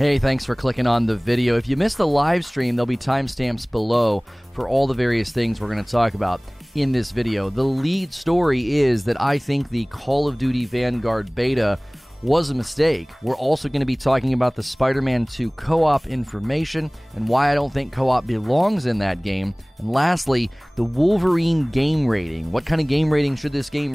Hey, thanks for clicking on the video. If you missed the live stream, there'll be timestamps below for all the various things we're going to talk about in this video. The lead story is that I think the Call of Duty Vanguard beta was a mistake. We're also going to be talking about the Spider Man 2 co op information and why I don't think co op belongs in that game. And lastly, the Wolverine game rating. What kind of game rating should this game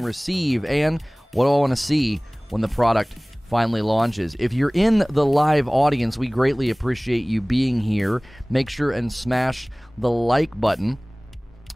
receive? And what do I want to see when the product finally launches. If you're in the live audience, we greatly appreciate you being here. Make sure and smash the like button.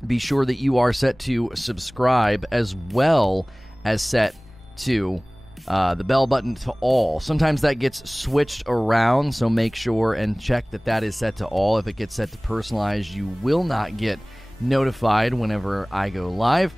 Be sure that you are set to subscribe as well as set to uh, the bell button to all. Sometimes that gets switched around, so make sure and check that that is set to all. If it gets set to personalized, you will not get notified whenever I go live.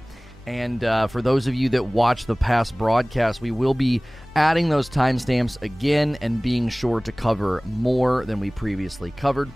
And uh, for those of you that watch the past broadcast, we will be adding those timestamps again and being sure to cover more than we previously covered.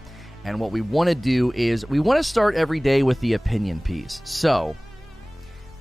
And what we want to do is we want to start every day with the opinion piece. So,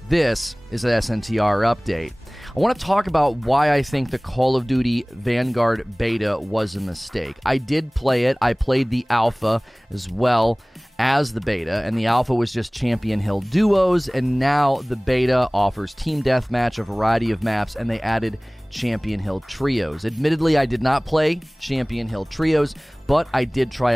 this is an SNTR update. I want to talk about why I think the Call of Duty Vanguard beta was a mistake. I did play it, I played the alpha as well as the beta, and the alpha was just Champion Hill duos, and now the beta offers Team Deathmatch, a variety of maps, and they added Champion Hill trios. Admittedly, I did not play Champion Hill trios, but I did try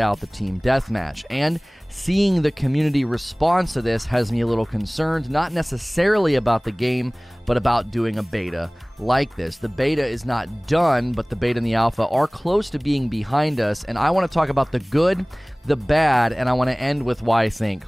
out the Team Deathmatch, and seeing the community response to this has me a little concerned, not necessarily about the game, but about doing a beta like this. The beta is not done, but the beta and the alpha are close to being behind us, and I want to talk about the good, the bad, and I want to end with why I think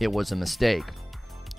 it was a mistake.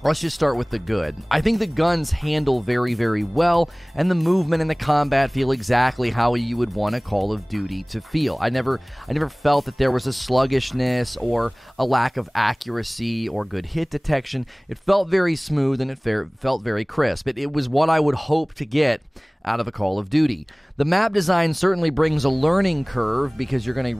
Let's just start with the good. I think the guns handle very, very well, and the movement and the combat feel exactly how you would want a Call of Duty to feel. I never, I never felt that there was a sluggishness or a lack of accuracy or good hit detection. It felt very smooth and it felt very crisp. It, it was what I would hope to get out of a Call of Duty. The map design certainly brings a learning curve because you're going to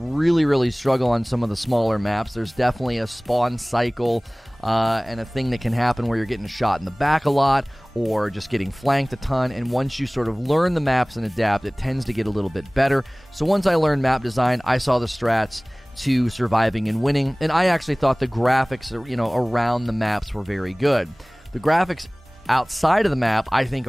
really, really struggle on some of the smaller maps. There's definitely a spawn cycle uh, and a thing that can happen where you're getting shot in the back a lot or just getting flanked a ton. And once you sort of learn the maps and adapt, it tends to get a little bit better. So once I learned map design, I saw the strats to surviving and winning, and I actually thought the graphics, you know, around the maps were very good. The graphics outside of the map, I think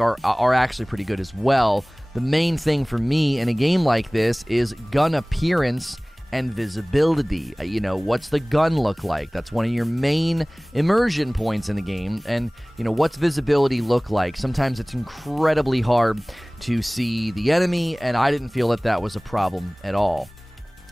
are are actually pretty good as well. The main thing for me in a game like this is gun appearance and visibility. Uh, you know, what's the gun look like? That's one of your main immersion points in the game. And, you know, what's visibility look like? Sometimes it's incredibly hard to see the enemy, and I didn't feel that that was a problem at all.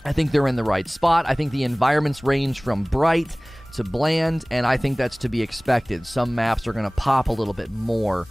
I think they're in the right spot. I think the environments range from bright to bland, and I think that's to be expected. Some maps are going to pop a little bit more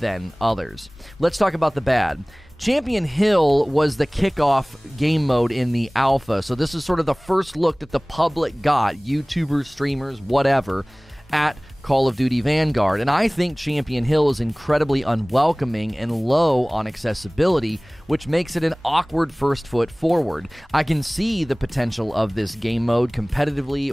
than others. Let's talk about the bad. Champion Hill was the kickoff game mode in the alpha. So this is sort of the first look that the public got, YouTubers, streamers, whatever, at Call of Duty Vanguard. And I think Champion Hill is incredibly unwelcoming and low on accessibility, which makes it an awkward first foot forward. I can see the potential of this game mode competitively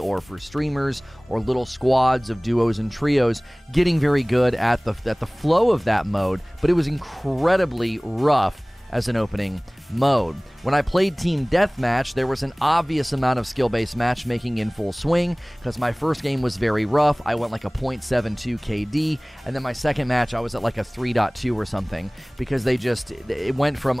or for streamers or little squads of duos and trios getting very good at the at the flow of that mode, but it was incredibly rough as an opening mode. When I played Team Deathmatch, there was an obvious amount of skill based matchmaking in full swing because my first game was very rough. I went like a 0.72 KD, and then my second match, I was at like a 3.2 or something because they just, it went from,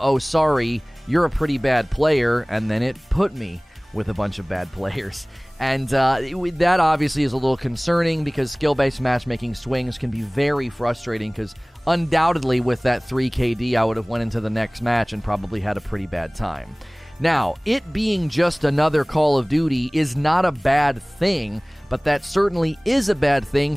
oh, sorry, you're a pretty bad player, and then it put me with a bunch of bad players. And uh, that obviously is a little concerning because skill based matchmaking swings can be very frustrating because undoubtedly with that 3 KD, I would have went into the next match and probably had a pretty bad time. Now, it being just another Call of Duty is not a bad thing, but that certainly is a bad thing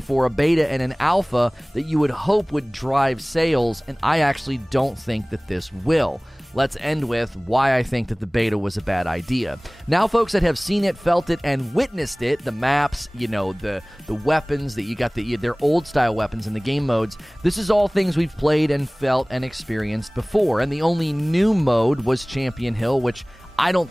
for a beta and an alpha that you would hope would drive sales, and I actually don't think that this will let's end with why I think that the beta was a bad idea. Now, folks that have seen it, felt it, and witnessed it, the maps, you know, the the weapons that you got, the their old style weapons in the game modes. This is all things we've played and felt and experienced before. And the only new mode was Champion Hill, which I don't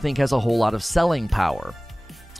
think has a whole lot of selling power.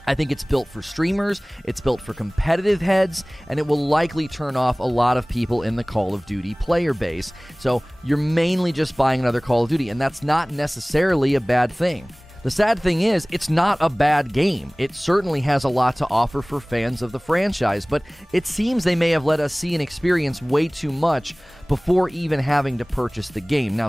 I think it's built for streamers, it's built for competitive heads, and it will likely turn off a lot of people in the Call of Duty player base. So you're mainly just buying another Call of Duty, and that's not necessarily a bad thing. The sad thing is, it's not a bad game. It certainly has a lot to offer for fans of the franchise, but it seems they may have let us see and experience way too much before even having to purchase the game. Now,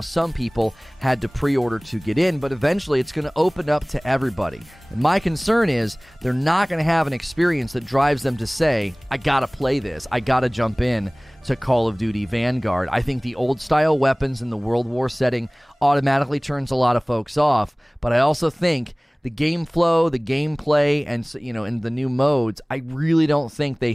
some people had to pre order to get in, but eventually it's going to open up to everybody. And my concern is they're not going to have an experience that drives them to say, I got to play this, I got to jump in to Call of Duty Vanguard. I think the old style weapons in the World War setting automatically turns a lot of folks off, but I also think the game flow, the gameplay, and you know, in the new modes, I really don't think they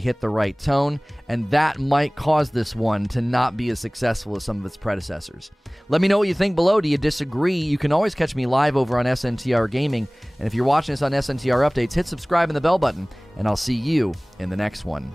hit the right tone, and that might cause this one to not be as successful as some of its predecessors. Let me know what you think below. Do you disagree? You can always catch me live over on SNTR Gaming, and if you're watching this on SNTR Updates, hit subscribe and the bell button, and I'll see you in the next one.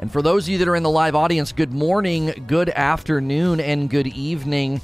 And for those of you that are in the live audience, good morning, good afternoon, and good evening.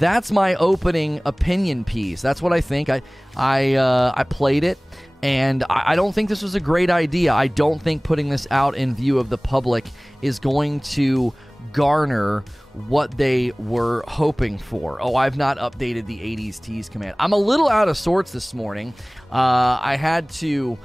That's my opening opinion piece. That's what I think. I I uh, I played it, and I, I don't think this was a great idea. I don't think putting this out in view of the public is going to garner what they were hoping for. Oh, I've not updated the 80s Tees command. I'm a little out of sorts this morning. Uh, I had to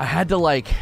I had to like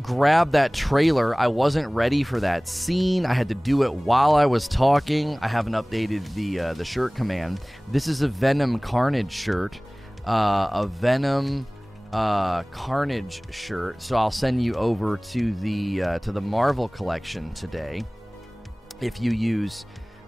grab that trailer. I wasn't ready for that scene. I had to do it while I was talking. I haven't updated the uh, the shirt command. This is a Venom Carnage shirt, uh, a Venom uh, Carnage shirt. So I'll send you over to the uh, to the Marvel collection today if you use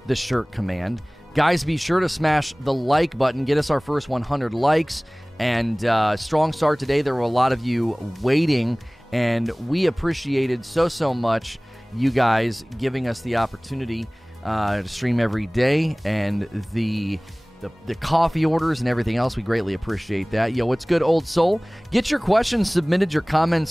the shirt command. Guys, be sure to smash the like button. Get us our first 100 likes. And uh, strong start today. There were a lot of you waiting, and we appreciated so, so much you guys giving us the opportunity uh, to stream every day and the, the the coffee orders and everything else. We greatly appreciate that. Yo, what's good, old soul? Get your questions submitted, your comments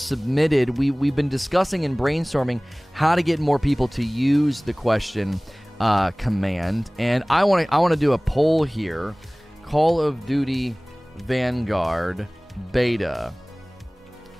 submitted. We we've been discussing and brainstorming how to get more people to use the question uh, command, and I want to I want to do a poll here. Call of Duty Vanguard beta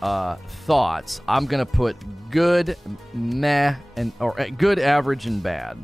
uh, thoughts. I'm gonna put good, meh, and or uh, good, average, and bad.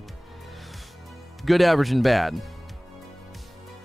Good, average, and bad.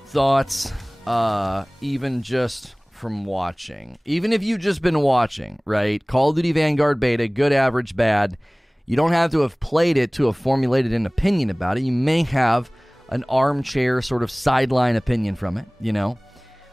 Thoughts, uh, even just from watching. Even if you've just been watching, right? Call of Duty Vanguard beta, good, average, bad. You don't have to have played it to have formulated an opinion about it. You may have an armchair sort of sideline opinion from it, you know.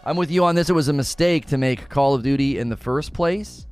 I'm with you on this. It was a mistake to make Call of Duty in the first place.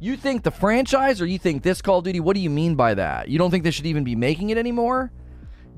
You think the franchise or you think this Call of Duty? What do you mean by that? You don't think they should even be making it anymore?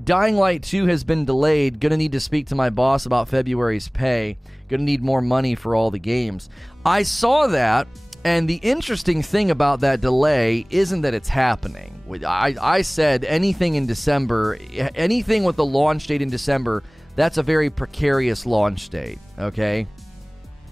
Dying Light 2 has been delayed. Gonna need to speak to my boss about February's pay. Gonna need more money for all the games. I saw that, and the interesting thing about that delay isn't that it's happening. I, I said anything in December, anything with the launch date in December, that's a very precarious launch date, okay?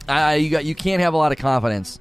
Uh, you got you can't have a lot of confidence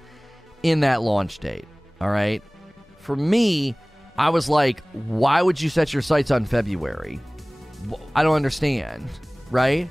in that launch date. All right. For me, I was like, why would you set your sights on February? I don't understand, right?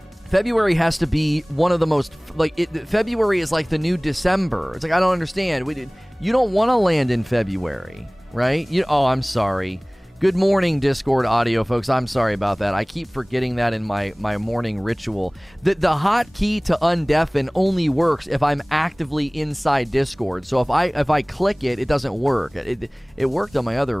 February has to be one of the most like it, February is like the new December. It's like I don't understand. We did, you don't want to land in February, right? You oh, I'm sorry. Good morning, Discord audio, folks. I'm sorry about that. I keep forgetting that in my, my morning ritual. The, the hotkey to undeafen only works if I'm actively inside Discord. So if I if I click it, it doesn't work. It, it worked on my other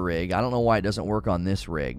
rig. I don't know why it doesn't work on this rig.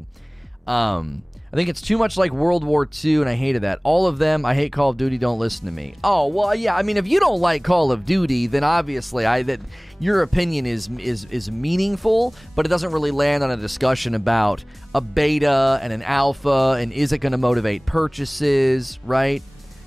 Um, I think it's too much like World War II, and I hated that. All of them, I hate Call of Duty. Don't listen to me. Oh well, yeah. I mean, if you don't like Call of Duty, then obviously, I that your opinion is is is meaningful, but it doesn't really land on a discussion about a beta and an alpha, and is it going to motivate purchases? Right?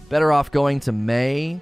Better off going to May.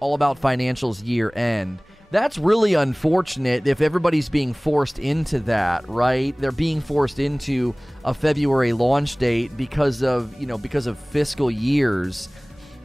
All about financials year end that's really unfortunate if everybody's being forced into that, right? They're being forced into a February launch date because of, you know, because of fiscal years.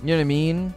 You know what I mean?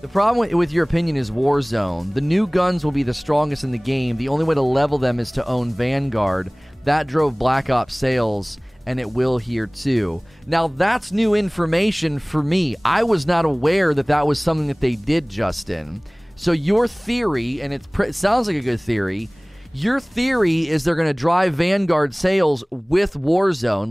The problem with your opinion is Warzone. The new guns will be the strongest in the game. The only way to level them is to own Vanguard. That drove Black Ops sales, and it will here too. Now, that's new information for me. I was not aware that that was something that they did, Justin. So your theory, and it sounds like a good theory. Your theory is they're going to drive Vanguard sales with Warzone.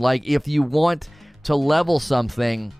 Like if you want to level something,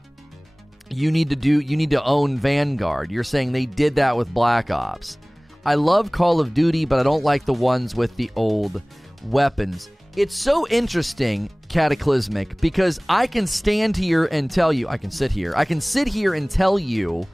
you need to do you need to own Vanguard. You're saying they did that with Black Ops. I love Call of Duty, but I don't like the ones with the old weapons. It's so interesting, Cataclysmic, because I can stand here and tell you, I can sit here, I can sit here and tell you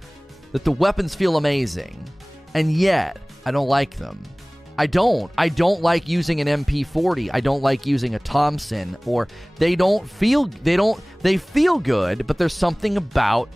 that the weapons feel amazing, and yet I don't like them. I don't. I don't like using an MP40. I don't like using a Thompson or they don't feel they don't they feel good, but there's something about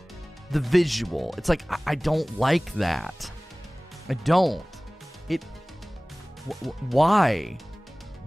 the visual. It's like I, don't like that. I don't. It why?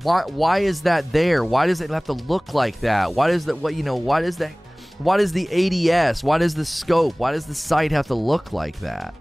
Why why is that there? Why does it have to look like that? Why does that what you know, why does that why does the ADS, why does the scope, why does the sight have to look like that?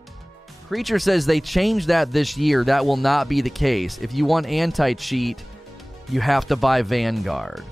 Creature says they changed that this year. That will not be the case. If you want anti cheat, you have to buy Vanguard.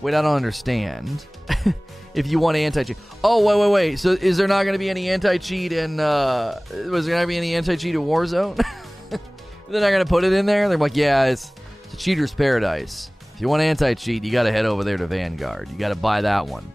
Wait, I don't understand. if you want anti cheat. Oh, wait, wait, wait. So is there not going to be any anti cheat in. Uh, was there going to be any anti cheat in Warzone? They're not going to put it in there? They're like, yeah, it's, it's a cheater's paradise. If you want anti cheat, you got to head over there to Vanguard. You got to buy that one.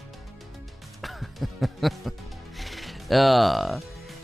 uh.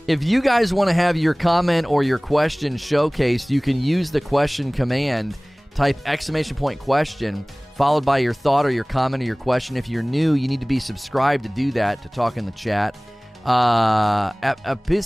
If you guys want to have your comment or your question showcased, you can use the question command. Type exclamation point question followed by your thought or your comment or your question. If you're new, you need to be subscribed to do that to talk in the chat. Uh,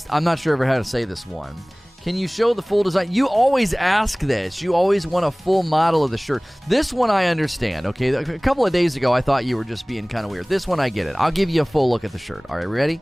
I'm not sure ever how to say this one. Can you show the full design? You always ask this. You always want a full model of the shirt. This one I understand. Okay, a couple of days ago I thought you were just being kind of weird. This one I get it. I'll give you a full look at the shirt. All right, ready?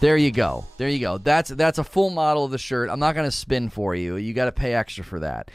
There you go. There you go. That's that's a full model of the shirt. I'm not going to spin for you. You got to pay extra for that.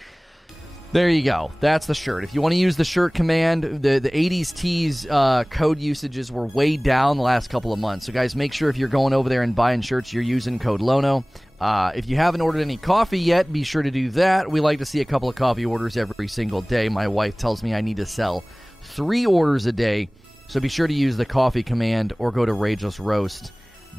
There you go. That's the shirt. If you want to use the shirt command, the, the 80s tees uh, code usages were way down the last couple of months. So, guys, make sure if you're going over there and buying shirts, you're using code LONO. Uh, if you haven't ordered any coffee yet, be sure to do that. We like to see a couple of coffee orders every single day. My wife tells me I need to sell three orders a day. So, be sure to use the coffee command or go to Rageless Roast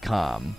com.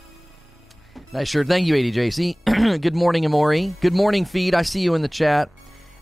Nice shirt. Thank you, ADJC. Good morning, Amori. Good morning, Feed. I see you in the chat.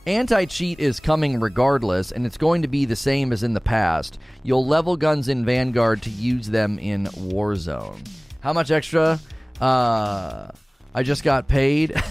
Anti cheat is coming regardless, and it's going to be the same as in the past. You'll level guns in Vanguard to use them in Warzone. How much extra? Uh, I just got paid.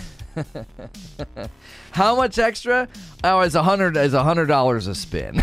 How much extra? Oh, it's a hundred. It's a hundred dollars a spin.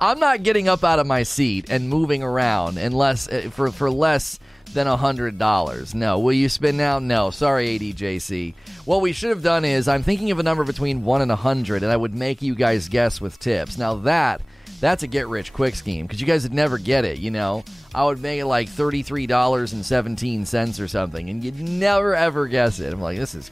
I'm not getting up out of my seat and moving around unless uh, for for less than a hundred dollars. No. Will you spin now? No. Sorry, ADJC. What we should have done is I'm thinking of a number between one and a hundred, and I would make you guys guess with tips. Now that that's a get rich quick scheme because you guys would never get it. You know, I would make it like thirty three dollars and seventeen cents or something, and you'd never ever guess it. I'm like, this is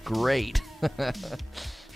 great.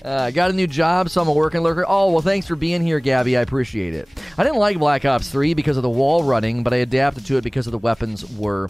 Uh, got a new job, so I'm a working lurker. Oh, well, thanks for being here, Gabby. I appreciate it. I didn't like Black Ops 3 because of the wall running, but I adapted to it because of the weapons were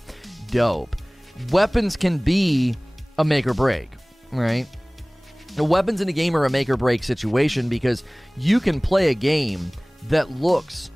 dope. Weapons can be a make or break, right? The weapons in a game are a make or break situation because you can play a game that looks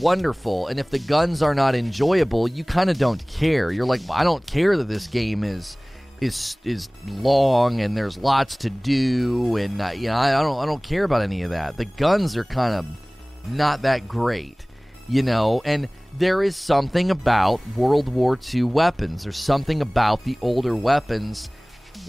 wonderful, and if the guns are not enjoyable, you kind of don't care. You're like, I don't care that this game is is is long and there's lots to do, and uh, you know, I, I don't I don't care about any of that. The guns are kind of not that great, you know, and there is something about World War II weapons. There's something about the older weapons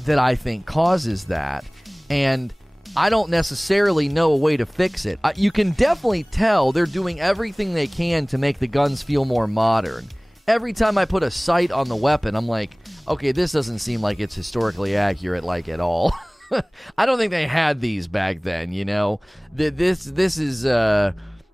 that I think causes that. And I don't necessarily know a way to fix it. You can definitely tell they're doing everything they can to make the guns feel more modern. Every time I put a sight on the weapon, I'm like, okay, this doesn't seem like it's historically accurate, like at all. I don't think they had these back then. You know, this this is uh,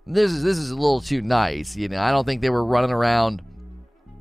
this is this is a little too nice. You know, I don't think they were running around,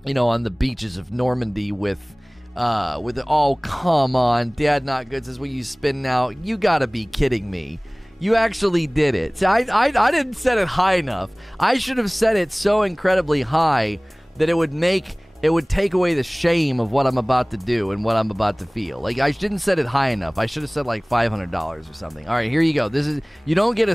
you know, on the beaches of Normandy with uh with oh come on, Dad not good says, what you spin now?" You got to be kidding me. You actually did it. See, I, I I didn't set it high enough. I should have set it so incredibly high that it would make it would take away the shame of what I'm about to do and what I'm about to feel. Like I didn't set it high enough. I should have said like five hundred dollars or something. All right, here you go. This is you don't get a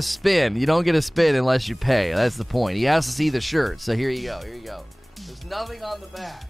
spin. You don't get a spin unless you pay. That's the point. He has to see the shirt. So here you go. Here you go. There's nothing on the back.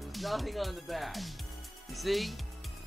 There's nothing on the back. You see?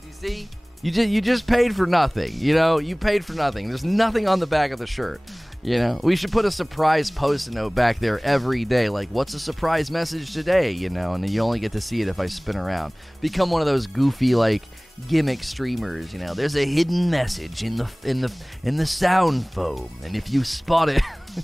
You see? You just you just paid for nothing. You know, you paid for nothing. There's nothing on the back of the shirt. You know, we should put a surprise post note back there every day. Like, what's a surprise message today? You know, and you only get to see it if I spin around. Become one of those goofy, like, gimmick streamers. You know, there's a hidden message in the in the in the sound foam, and if you spot it,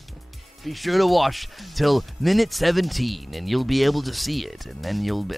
be sure to watch till minute 17, and you'll be able to see it, and then you'll be.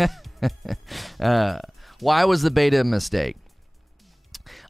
uh, why was the beta a mistake?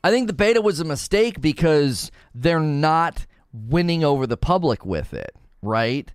I think the beta was a mistake because they're not winning over the public with it, right?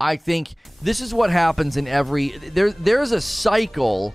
I think this is what happens in every there there's a cycle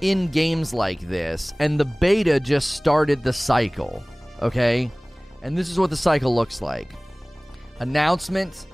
in games like this and the beta just started the cycle, okay? And this is what the cycle looks like. Announcement,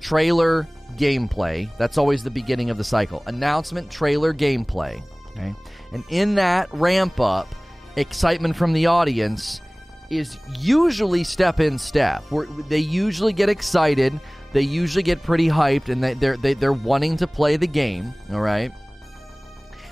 trailer, gameplay. That's always the beginning of the cycle. Announcement, trailer, gameplay, okay? And in that ramp up, excitement from the audience is usually step in step. Where they usually get excited, they usually get pretty hyped, and they, they're they, they're wanting to play the game. All right,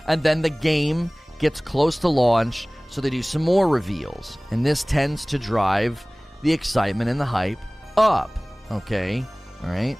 and then the game gets close to launch, so they do some more reveals, and this tends to drive the excitement and the hype up. Okay, all right.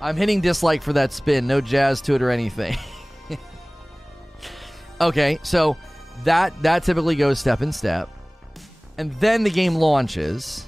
I'm hitting dislike for that spin. No jazz to it or anything. okay, so that that typically goes step in step. And then the game launches.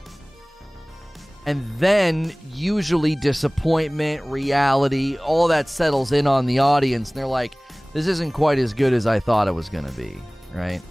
And then usually disappointment reality all that settles in on the audience. And they're like this isn't quite as good as i thought it was going to be right?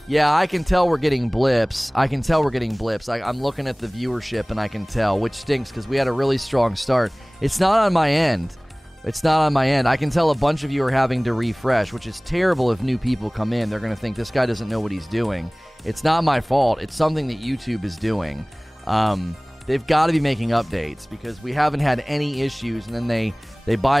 Yeah i can tell we're getting blips. I can tell we're getting blips. I, i'm looking at the viewership and i can tell which stinks because we had a really strong start. It's not on my end it's not on my end. I can tell a bunch of you are having to refresh, which is terrible if new people come in. They're going to think this guy doesn't know what he's doing. It's not my fault. It's something that YouTube is doing. Um, they've got to be making updates because we haven't had any issues, and then they they buy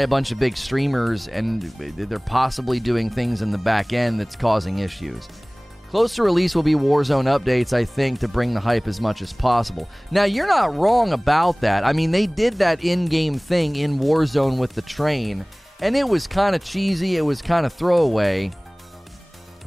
a bunch of big streamers, and they're possibly doing things in the back end that's causing issues. Close to release will be Warzone updates, I think, to bring the hype as much as possible. Now, you're not wrong about that. I mean, they did that in game thing in Warzone with the train, and it was kind of cheesy, it was kind of throwaway.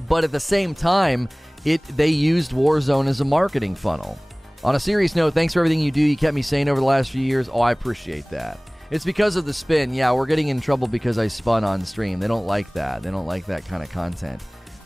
But at the same time, it they used Warzone as a marketing funnel. On a serious note, thanks for everything you do. You kept me sane over the last few years. Oh, I appreciate that. It's because of the spin. Yeah, we're getting in trouble because I spun on stream. They don't like that. They don't like that kind of content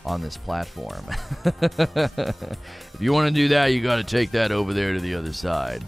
on this platform. if you want to do that, you got to take that over there to the other side.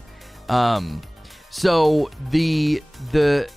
Um, so the the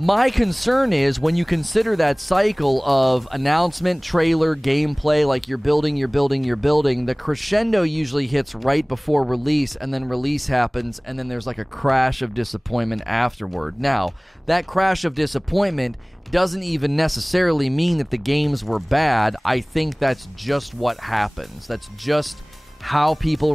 my concern is when you consider that cycle of announcement, trailer, gameplay, like you're building, you're building, you're building, the crescendo usually hits right before release, and then release happens, and then there's like a crash of disappointment afterward. Now, that crash of disappointment doesn't even necessarily mean that the games were bad. I think that's just what happens. That's just how people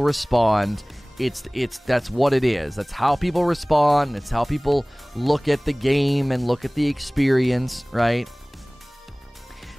respond. It's it's that's what it is. That's how people respond. It's how people look at the game and look at the experience, right?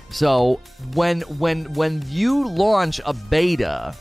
So when when when you launch a beta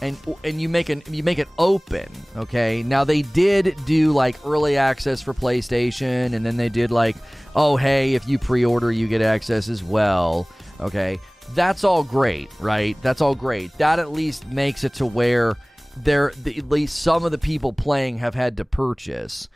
and and you make an you make it open, okay? Now they did do like early access for PlayStation and then they did like oh, hey, if you pre order, you get access as well. Okay. That's all great, right? That's all great. That at least makes it to where there at least some of the people playing have had to purchase.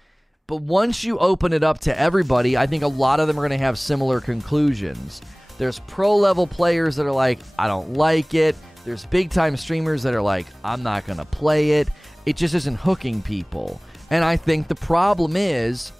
But once you open it up to everybody, I think a lot of them are going to have similar conclusions. There's pro level players that are like, I don't like it. There's big time streamers that are like, I'm not going to play it. It just isn't hooking people. And I think the problem is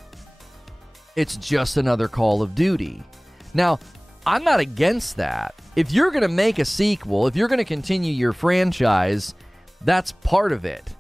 it's just another Call of Duty. Now, I'm not against that. If you're going to make a sequel, if you're going to continue your franchise, that's part of it.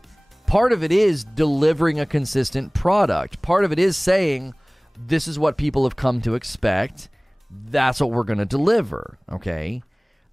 Part of it is delivering a consistent product. Part of it is saying, this is what people have come to expect. That's what we're going to deliver. Okay.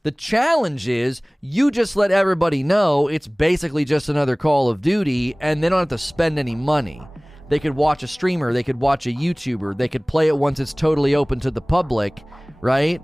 The challenge is you just let everybody know it's basically just another Call of Duty and they don't have to spend any money. They could watch a streamer, they could watch a YouTuber, they could play it once it's totally open to the public, right?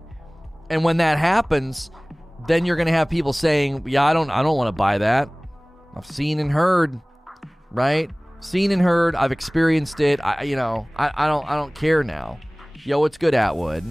And when that happens, then you're going to have people saying, "Yeah, I don't I don't want to buy that. I've seen and heard." Right? Seen and heard, I've experienced it. I you know, I, I don't I don't care now. Yo, what's good Atwood?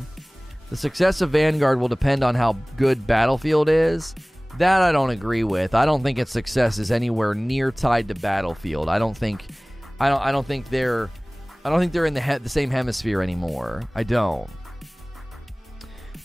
The success of Vanguard will depend on how good Battlefield is. That I don't agree with. I don't think its success is anywhere near tied to Battlefield. I don't think I don't I don't think they're I don't think they're in the he- the same hemisphere anymore. I don't.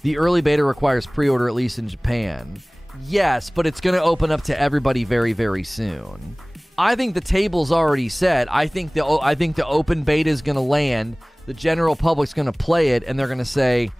The early beta requires pre-order at least in Japan. Yes, but it's going to open up to everybody very very soon. I think the table's already set. I think the I think the open beta is going to land. The general public's going to play it, and they're going to say,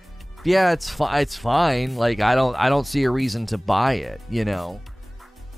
"Yeah, it's fine. It's fine. Like I don't I don't see a reason to buy it." You know.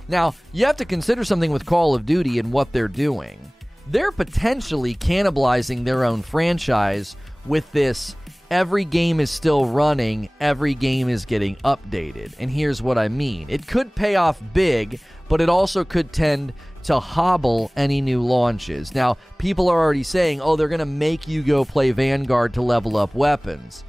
Now you have to consider something with Call of Duty and what they're doing. They're potentially cannibalizing their own franchise with this. Every game is still running. Every game is getting updated. And here's what I mean. It could pay off big, but it also could tend to hobble any new launches. Now, people are already saying, oh, they're going to make you go play Vanguard to level up weapons.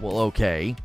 Well, okay.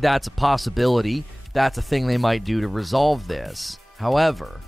That's a possibility. That's a thing they might do to resolve this. However,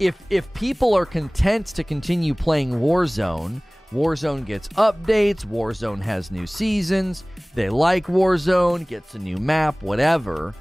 if if people are content to continue playing Warzone, Warzone gets updates, Warzone has new seasons, they like Warzone, gets a new map, whatever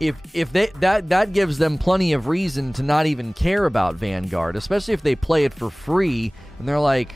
if if they that that gives them plenty of reason to not even care about Vanguard, especially if they play it for free and they're like,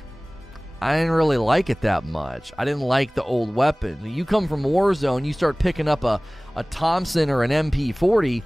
I didn't really like it that much. I didn't like the old weapon. You come from Warzone, you start picking up a a Thompson or an MP40,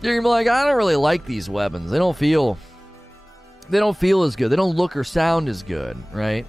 you're gonna be like, I don't really like these weapons. They don't feel they don't feel as good. They don't look or sound as good, right?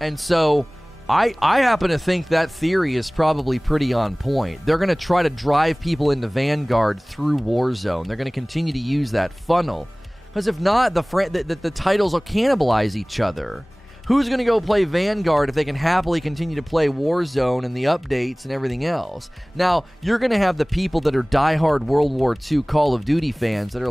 And so I, I happen to think that theory is probably pretty on point. They're going to try to drive people into Vanguard through Warzone. They're going to continue to use that funnel. Because if not, the, fr- the, the, the titles will cannibalize each other. Who's going to go play Vanguard if they can happily continue to play Warzone and the updates and everything else? Now, you're going to have the people that are diehard World War II Call of Duty fans that are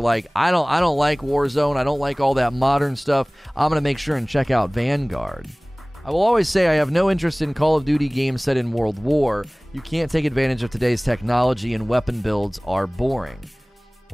like, I don't I don't like Warzone. I don't like all that modern stuff. I'm going to make sure and check out Vanguard. I will always say I have no interest in Call of Duty games set in World War. You can't take advantage of today's technology, and weapon builds are boring.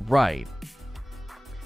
Right.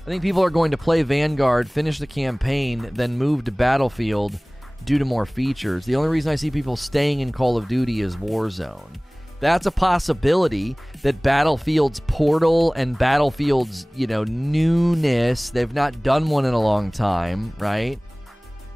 I think people are going to play Vanguard, finish the campaign, then move to Battlefield due to more features. The only reason I see people staying in Call of Duty is Warzone. That's a possibility that Battlefield's portal and Battlefield's, you know, newness, they've not done one in a long time, right?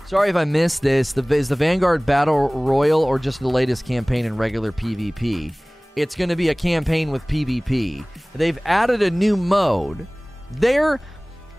Sorry if I missed this. The, is the Vanguard Battle Royale or just the latest campaign in regular PvP? It's going to be a campaign with PvP. They've added a new mode. Their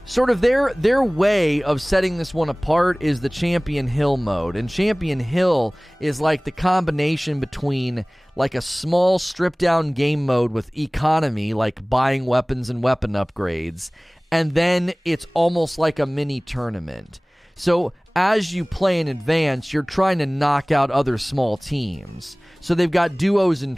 sort of their their way of setting this one apart is the Champion Hill mode. And Champion Hill is like the combination between like a small stripped down game mode with economy like buying weapons and weapon upgrades and then it's almost like a mini tournament. So as you play in advance, you're trying to knock out other small teams. So they've got duos and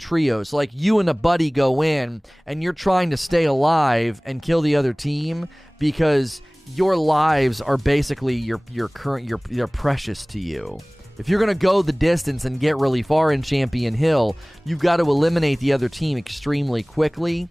trios. Like you and a buddy go in, and you're trying to stay alive and kill the other team because your lives are basically your your current your they're precious to you. If you're going to go the distance and get really far in Champion Hill, you've got to eliminate the other team extremely quickly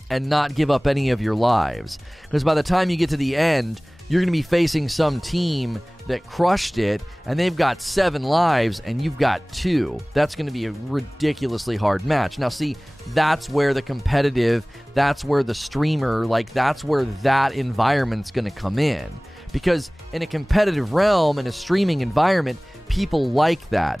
and not give up any of your lives. Because by the time you get to the end, you're going to be facing some team that crushed it and they've got seven lives and you've got two. That's going to be a ridiculously hard match. Now, see, that's where the competitive, that's where the streamer, like, that's where that environment's going to come in. Because in a competitive realm, in a streaming environment, people like that.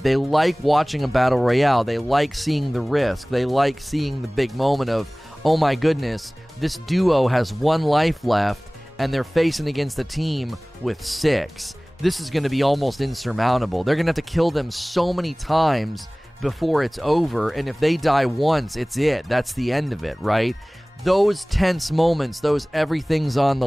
They like watching a battle royale. They like seeing the risk. They like seeing the big moment of, oh my goodness, this duo has one life left and they're facing against a team with six. This is going to be almost insurmountable. They're going to have to kill them so many times before it's over. And if they die once, it's it. That's the end of it, right? Those tense moments, those everything's on the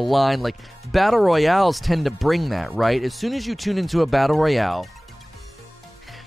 line, like battle royales tend to bring that, right? As soon as you tune into a battle royale,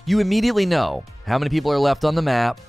you immediately know how many people are left on the map,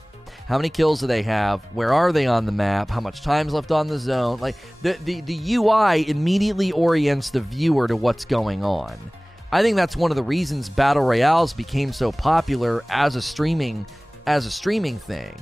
how many kills do they have? Where are they on the map? How much time's left on the zone? Like the, the, the UI immediately orients the viewer to what's going on. I think that's one of the reasons battle royales became so popular as a streaming as a streaming thing.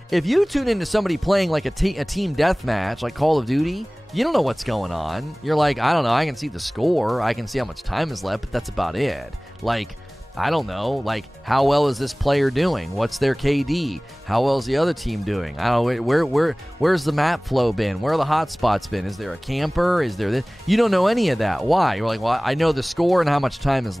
If you tune into somebody playing like a, a team deathmatch like Call of Duty, you don't know what's going on. You're like, I don't know. I can see the score. I can see how much time is left, but that's about it. Like I don't know, like how well is this player doing? What's their KD? How well is the other team doing? I don't where where where's the map flow been? Where are the hot spots been? Is there a camper? Is there this? You don't know any of that. Why? You're like, well, I know the score and how much time is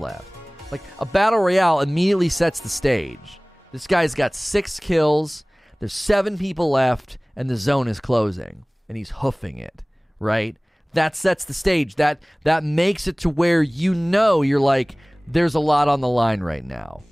left. Like a battle royale immediately sets the stage. This guy's got six kills. There's seven people left, and the zone is closing, and he's hoofing it. Right? That sets the stage. That that makes it to where you know you're like there's a lot on the line right now.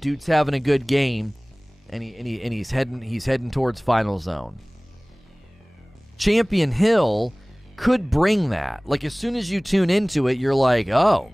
Dude's having a good game, and he and, he, and he's heading he's heading towards final zone. Champion Hill could bring that. Like as soon as you tune into it, you're like, oh,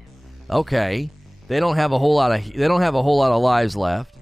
okay. They don't have a whole lot of they don't have a whole lot of lives left,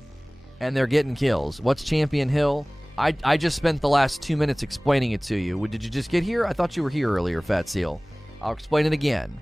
and they're getting kills. What's Champion Hill? I, I just spent the last two minutes explaining it to you. Did you just get here? I thought you were here earlier, Fat Seal. I'll explain it again.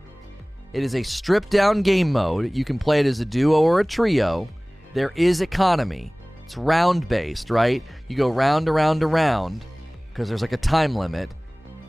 It is a stripped down game mode. You can play it as a duo or a trio. There is economy. It's round based, right? You go round around around because there's like a time limit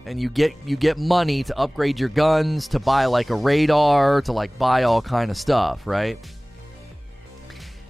and you get you get money to upgrade your guns, to buy like a radar, to like buy all kind of stuff, right?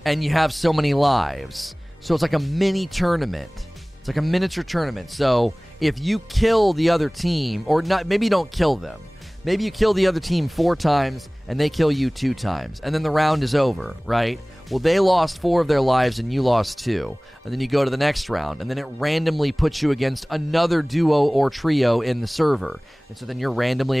And you have so many lives. So it's like a mini tournament. It's like a miniature tournament. So if you kill the other team or not maybe don't kill them Maybe you kill the other team four times and they kill you two times, and then the round is over, right? Well, they lost four of their lives and you lost two. And then you go to the next round, and then it randomly puts you against another duo or trio in the server. And so then you're randomly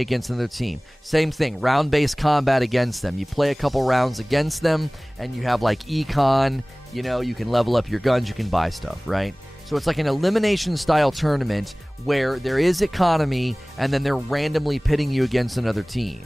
against another team. Same thing, round based combat against them. You play a couple rounds against them, and you have like econ, you know, you can level up your guns, you can buy stuff, right? So it's like an elimination style tournament where there is economy and then they're randomly pitting you against another team.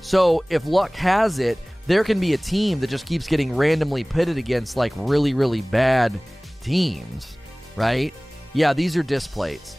So if luck has it, there can be a team that just keeps getting randomly pitted against like really, really bad teams, right? Yeah, these are displays.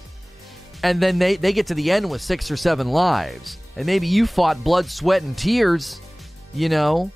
And then they, they get to the end with six or seven lives. And maybe you fought blood, sweat, and tears, you know,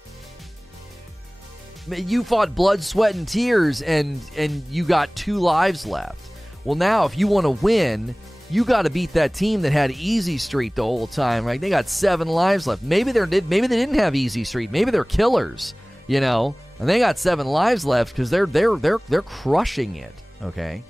you fought blood, sweat, and tears, and and you got two lives left. Well, now if you want to win, you got to beat that team that had easy street the whole time. Right? They got seven lives left. Maybe they're maybe they didn't have easy street. Maybe they're killers. You know, and they got seven lives left because they're they're they're they're crushing it. Okay.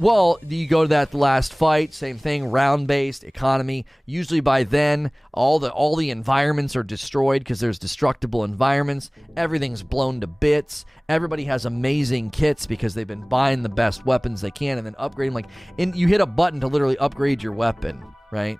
Well, you go to that last fight, same thing, round based economy. Usually by then, all the all the environments are destroyed because there's destructible environments. Everything's blown to bits. Everybody has amazing kits because they've been buying the best weapons they can and then upgrading. Like, and you hit a button to literally upgrade your weapon, right?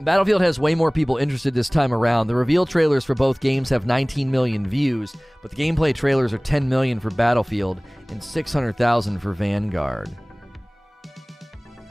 Battlefield has way more people interested this time around. The reveal trailers for both games have 19 million views, but the gameplay trailers are 10 million for Battlefield and 600,000 for Vanguard.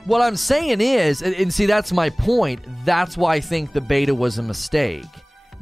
What I'm saying is, and see, that's my point. That's why I think the beta was a mistake.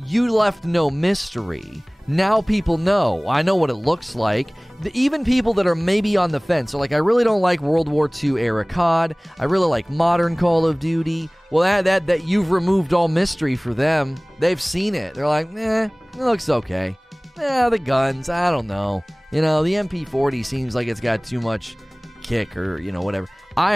You left no mystery. Now people know. I know what it looks like. The, even people that are maybe on the fence are like, I really don't like World War II era COD. I really like modern Call of Duty. Well, that, that that you've removed all mystery for them. They've seen it. They're like, eh, it looks okay. Eh, the guns, I don't know. You know, the MP40 seems like it's got too much kick or you know whatever. I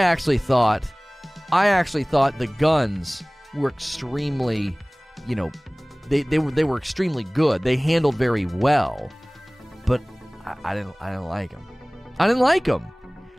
actually thought, I actually thought the guns were extremely, you know, they they were they were extremely good. They handled very well, but I, I didn't I didn't like them. I didn't like them.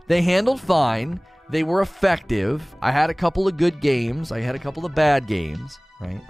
They handled fine. They were effective. I had a couple of good games. I had a couple of bad games, right?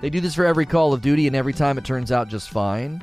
They do this for every Call of Duty, and every time it turns out just fine.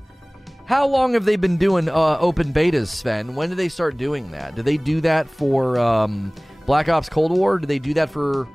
How long have they been doing uh, open betas, Sven? When did they start doing that? Did they do that for um, Black Ops Cold War? Did they do that for?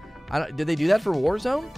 did they do that for Warzone?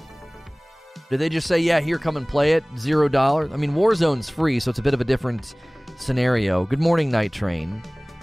Did they just say, "Yeah, here, come and play it, zero dollars"? I mean, Warzone's free, so it's a bit of a different scenario. Good morning, Night Train.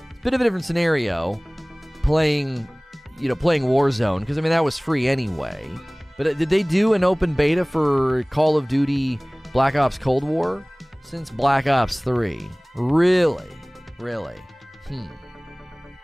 It's a bit of a different scenario, playing you know, playing Warzone because I mean that was free anyway. But uh, did they do an open beta for Call of Duty Black Ops Cold War since Black Ops 3? Really? Really? Hmm.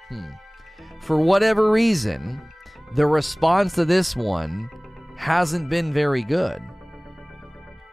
Hmm. For whatever reason, the response to this one hasn't been very good.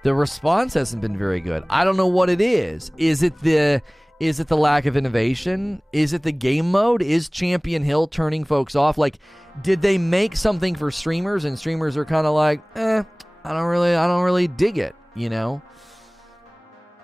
The response hasn't been very good. I don't know what it is. Is it the is it the lack of innovation? Is it the game mode? Is Champion Hill turning folks off? Like, did they make something for streamers and streamers are kind of like, eh, I don't really, I don't really dig it. you know?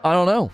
I don't know.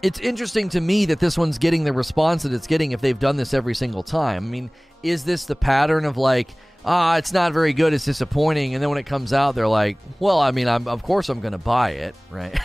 It's interesting to me that this one's getting the response that it's getting if they've done this every single time. I mean, is this the pattern of like, ah, it's not very good, it's disappointing, and then when it comes out, they're like, well, I mean, I'm of course I'm to buy it, right?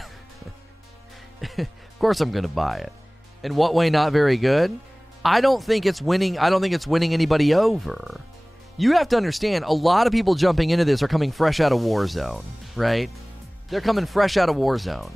of course I'm to buy it. In what way not very good? I don't think it's winning. I don't think it's winning anybody over. You have to understand, a lot of people jumping into this are coming fresh out of Warzone, right? They're coming fresh out of Warzone.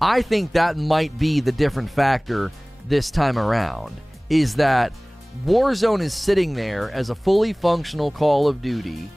I think that might be the different factor this time around. Is that Warzone is sitting there as a fully functional Call of Duty,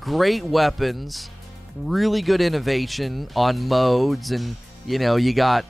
great weapons, really good innovation on modes, and you know you got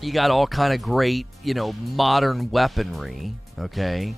you got all kind of great you know modern weaponry. Okay,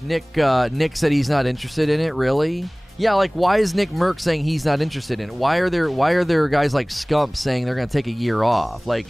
Nick uh, Nick said he's not interested in it. Really? Yeah, like why is Nick Mercs saying he's not interested in it? Why are there why are there guys like Scump saying they're going to take a year off? Like,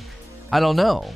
I don't know.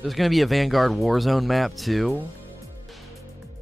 There's going to be a Vanguard Warzone map too.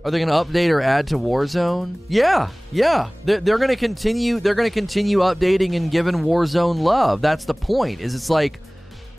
Are they going to update or add to Warzone? Yeah, yeah. They're, they're going to continue. They're going to continue updating and giving Warzone love. That's the point. Is it's like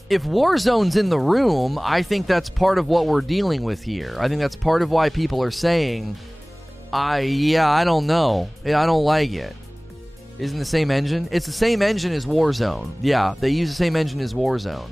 if Warzone's in the room, I think that's part of what we're dealing with here. I think that's part of why people are saying, "I yeah, I don't know. I don't like it." Isn't the same engine? It's the same engine as Warzone. Yeah, they use the same engine as Warzone.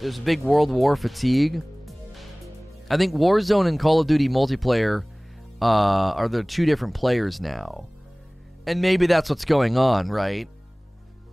There's big World War fatigue. I think Warzone and Call of Duty multiplayer uh, are the two different players now. And maybe that's what's going on, right?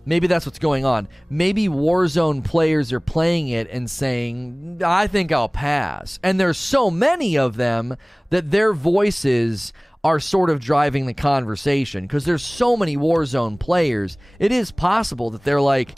Maybe that's what's going on. Maybe Warzone players are playing it and saying, I think I'll pass. And there's so many of them that their voices are sort of driving the conversation because there's so many Warzone players. It is possible that they're like,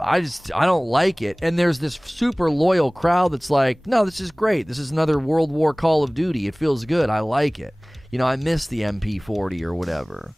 I just I don't like it. And there's this super loyal crowd that's like, no, this is great. This is another World War Call of Duty. It feels good. I like it. You know, I miss the MP40 or whatever.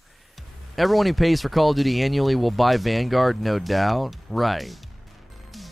Everyone who pays for Call of Duty annually will buy Vanguard, no doubt. Right.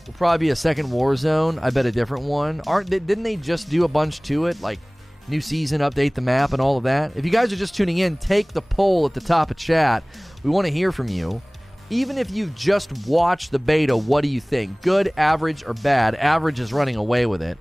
Will probably be a second Warzone. I bet a different one. Aren't they, didn't they just do a bunch to it, like new season, update the map, and all of that? If you guys are just tuning in, take the poll at the top of chat. We want to hear from you even if you've just watched the beta, what do you think? Good, average, or bad? Average is running away with it.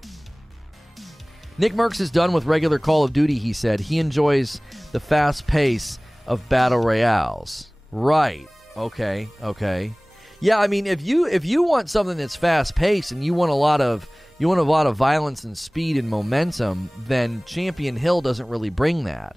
Nick Mercs is done with regular Call of Duty, he said. He enjoys the fast pace of battle royales. Right. Okay. Okay. Yeah, I mean if you if you want something that's fast paced and you want a lot of you want a lot of violence and speed and momentum, then Champion Hill doesn't really bring that.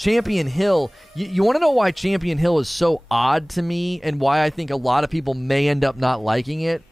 Champion Hill, you, you want to know why Champion Hill is so odd to me and why I think a lot of people may end up not liking it?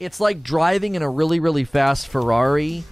It's like driving in a really, really fast Ferrari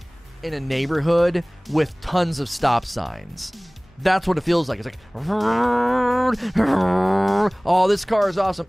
in a neighborhood with tons of stop signs. That's what it feels like. It's like, oh, this car is awesome.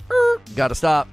Gotta stop.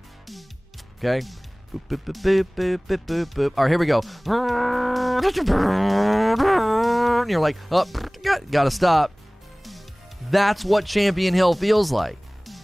Okay. Boop, boop, boop. All right, here we go. And you're like, oh, gotta stop. That's what Champion Hill feels like.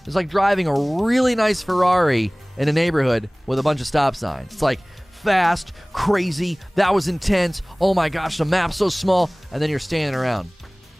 It's like driving a really nice Ferrari in a neighborhood with a bunch of stop signs. It's like fast, crazy, that was intense. Oh my gosh, the map's so small. And then you're standing around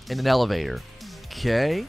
in an elevator. Okay.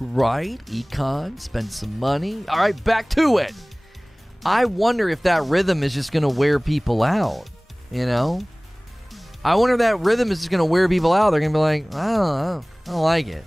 Right, econ, spend some money. All right, back to it. I wonder if that rhythm is just going to wear people out. You know? I wonder if that rhythm is just going to wear people out. They're going to be like, know. I don't like it.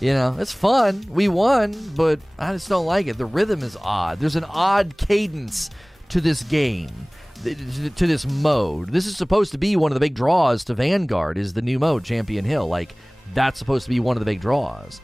You know, it's fun. We won, but I just don't like it. The rhythm is odd. There's an odd cadence to this game, to this mode. This is supposed to be one of the big draws to Vanguard. Is the new mode Champion Hill? Like that's supposed to be one of the big draws.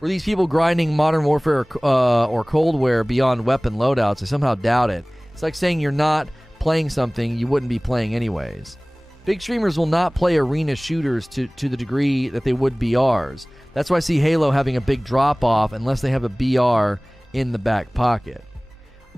Were these people grinding Modern Warfare uh, or Cold War beyond weapon loadouts? I somehow doubt it. It's like saying you're not playing something you wouldn't be playing anyways. Big streamers will not play arena shooters to, to the degree that they would BRs. That's why I see Halo having a big drop off unless they have a BR in the back pocket.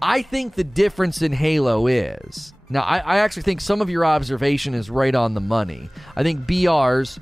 I think the difference in Halo is now, I, I actually think some of your observation is right on the money. I think BRs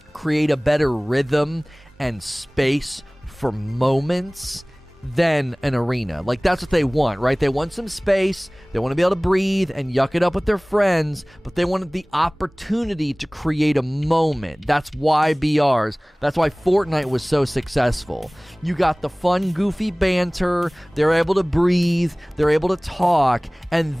create a better rhythm and space for moments than an arena. Like that's what they want, right? They want some space. They want to be able to breathe and yuck it up with their friends, but they wanted the opportunity to create a moment. That's why BRs. That's why Fortnite was so successful. You got the fun, goofy banter. They're able to breathe. They're able to talk, and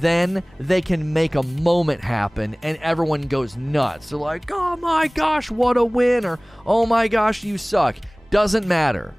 then they can make a moment happen, and everyone goes nuts. They're like, "Oh my gosh, what a win!" or "Oh my gosh, you suck." Doesn't matter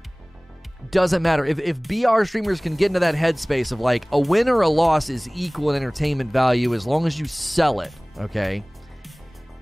doesn't matter. If, if BR streamers can get into that headspace of like a win or a loss is equal in entertainment value as long as you sell it, okay?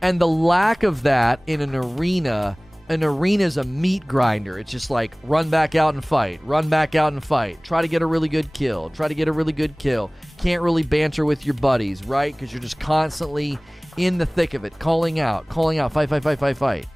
And the lack of that in an arena, an arena is a meat grinder. It's just like run back out and fight, run back out and fight, try to get a really good kill, try to get a really good kill. Can't really banter with your buddies, right? Because you're just constantly in the thick of it, calling out, calling out, fight, fight, fight, fight, fight.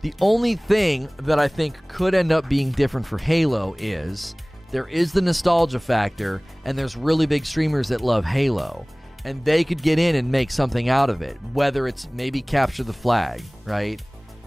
The only thing that I think could end up being different for Halo is there is the nostalgia factor, and there's really big streamers that love Halo. And they could get in and make something out of it, whether it's maybe capture the flag, right?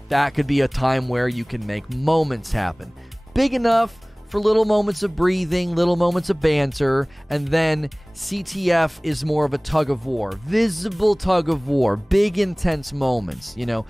That could be a time where you can make moments happen. Big enough for little moments of breathing, little moments of banter, and then CTF is more of a tug of war, visible tug of war, big intense moments. You know,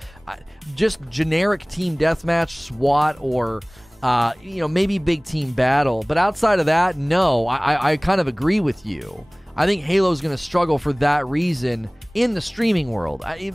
just generic team deathmatch, SWAT, or uh, you know maybe big team battle. But outside of that, no, I, I kind of agree with you. I think Halo is going to struggle for that reason in the streaming world. I,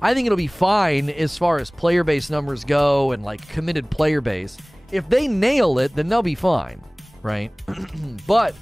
I think it'll be fine as far as player base numbers go and like committed player base if they nail it, then they'll be fine, right? but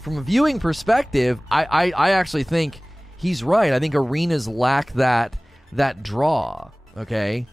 from a viewing perspective, I, I, I actually think he's right. I think arenas lack that that draw. Okay,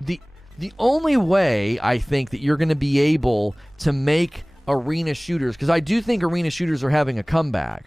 the the only way I think that you're going to be able to make arena shooters because I do think arena shooters are having a comeback.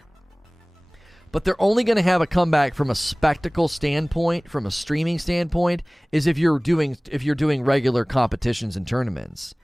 But they're only going to have a comeback from a spectacle standpoint, from a streaming standpoint, is if you're doing if you're doing regular competitions and tournaments.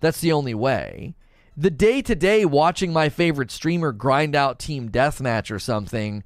That's the only way. The day to day watching my favorite streamer grind out Team Deathmatch or something,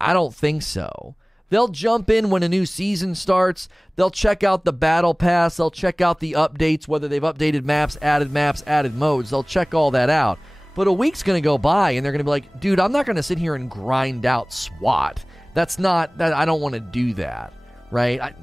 I don't think so. They'll jump in when a new season starts. They'll check out the battle pass. They'll check out the updates, whether they've updated maps, added maps, added modes. They'll check all that out. But a week's going to go by and they're going to be like, dude, I'm not going to sit here and grind out SWAT. That's not, that, I don't want to do that, right? I,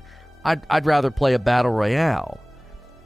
I'd, I'd rather play a battle royale.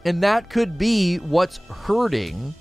And that could be what's hurting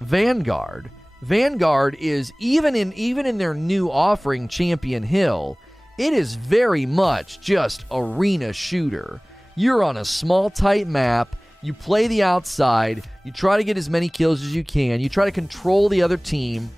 Vanguard. Vanguard is even in even in their new offering Champion Hill, it is very much just arena shooter. You're on a small tight map, you play the outside, you try to get as many kills as you can, you try to control the other team,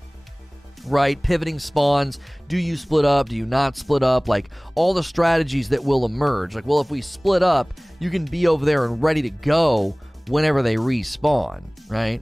right? Pivoting spawns. Do you split up? Do you not split up? Like all the strategies that will emerge. Like, well, if we split up, you can be over there and ready to go whenever they respawn, right?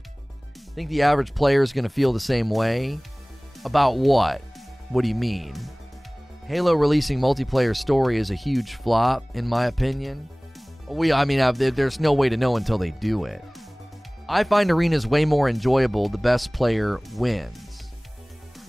I think the average player is going to feel the same way. About what? What do you mean? Halo releasing multiplayer story is a huge flop, in my opinion. We, I mean, uh, there's no way to know until they do it. I find arenas way more enjoyable. The best player wins.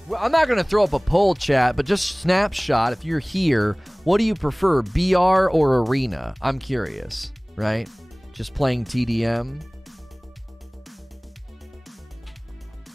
Well, I'm not going to throw up a poll chat, but just snapshot. If you're here, what do you prefer, BR or Arena? I'm curious, right? Just playing TDM.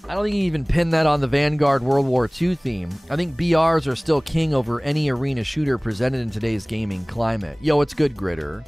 I don't think you even pin that on the Vanguard World War II theme. I think BRs are still king over any arena shooter presented in today's gaming climate. Yo, it's good, Gritter.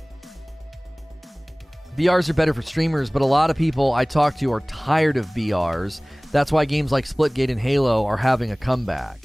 BRs are better for streamers, but a lot of people I talk to are tired of BRs that's why games like Splitgate and Halo are having a comeback.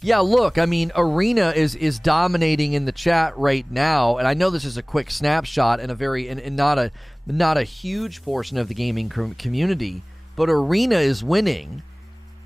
Yeah, look, I mean, Arena is is dominating in the chat right now, and I know this is a quick snapshot and a very and, and not a not a huge portion of the gaming community, but Arena is winning.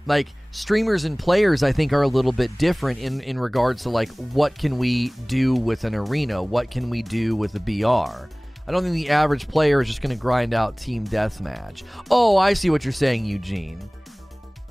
Like streamers and players, I think are a little bit different in in regards to like what can we do with an arena, what can we do with a BR. I don't think the average player is just going to grind out team deathmatch. Oh, I see what you're saying, Eugene.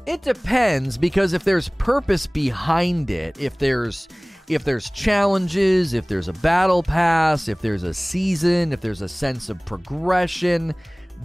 It depends because if there's purpose behind it, if there's if there's challenges, if there's a battle pass, if there's a season, if there's a sense of progression,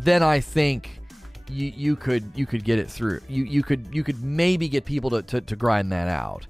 then I think you, you could you could get it through. You you could you could maybe get people to, to, to grind that out.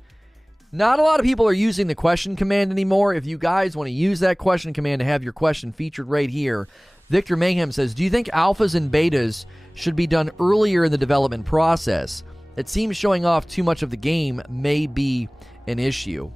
Not a lot of people are using the question command anymore. If you guys want to use that question command to have your question featured right here, Victor Mayhem says, Do you think alphas and betas should be done earlier in the development process? It seems showing off too much of the game may be an issue.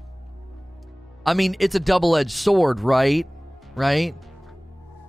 I mean, it's a double edged sword, right? Right?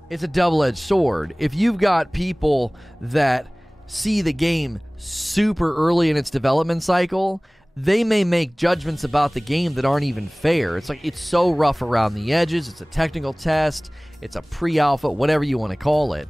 It's a double edged sword. If you've got people that see the game super early in its development cycle, they may make judgments about the game that aren't even fair. It's like it's so rough around the edges. It's a technical test. It's a pre-alpha, whatever you want to call it.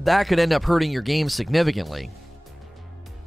That could end up hurting your game significantly.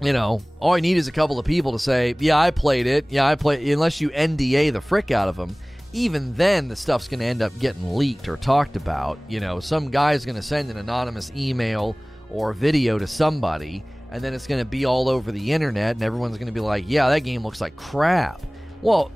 You know, all I need is a couple of people to say, "Yeah, I played it. Yeah, I played." Unless you NDA the frick out of them, even then the stuff's going to end up getting leaked or talked about. You know, some guy's going to send an anonymous email or video to somebody and then it's going to be all over the internet, and everyone's going to be like, "Yeah, that game looks like crap." Well,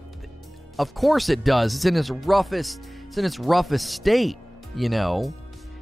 of course it does. It's in its roughest, it's in its roughest state, you know.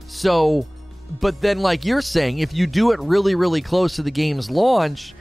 So, but then, like you're saying, if you do it really, really close to the game's launch,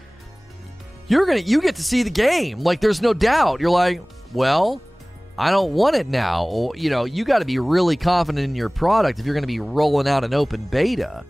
you're gonna you get to see the game. Like, there's no doubt. You're like, well. I don't want it now. You know, you got to be really confident in your product if you're going to be rolling out an open beta.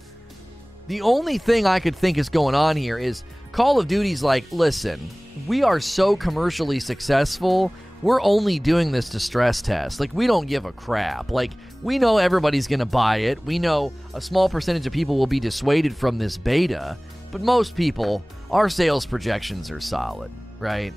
The only thing I could think is going on here is Call of Duty's like, listen, we are so commercially successful. We're only doing this to stress test. Like, we don't give a crap. Like, we know everybody's going to buy it. We know a small percentage of people will be dissuaded from this beta. But most people, our sales projections are solid, right?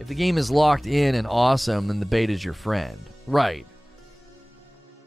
If the game is locked in and awesome, then the beta's your friend. Right.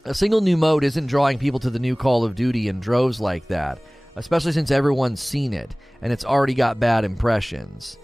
A single new mode isn't drawing people to the new Call of Duty in droves like that especially since everyone's seen it and it's already got bad impressions.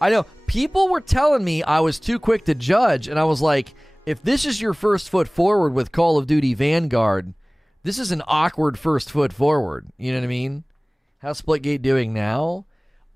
I know people were telling me I was too quick to judge, and I was like, if this is your first foot forward with Call of Duty Vanguard, this is an awkward first foot forward. You know what I mean? How's Splitgate doing now?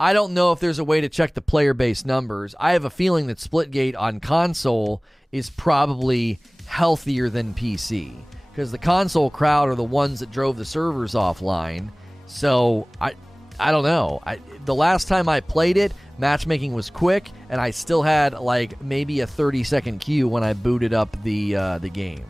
I don't know if there's a way to check the player base numbers. I have a feeling that Splitgate on console is probably healthier than PC because the console crowd are the ones that drove the servers offline so I I don't know. I the last time I played it, matchmaking was quick, and I still had like maybe a 30 second queue when I booted up the uh, the game.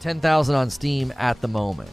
10,000 on Steam at the moment.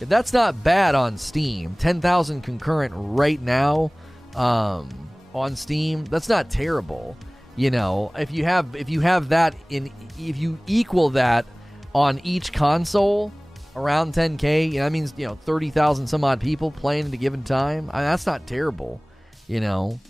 If that's not bad on Steam, 10,000 concurrent right now um, on Steam, that's not terrible. You know, if you have if you have that in if you equal that on each console, around 10k. You know, that means you know 30,000 some odd people playing at a given time. I mean, that's not terrible. You know,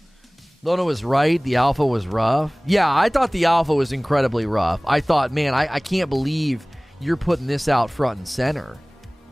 Lona was right. The alpha was rough. Yeah, I thought the alpha was incredibly rough. I thought, man, I, I can't believe you're putting this out front and center.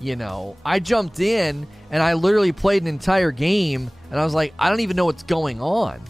You know, I jumped in and I literally played an entire game and I was like, I don't even know what's going on.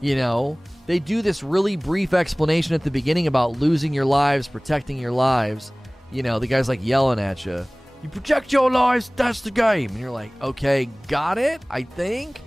You know, they do this really brief explanation at the beginning about losing your lives, protecting your lives you know, the guy's like yelling at you. You protect your lives, that's the game. And you're like, okay, got it, I think.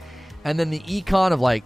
And then the econ of like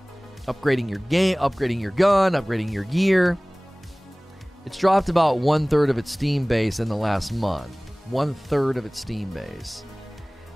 upgrading your game, upgrading your gun, upgrading your gear. It's dropped about one third of its Steam base in the last month. One third of its Steam base.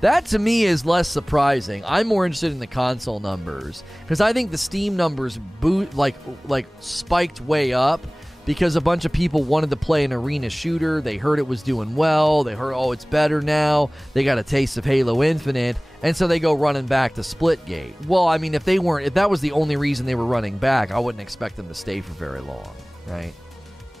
That to me is less surprising. I'm more interested in the console numbers because I think the Steam numbers boot like like spiked way up because a bunch of people wanted to play an arena shooter. They heard it was doing well. They heard, oh, it's better now. They got a taste of Halo Infinite. And so they go running back to Splitgate. Well, I mean, if they weren't, if that was the only reason they were running back, I wouldn't expect them to stay for very long, right?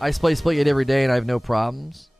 I play Splitgate every day and I have no problems.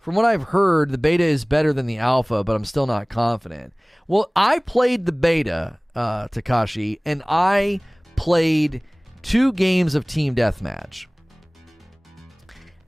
From what I've heard, the beta is better than the alpha, but I'm still not confident. Well, I played the beta, uh, Takashi, and I played two games of Team Deathmatch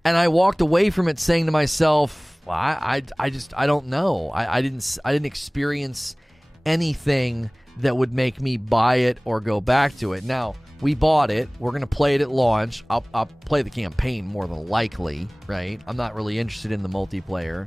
and I walked away from it saying to myself, well, I, I, I just I don't know. I, I didn't I didn't experience anything that would make me buy it or go back to it. Now we bought it. We're gonna play it at launch. I'll, I'll play the campaign more than likely, right? I'm not really interested in the multiplayer.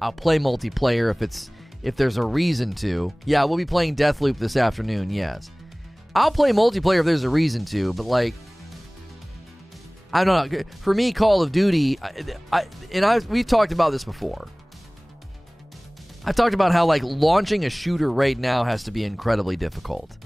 I'll play multiplayer if it's if there's a reason to. Yeah, we'll be playing Deathloop this afternoon. Yes, I'll play multiplayer if there's a reason to. But like, I don't know. For me, Call of Duty, I, I, and I we've talked about this before. I've talked about how like launching a shooter right now has to be incredibly difficult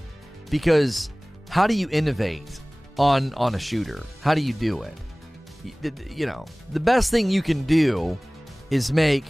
because how do you innovate on on a shooter? How do you do it? You know, the best thing you can do is make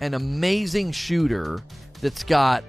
an amazing shooter that's got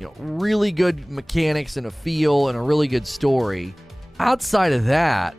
you know really good mechanics and a feel and a really good story. Outside of that,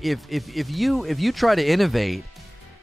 if if if you if you try to innovate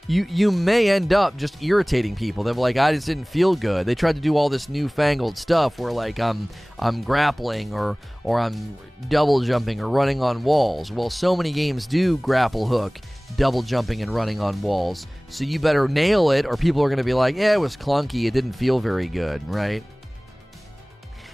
you you may end up just irritating people. They're like, I just didn't feel good. They tried to do all this newfangled stuff where like I'm I'm grappling or or I'm double jumping or running on walls. Well, so many games do grapple hook, double jumping and running on walls. So you better nail it, or people are going to be like, yeah, it was clunky. It didn't feel very good, right?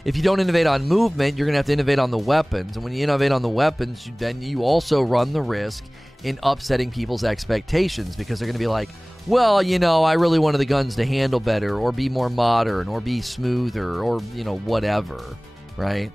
If you don't innovate on movement, you're going to have to innovate on the weapons. And when you innovate on the weapons, then you also run the risk in upsetting people's expectations because they're going to be like, well, you know, I really wanted the guns to handle better or be more modern or be smoother or, you know, whatever, right?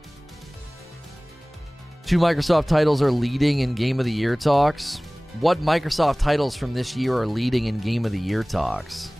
Two Microsoft titles are leading in Game of the Year talks. What Microsoft titles from this year are leading in Game of the Year talks?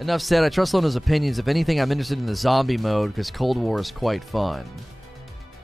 Enough said. I trust Lona's opinions. If anything, I'm interested in the zombie mode because Cold War is quite fun.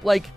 Like,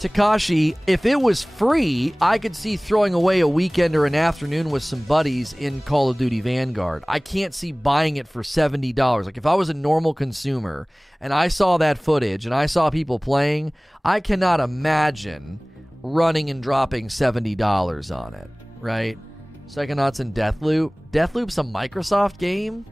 Takashi, if it was free, I could see throwing away a weekend or an afternoon with some buddies in Call of Duty Vanguard. I can't see buying it for $70. Like, if I was a normal consumer and I saw that footage and I saw people playing, I cannot imagine running and dropping $70 on it, right? Psychonauts and Deathloop. Deathloop's a Microsoft game?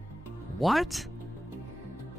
What?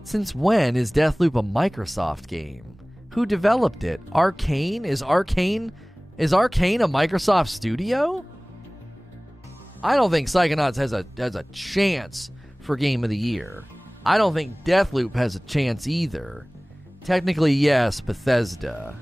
Since when is Deathloop a Microsoft game? Who developed it? Arkane? Is Arkane is Arkane a Microsoft studio? I don't think Psychonauts has a has a chance for game of the year. I don't think Deathloop has a chance either. Technically, yes, Bethesda.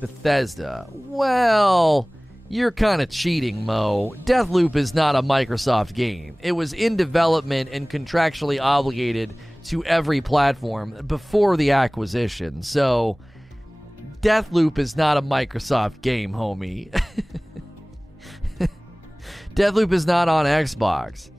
Bethesda. Well, you're kind of cheating, Mo. Deathloop is not a Microsoft game. It was in development and contractually obligated to every platform before the acquisition. So Deathloop is not a Microsoft game, homie. Deathloop is not on Xbox.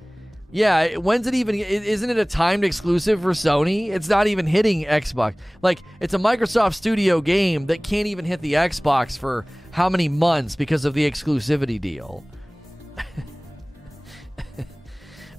Yeah, when's it even? Isn't it a timed exclusive for Sony? It's not even hitting Xbox. Like, it's a Microsoft Studio game that can't even hit the Xbox for how many months because of the exclusivity deal.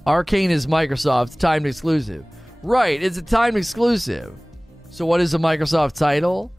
Arkane is Microsoft's timed exclusive. Right, it's a timed exclusive. So what is a Microsoft title?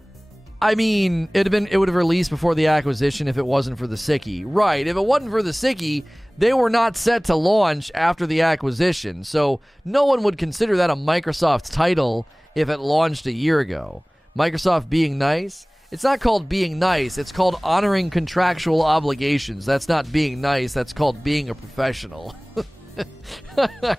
I mean, it'd have been it would have released before the acquisition if it wasn't for the Sickie. Right, if it wasn't for the Sickie, they were not set to launch after the acquisition. So no one would consider that a Microsoft title if it launched a year ago. Microsoft being nice, it's not called being nice, it's called honoring contractual obligations. That's not being nice, that's called being a professional. well,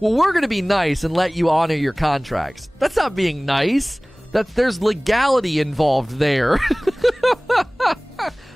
we're going to be nice and let you honor your contracts. That's not being nice. That there's legality involved there.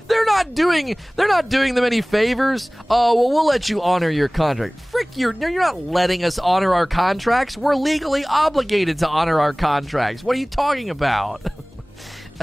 they're not doing they're not doing them any favors. Oh well, we'll let you honor your contract. Frick, you're you're not letting us honor our contracts. We're legally obligated to honor our contracts. What are you talking about?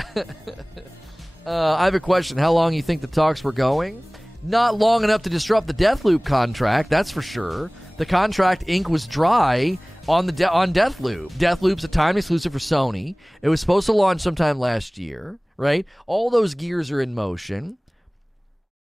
uh, I have a question. How long you think the talks were going? Not long enough to disrupt the Deathloop contract, that's for sure. The contract ink was dry on the de- on Deathloop. Deathloop's a time exclusive for Sony. It was supposed to launch sometime last year, right? All those gears are in motion.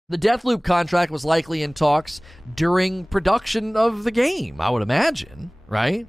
The Deathloop contract was likely in talks during production of the game, I would imagine, right?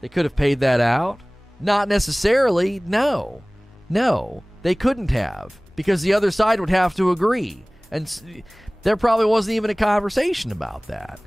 They could have paid that out. Not necessarily, no. No, they couldn't have because the other side would have to agree. And there probably wasn't even a conversation about that.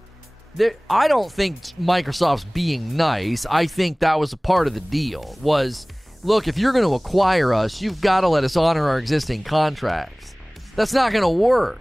I don't think Microsoft's being nice. I think that was a part of the deal. Was look, if you're going to acquire us, you've got to let us honor our existing contracts. That's not going to work.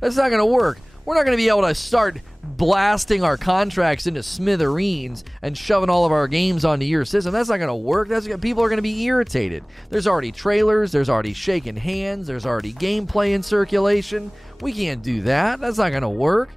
That's not going to work. We're not going to be able to start blasting our contracts into smithereens and shoving all of our games onto your system. That's not going to work. That's people are going to be irritated. There's already trailers, there's already shaking hands, there's already gameplay in circulation. We can't do that. That's not going to work.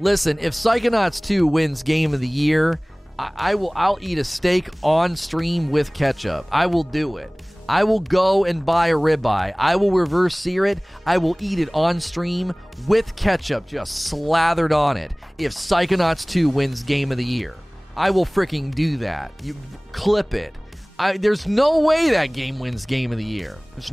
Listen, if Psychonauts 2 wins Game of the Year, I, I will. I'll eat a steak on stream with ketchup. I will do it. I will go and buy a ribeye. I will reverse sear it. I will eat it on stream with ketchup just slathered on it. If Psychonauts 2 wins Game of the Year, I will freaking do that. You clip it. I, there's no way that game wins Game of the Year. There's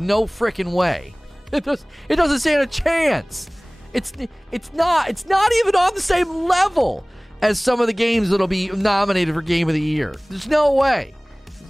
no freaking way. It, does, it doesn't stand a chance. It's it's not it's not even on the same level as some of the games that'll be nominated for Game of the Year. There's no way.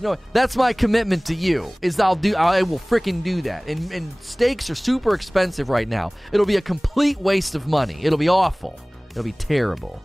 No that's my commitment to you. Is I'll do I will freaking do that. And and steaks are super expensive right now. It'll be a complete waste of money. It'll be awful. It'll be terrible.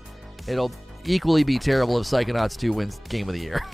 It'll equally be terrible if Psychonauts 2 wins Game of the Year.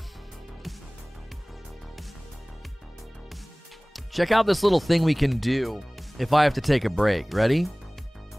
Check out this little thing we can do if I have to take a break. Ready?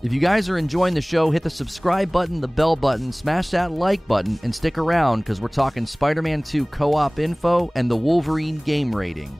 If you guys are enjoying the show, hit the subscribe button, the bell button, smash that like button, and stick around because we're talking Spider Man 2 co op info and the Wolverine game rating.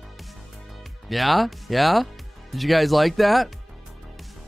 Yeah? Yeah? Did you guys like that?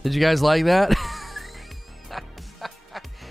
Did you guys like that?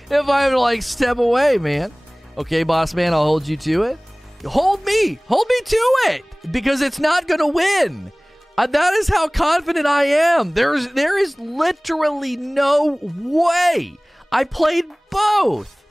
if I to like step away, man. Okay, boss man, I'll hold you to it. Hold me, hold me to it because it's not going to win. Uh, that is how confident I am. There's there is literally no way. I played both.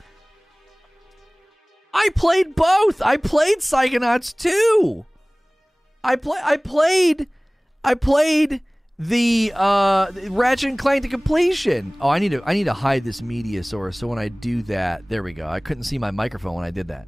I played both. I played Psychonauts 2. I play I played I played the uh Ratchet and Clank to completion. Oh, I need to I need to hide this media source so when I do that, there we go. I couldn't see my microphone when I did that.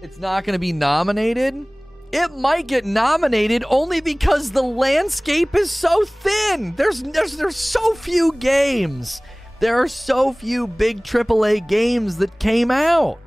It's not going to be nominated. It might get nominated only because the landscape is so thin. There's there's there's so few games. There are so few big AAA games that came out.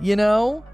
You know?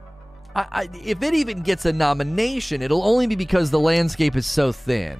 I, I, if it even gets a nomination, it'll only be because the landscape is so thin.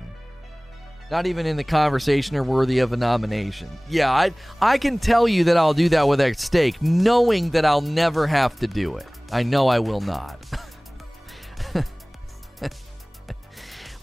Not even in the conversation or worthy of a nomination. Yeah, I I can tell you that I'll do that with at stake, knowing that I'll never have to do it. I know I will not.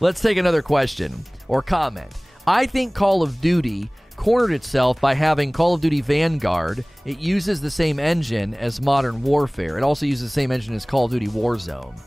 Let's take another question or comment. I think Call of Duty cornered itself by having Call of Duty Vanguard. It uses the same engine as Modern Warfare. It also uses the same engine as Call of Duty Warzone.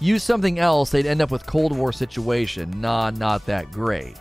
Use something else, they'd end up with Cold War situation. Nah, not that great.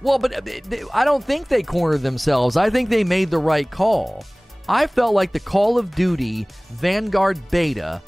Well, but uh, I don't think they cornered themselves. I think they made the right call. I felt like the Call of Duty Vanguard beta,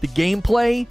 the gameplay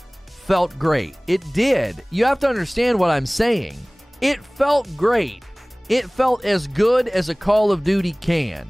felt great. It did. You have to understand what I'm saying. It felt great. It felt as good as a Call of Duty can.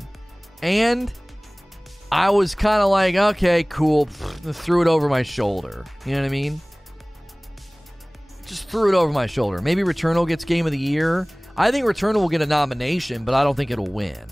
And I was kind of like, okay, cool. threw it over my shoulder. You know what I mean? Just threw it over my shoulder. Maybe Returnal gets Game of the Year. I think Returnal will get a nomination, but I don't think it'll win.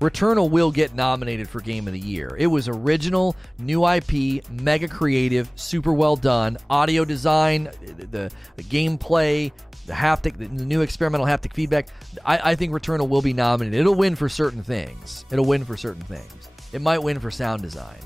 Returnal will get nominated for Game of the Year. It was original, new IP, mega creative, super well done. Audio design, the, the gameplay, the haptic, the, new experimental haptic feedback. I, I think Returnal will be nominated. It'll win for certain things. It'll win for certain things. It might win for sound design.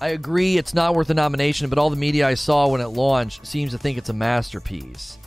I agree it's not worth a nomination, but all the media I saw when it launched seems to think it's a masterpiece.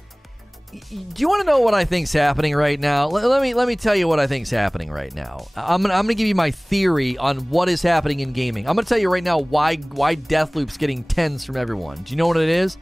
Do you want to know what I think's happening right now? Let, let me let me tell you what I think's happening right now. I'm gonna I'm gonna give you my theory on what is happening in gaming. I'm gonna tell you right now why why Deathloop's getting tens from everyone. Do you know what it is?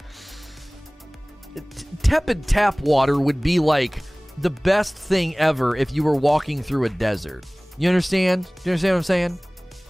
tepid tap water would be like the best thing ever if you were walking through a desert. You understand? Do you understand what I'm saying?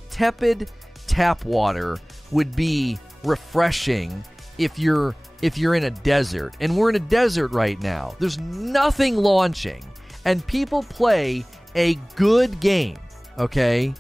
Tepid tap water would be refreshing if you're if you're in a desert. And we're in a desert right now. There's nothing launching and people play a good game, okay?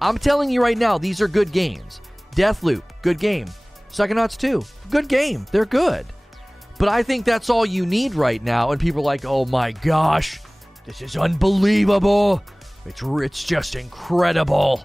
I'm telling you right now, these are good games. Deathloop, good game. Psychonauts 2, good game. They're good. But I think that's all you need right now. And people are like, oh my gosh, this is unbelievable. It's, it's just incredible.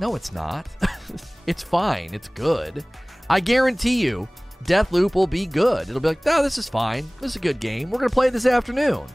No, it's not. it's fine. It's good. I guarantee you, Deathloop will be good. It'll be like, oh, this is fine. This is a good game. We're going to play this afternoon.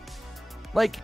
Like,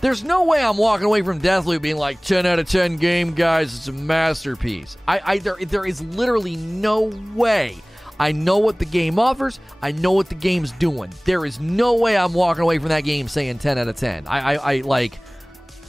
there's no way I'm walking away from Deathloop being like 10 out of 10 game, guys. It's a masterpiece. I, I there, there is literally no way I know what the game offers. I know what the game's doing. There is no way I'm walking away from that game saying 10 out of 10. I, I, I like.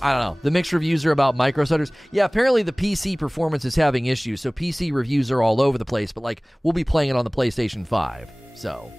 I don't know. The mixed reviews are about micro stutters. Yeah, apparently the PC performance is having issues, so PC reviews are all over the place, but like we'll be playing it on the PlayStation 5. So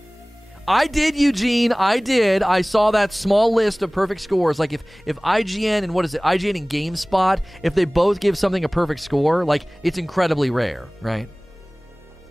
I did, Eugene. I did. I saw that small list of perfect scores. Like if if IGN and what is it, IGN and GameSpot, if they both give something a perfect score, like it's incredibly rare, right?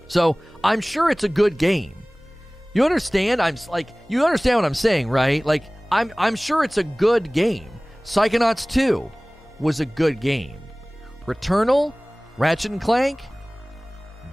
So I'm sure it's a good game. You understand? I'm like you understand what I'm saying, right? Like I'm I'm sure it's a good game. Psychonauts 2 was a good game. Returnal, Ratchet and Clank,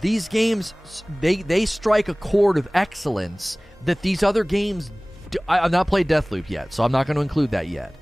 these games they they strike a chord of excellence that these other games do, I, have not played Deathloop yet, so I'm not going to include that yet.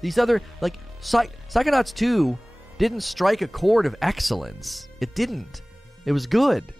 These other like Psych, Psychonauts 2 didn't strike a chord of excellence. It didn't. It was good.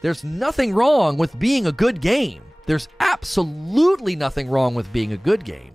There's nothing wrong with being a good game. There's absolutely nothing wrong with being a good game.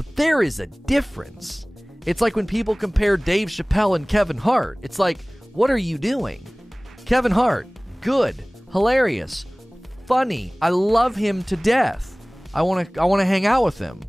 But there is a difference. It's like when people compare Dave Chappelle and Kevin Hart. It's like, what are you doing? Kevin Hart, good, hilarious, funny. I love him to death. I want to I want to hang out with him.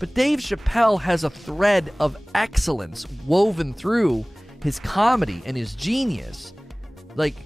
But Dave Chappelle has a thread of excellence woven through his comedy and his genius. Like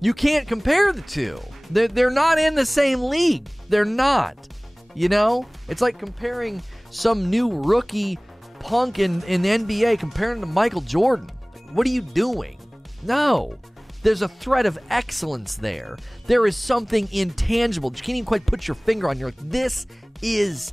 you can't compare the two. They're, they're not in the same league. They're not. You know? It's like comparing some new rookie punk in, in the NBA, comparing to Michael Jordan. What are you doing? No. There's a thread of excellence there. There is something intangible. that You can't even quite put your finger on. You're like, this is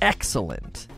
excellent.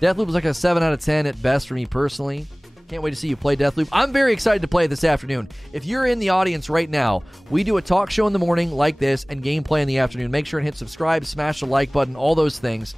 Deathloop was like a 7 out of 10 at best for me personally. Can't wait to see you play Deathloop. I'm very excited to play this afternoon. If you're in the audience right now, we do a talk show in the morning like this and gameplay in the afternoon. Make sure and hit subscribe, smash the like button, all those things.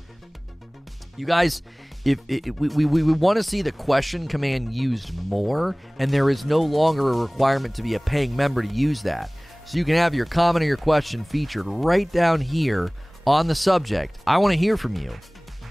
You guys, if, if we, we, we want to see the question command used more, and there is no longer a requirement to be a paying member to use that. So you can have your comment or your question featured right down here on the subject. I want to hear from you.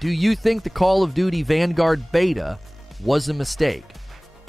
Do you think the Call of Duty Vanguard beta was a mistake?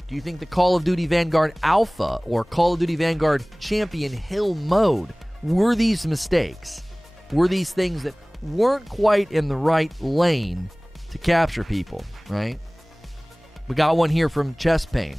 Do you think the Call of Duty Vanguard Alpha or Call of Duty Vanguard Champion Hill mode were these mistakes? Were these things that weren't quite in the right lane to capture people, right? We got one here from Chest Pain.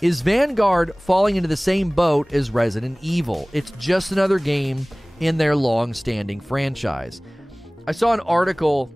Is Vanguard falling into the same boat as Resident Evil? It's just another game in their long standing franchise. I saw an article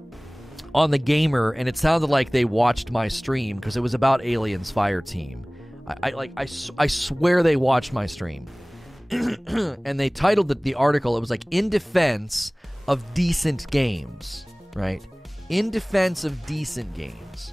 on the gamer and it sounded like they watched my stream because it was about Aliens Fire Team. I, I like I, I swear they watched my stream. and they titled the, the article it was like in defense of decent games, right? In defense of decent games.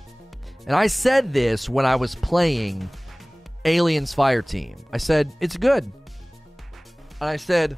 And I said this when I was playing Aliens Fire Team. I said, it's good. And I said,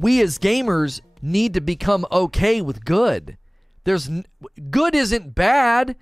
we as gamers need to become okay with good. There's n- good isn't bad.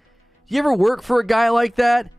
You ever work for a guy like that?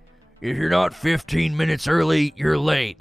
If you're not 15 minutes early, you're late.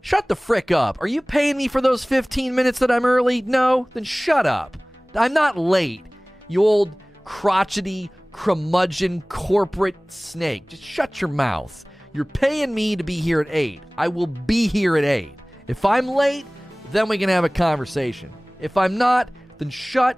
Shut the frick up. Are you paying me for those 15 minutes that I'm early? No? Then shut up. I'm not late. You old crotchety, curmudgeon, corporate snake. Just shut your mouth. You're paying me to be here at 8. I will be here at 8. If I'm late, then we can have a conversation. If I'm not, then shut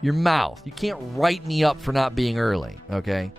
your mouth. You can't write me up for not being early, okay?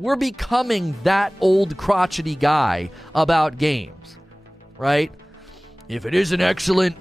We're becoming that old crotchety guy about games, right? If it isn't excellent,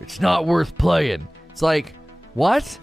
it's not worth playing. It's like, what?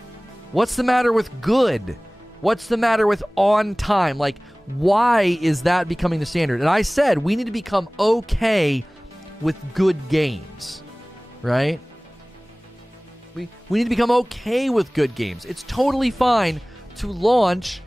What's the matter with good? What's the matter with on time? Like, why is that becoming the standard? And I said we need to become okay with good games, right? We, we need to become okay with good games. It's totally fine to launch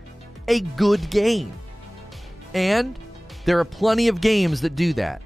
a good game. And there are plenty of games that do that.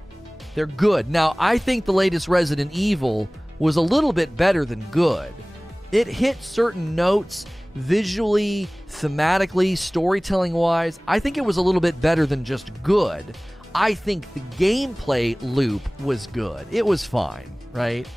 They're good. Now, I think the latest Resident Evil was a little bit better than good. It hit certain notes visually, thematically, storytelling wise, I think it was a little bit better than just good. I think the gameplay loop was good. It was fine, right?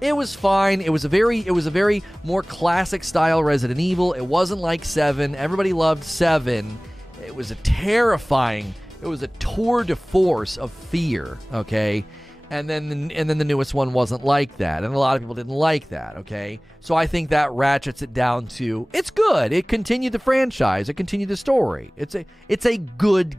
It was fine. It was a very it was a very more classic style Resident Evil. It wasn't like 7. Everybody loved 7. It was a terrifying it was a tour de force of fear, okay? And then the, and then the newest one wasn't like that, and a lot of people didn't like that. Okay, so I think that ratchets it down to it's good. It continued the franchise. It continued the story. It's a it's a good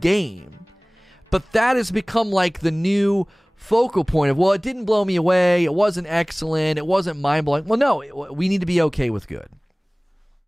game, but that has become like the new focal point of well, it didn't blow me away. It wasn't excellent. It wasn't mind blowing. Well, no, we need to be okay with good.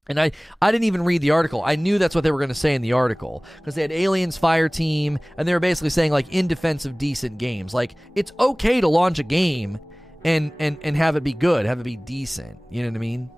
And I, I didn't even read the article. I knew that's what they were going to say in the article because they had Aliens Fire Team, and they were basically saying like in defense of decent games, like it's okay to launch a game and and and have it be good, have it be decent. You know what I mean?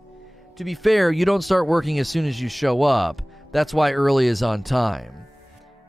To be fair, you don't start working as soon as you show up. That's why early is on time.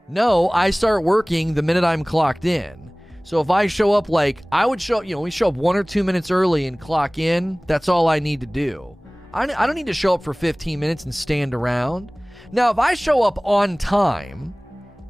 No, I start working the minute I'm clocked in. So if I show up like I would show, you know, we show up one or two minutes early and clock in. That's all I need to do. I, don't need to show up for 15 minutes and stand around. Now, if I show up on time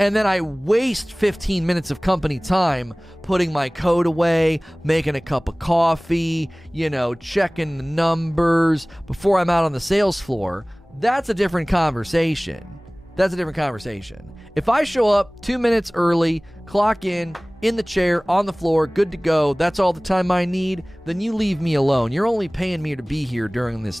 and then I waste 15 minutes of company time putting my coat away, making a cup of coffee, you know, checking the numbers before I'm out on the sales floor, that's a different conversation. That's a different conversation. If I show up two minutes early, clock in, in the chair, on the floor, good to go, that's all the time I need, then you leave me alone. You're only paying me to be here during this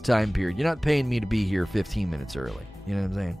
time period. You're not paying me to be here 15 minutes early. You know what I'm saying?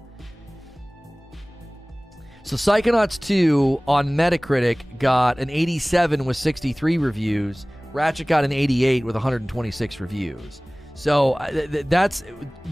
So Psychonauts 2 on Metacritic got an 87 with 63 reviews. Ratchet got an 88 with 126 reviews. So uh, that's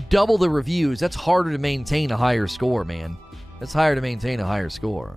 double the reviews. That's harder to maintain a higher score, man. That's higher to maintain a higher score.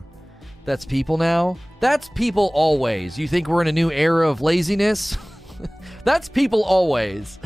That's people now. That's people always. You think we're in a new era of laziness? that's people always.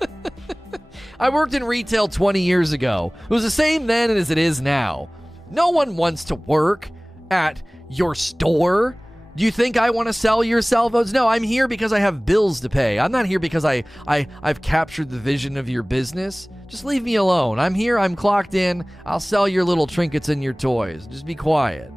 I worked in retail 20 years ago. It was the same then as it is now. No one wants to work at your store. Do you think I want to sell your cell phones? No, I'm here because I have bills to pay. I'm not here because I, I I've captured the vision of your business. Just leave me alone. I'm here, I'm clocked in. I'll sell your little trinkets and your toys. Just be quiet.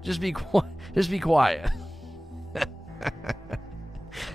just be quiet. Just be quiet.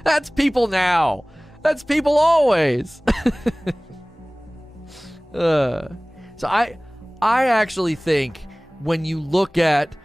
That's people now. That's people always. uh, so I I actually think when you look at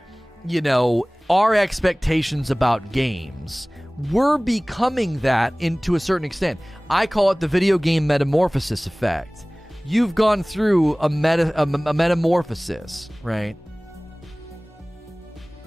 you know, our expectations about games. We're becoming that into a certain extent. I call it the video game metamorphosis effect. You've gone through a meta a, a metamorphosis, right?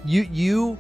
You you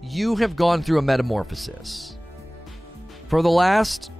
you have gone through a metamorphosis. For the last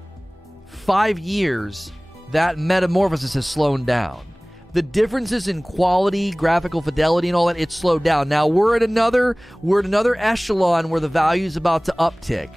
5 years, that metamorphosis has slowed down the differences in quality, graphical fidelity, and all that, it's slowed down. Now we're at another we're at another echelon where the value is about to uptick.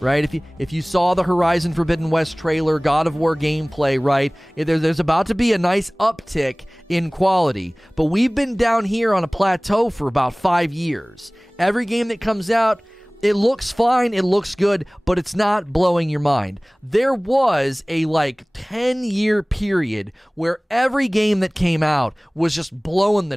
Right? If you if you saw the Horizon Forbidden West trailer, God of War gameplay, right? There, there's about to be a nice uptick in quality. But we've been down here on a plateau for about five years. Every game that comes out, it looks fine, it looks good, but it's not blowing your mind. There was a like 10 year period where every game that came out was just blowing the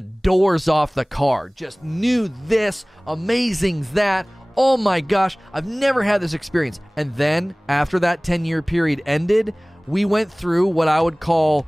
doors off the car. Just new this, amazing that. Oh my gosh, I've never had this experience. And then after that 10 year period ended, we went through what I would call,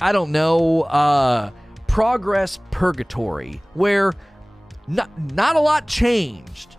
I don't know, uh, progress purgatory, where not, not a lot changed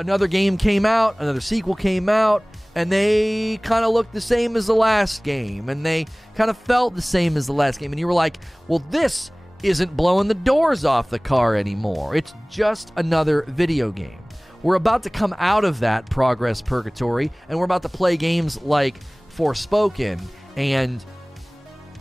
another game came out, another sequel came out, and they kind of looked the same as the last game, and they kind of felt the same as the last game. And you were like, well, this isn't blowing the doors off the car anymore. It's just another video game. We're about to come out of that progress purgatory, and we're about to play games like Forspoken and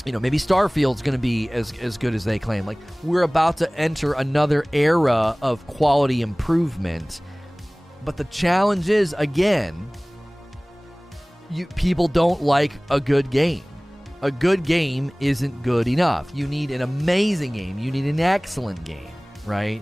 you know, maybe Starfield's going to be as as good as they claim. Like we're about to enter another era of quality improvement but the challenge is again, you people don't like a good game. A good game isn't good enough. You need an amazing game. You need an excellent game, right?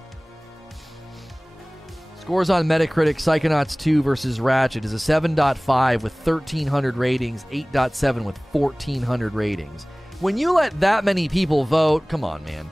Scores on Metacritic Psychonauts 2 versus Ratchet is a 7.5 with 1,300 ratings, 8.7 with 1,400 ratings. When you let that many people vote, come on, man.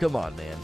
Come on, man.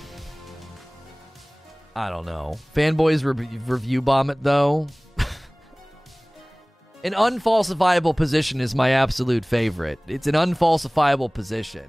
I don't know. Fanboys re- review bomb it though. an unfalsifiable position is my absolute favorite. It's an unfalsifiable position.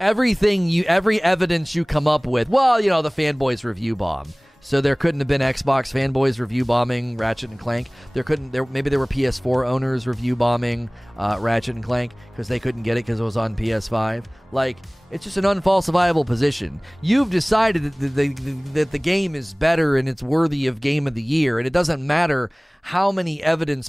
Everything you, every evidence you come up with, well, you know, the fanboys review bomb. So there couldn't have been Xbox fanboys review bombing Ratchet and Clank. There couldn't. There maybe there were PS4 owners review bombing uh, Ratchet and Clank because they couldn't get it because it was on PS5. Like it's just an unfalsifiable position. You've decided that the, the, that the game is better and it's worthy of Game of the Year, and it doesn't matter how many evidence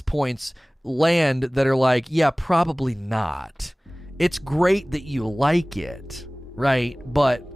points land that are like, yeah, probably not. It's great that you like it, right? But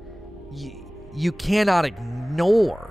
y- you cannot ignore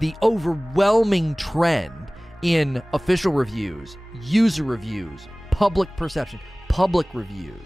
the overwhelming trend in official reviews, user reviews, public perception, public reviews,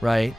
right?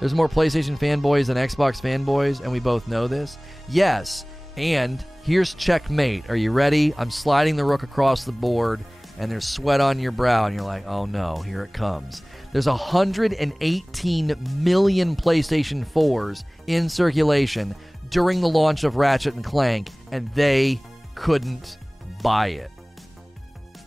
There's more PlayStation fanboys than Xbox fanboys, and we both know this. Yes, and here's checkmate. Are you ready? I'm sliding the rook across the board, and there's sweat on your brow, and you're like, oh no, here it comes. There's 118 million PlayStation 4s in circulation during the launch of Ratchet and Clank, and they couldn't buy it.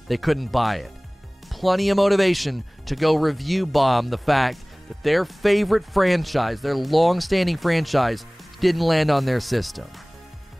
They couldn't buy it. Plenty of motivation to go review bomb the fact that their favorite franchise, their long standing franchise, didn't land on their system.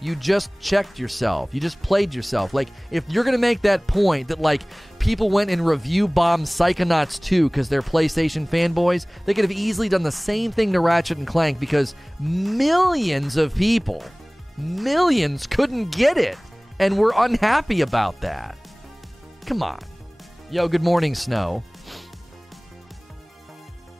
You just checked yourself. You just played yourself. Like, if you're going to make that point that, like, people went and review bombed Psychonauts 2 because they're PlayStation fanboys, they could have easily done the same thing to Ratchet and Clank because millions of people, millions couldn't get it and were unhappy about that. Come on. Yo, good morning, Snow.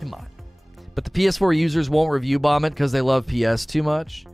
Come on. But the PS4 users won't review bomb it because they love PS too much.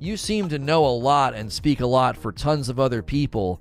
You seem to know a lot and speak a lot for tons of other people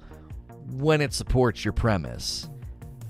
when it supports your premise.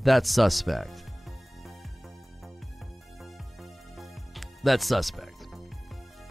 That's suspect. That's suspect.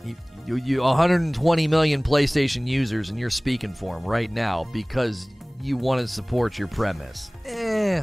You, you, you 120 million PlayStation users and you're speaking for them right now because you want to support your premise. Eh,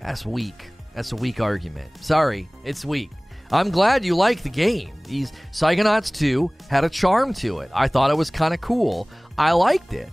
that's weak. That's a weak argument. Sorry, it's weak. I'm glad you like the game. These Psychonauts 2 had a charm to it. I thought it was kind of cool. I liked it.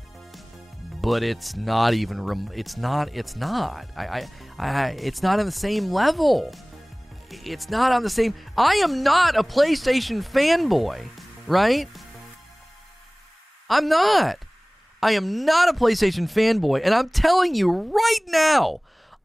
But it's not even rem- it's not it's not. I, I I it's not on the same level. It's not on the same I am not a PlayStation fanboy, right? I'm not. I am not a PlayStation fanboy, and I'm telling you right now,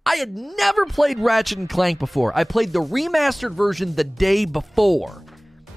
I had never played Ratchet and Clank before. I played the remastered version the day before,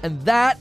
and that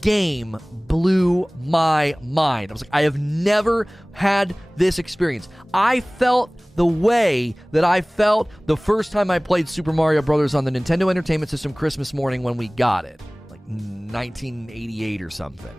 game blew my mind. I was like, I have never had this experience. I felt the way that I felt the first time I played Super Mario Brothers on the Nintendo Entertainment System Christmas morning when we got it, like 1988 or something.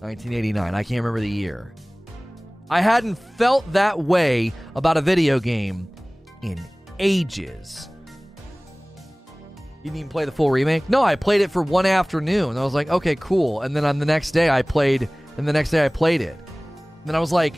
1989. I can't remember the year. I hadn't felt that way about a video game in ages. You didn't even play the full remake? No, I played it for one afternoon. I was like, okay, cool. And then on the next day, I played, and the next day I played it. And then I was like,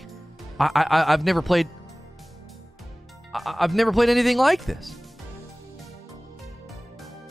I, I, I've never played, I, I've never played anything like this.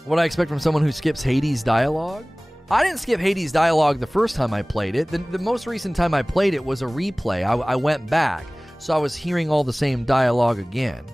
What I expect from someone who skips Hades dialogue? I didn't skip Hades dialogue the first time I played it. The, the most recent time I played it was a replay. I, I went back, so I was hearing all the same dialogue again.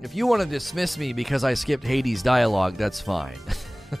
If you want to dismiss me because I skipped Hades dialogue, that's fine.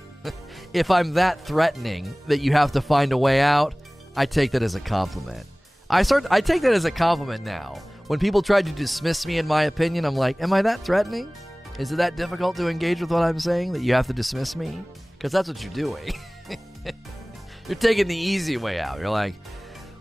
if I'm that threatening that you have to find a way out, I take that as a compliment. I start I take that as a compliment now. When people try to dismiss me in my opinion, I'm like, "Am I that threatening? Is it that difficult to engage with what I'm saying that you have to dismiss me?" Because that's what you're doing. you're taking the easy way out. You're like,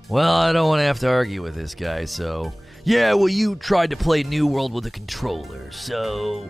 "Well, I don't want to have to argue with this guy, so yeah, well, you tried to play New World with a controller, so.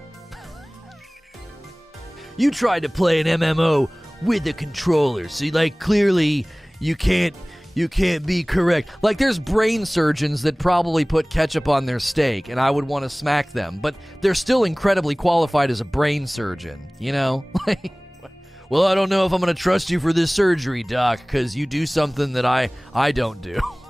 you tried to play an MMO with a controller, so, like, clearly you can't. You can't be correct. Like, there's brain surgeons that probably put ketchup on their steak, and I would want to smack them, but they're still incredibly qualified as a brain surgeon, you know? well, I don't know if I'm going to trust you for this surgery, doc, because you do something that I, I don't do.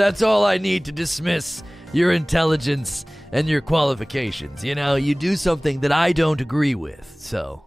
That's all I need to dismiss your intelligence and your qualifications. You know, you do something that I don't agree with. So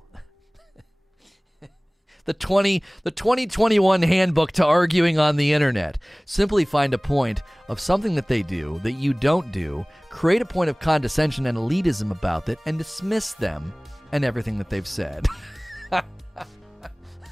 the 20 the 2021 handbook to arguing on the internet. Simply find a point of something that they do that you don't do, create a point of condescension and elitism about it and dismiss them and everything that they've said.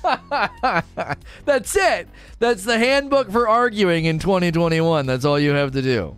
That's it. That's the handbook for arguing in 2021. That's all you have to do.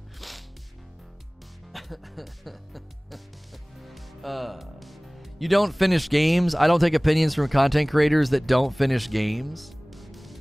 uh, you don't finish games. I don't take opinions from content creators that don't finish games.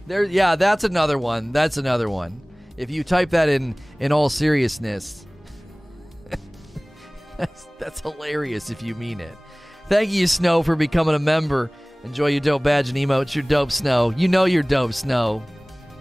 There, yeah, that's another one. That's another one. If you type that in in all seriousness, that's, that's hilarious if you mean it. Thank you, Snow, for becoming a member. Enjoy your dope badge and emotes. You're dope, Snow. You know you're dope, Snow.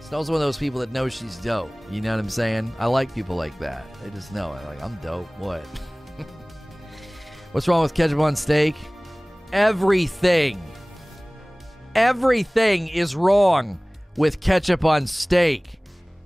Snow's one of those people that knows she's dope. You know what I'm saying? I like people like that. They just know. Like I'm dope. What? What's wrong with ketchup on steak? Everything. Everything is wrong with ketchup on steak.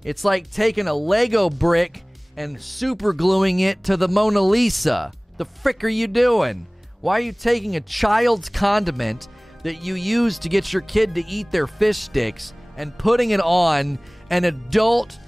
It's like taking a Lego brick and super gluing it to the Mona Lisa. The frick are you doing? Why are you taking a child's condiment that you use to get your kid to eat their fish sticks and putting it on an adult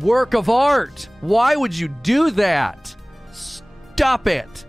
work of art? Why would you do that? Stop it.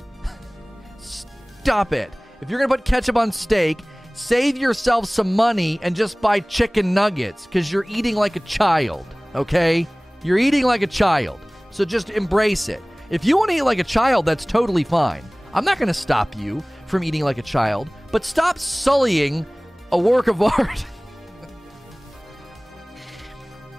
Stop it. If you're going to put ketchup on steak, save yourself some money and just buy chicken nuggets because you're eating like a child, okay? You're eating like a child. So just embrace it. If you want to eat like a child, that's totally fine. I'm not going to stop you from eating like a child, but stop sullying a work of art.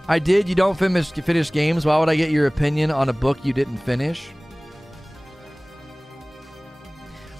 I did. You don't finish finish games. Why would I get your opinion on a book you didn't finish?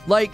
Like,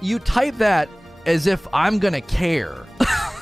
you type that as if I'm gonna care.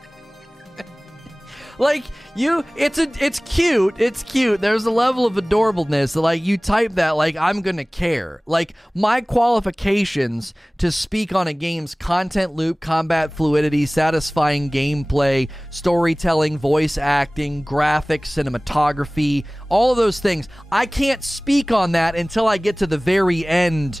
like you it's a it's cute it's cute. There's a level of adorableness that like you type that like i'm gonna care. Like my qualifications to speak on a game's content loop combat fluidity satisfying gameplay storytelling voice acting graphics cinematography all of those things i can't speak on that until i get to the very end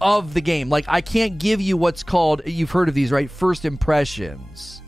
of the game. Like i can't give you what's called you've heard of these right? First impressions.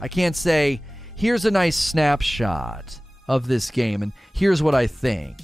I can't say here's a nice snapshot of this game and here's what I think.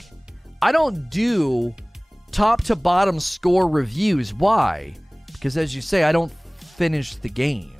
I don't do top to bottom score reviews. Why? Because as you say, I don't finish the game.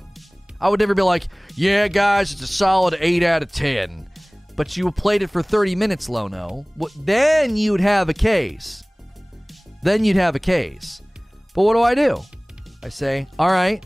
I would never be like, yeah, guys, it's a solid 8 out of 10. But you played it for 30 minutes, Lono. Then you'd have a case. Then you'd have a case. But what do I do? I say, all right,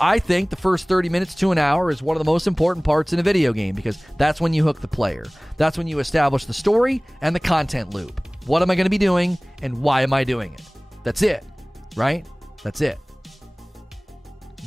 I think the first 30 minutes to an hour is one of the most important parts in a video game because that's when you hook the player. That's when you establish the story and the content loop. What am I going to be doing and why am I doing it? That's it. Right? That's it.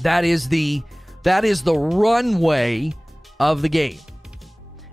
That is the that is the runway of the game.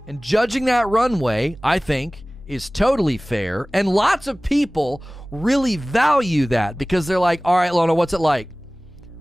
And judging that runway, I think, is totally fair. And lots of people really value that because they're like, all right, Lono, what's it like?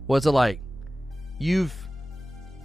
What's it like? You've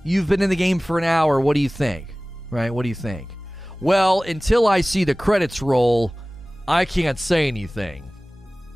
you've been in the game for an hour. What do you think? Right? What do you think? Well, until I see the credits roll, I can't say anything.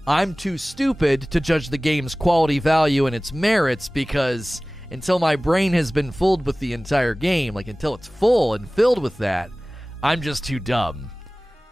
I'm too stupid to judge the game's quality value and its merits because until my brain has been filled with the entire game, like until it's full and filled with that, I'm just too dumb.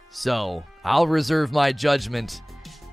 So, I'll reserve my judgment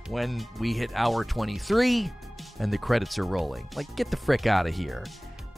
when we hit hour 23 and the credits are rolling. Like, get the frick out of here.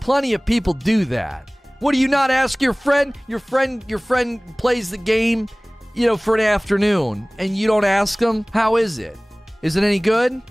Plenty of people do that. What do you not ask your friend? Your friend, your friend plays the game, you know, for an afternoon, and you don't ask them, "How is it? Is it any good?"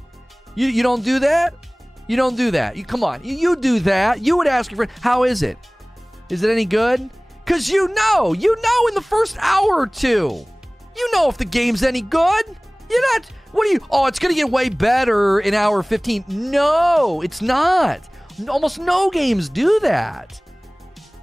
You you don't do that. You don't do that. You come on. You, you do that. You would ask your friend, "How is it? Is it any good?" Because you know, you know, in the first hour or two, you know if the game's any good. You're not what are you? Oh, it's going to get way better in hour 15. No, it's not. Almost no games do that.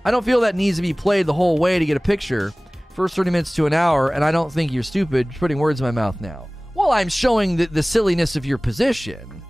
I don't feel that needs to be played the whole way to get a picture. First 30 minutes to an hour, and I don't think you're stupid putting words in my mouth now. Well, I'm showing the, the silliness of your position.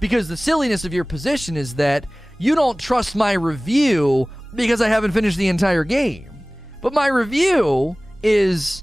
Because the silliness of your position is that you don't trust my review because I haven't finished the entire game. But my review is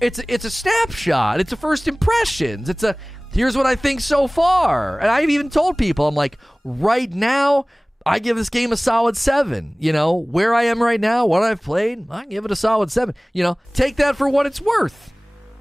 it's it's a snapshot. It's a first impressions. It's a here's what I think so far. And I've even told people I'm like right now I give this game a solid seven. You know where I am right now, what I've played, I give it a solid seven. You know, take that for what it's worth.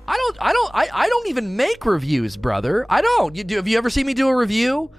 I don't, I don't, I, I don't even make reviews, brother. I don't. You do? Have you ever seen me do a review?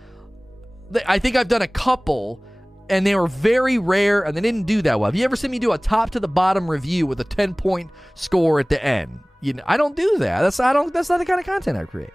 I think I've done a couple, and they were very rare, and they didn't do that well. Have you ever seen me do a top to the bottom review with a ten point score at the end? You know, I don't do that. That's I don't. That's not the kind of content I create.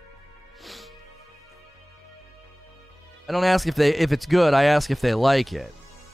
I don't ask if they if it's good. I ask if they like it.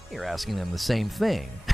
You're asking them the same thing.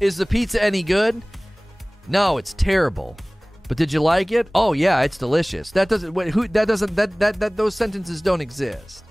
Is the pizza any good? No, it's terrible. But did you like it? Oh yeah, it's delicious. That doesn't wait, who that doesn't that, that that those sentences don't exist.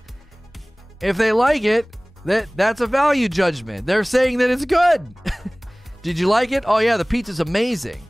If they like it, that that's a value judgment. They're saying that it's good. did you like it? Oh yeah, the pizza's amazing.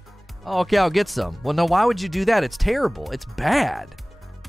Oh, okay, I'll get some. Well, no, why would you do that? It's terrible. It's bad.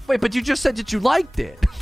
Wait, but you just said that you liked it.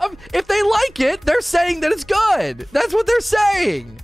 Um, if they like it, they're saying that it's good. That's what they're saying.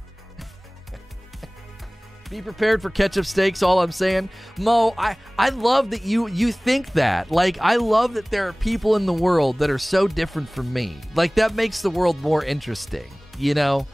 Be prepared for ketchup steaks. All I'm saying, Mo. I I love that you you think that. Like I love that there are people in the world that are so different from me. Like that makes the world more interesting. You know,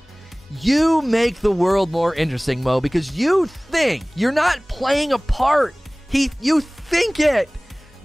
you make the world more interesting, Mo, because you think you're not playing a part. He, you think it.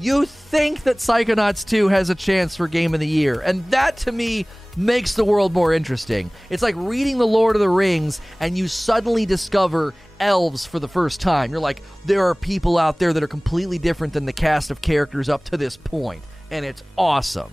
You think that Psychonauts 2 has a chance for Game of the Year. And that to me makes the world more interesting. It's like reading The Lord of the Rings and you suddenly discover elves for the first time. You're like, there are people out there that are completely different than the cast of characters up to this point, and it's awesome.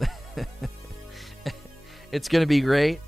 it's going to be great.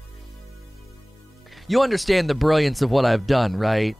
You understand the brilliance of what I've done, right?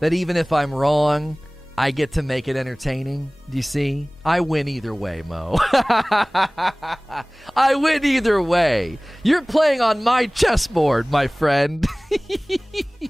That even if I'm wrong, I get to make it entertaining. Do you see? I win either way, Mo. I win either way. You're playing on my chessboard, my friend.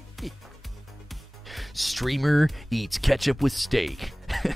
Streamer eats ketchup with steak.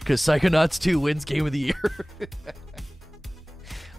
Because Psychonauts 2 wins Game of the Year.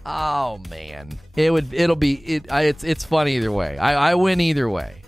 oh man, it would. It'll be. It. I, it's. It's fun either way. I, I win either way.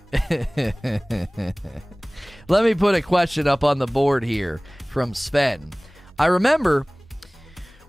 Let me put a question up on the board here from Sven. I remember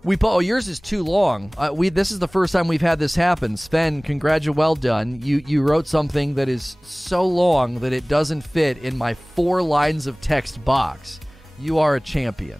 we. Oh, yours is too long. Uh, we. This is the first time we've had this happen. Sven, congratulations, well done. You you wrote something that is so long that it doesn't fit in my four lines of text box. You are a champion.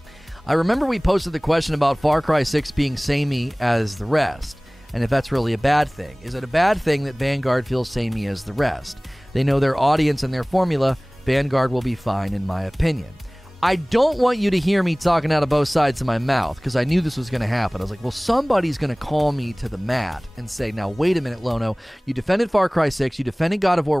I remember we posted the question about Far Cry 6 being samey as the rest, and if that's really a bad thing. Is it a bad thing that Vanguard feels samey as the rest? They know their audience and their formula. Vanguard will be fine, in my opinion. I don't want you to hear me talking out of both sides of my mouth because I knew this was going to happen. I was like, well, somebody's going to call me to the mat and say, now, wait a minute, Lono. You defended Far Cry 6, you defended God of War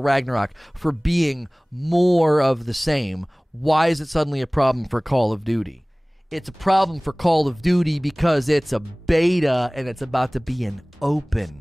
Ragnarok for being more of the same. Why is it suddenly a problem for Call of Duty? It's a problem for Call of Duty because it's a beta and it's about to be an open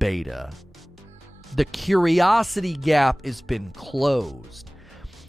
beta the curiosity gap has been closed.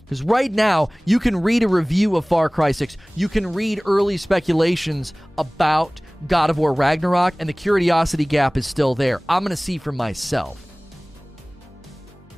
Because right now, you can read a review of Far Cry 6. You can read early speculations about God of War Ragnarok, and the curiosity gap is still there. I'm going to see for myself.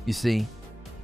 You see?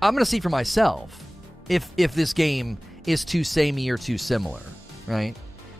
I'm going to see for myself if if this game is too samey or too similar, right?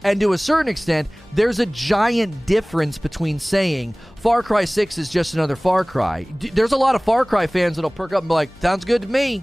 And to a certain extent, there's a giant difference between saying Far Cry 6 is just another Far Cry. There's a lot of Far Cry fans that'll perk up and be like, sounds good to me.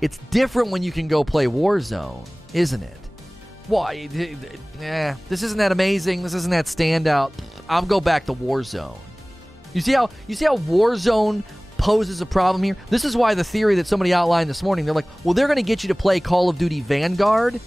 It's different when you can go play Warzone, isn't it? Why? Eh, this isn't that amazing. This isn't that standout. I'll go back to Warzone. You see how you see how Warzone poses a problem here? This is why the theory that somebody outlined this morning, they're like, well, they're going to get you to play Call of Duty Vanguard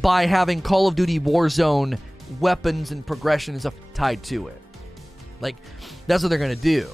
by having Call of Duty Warzone weapons and progression and stuff tied to it. Like, that's what they're going to do.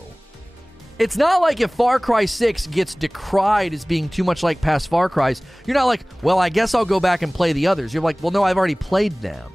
It's not like if Far Cry 6 gets decried as being too much like past Far Cries, you're not like, well, I guess I'll go back and play the others. You're like, well, no, I've already played them.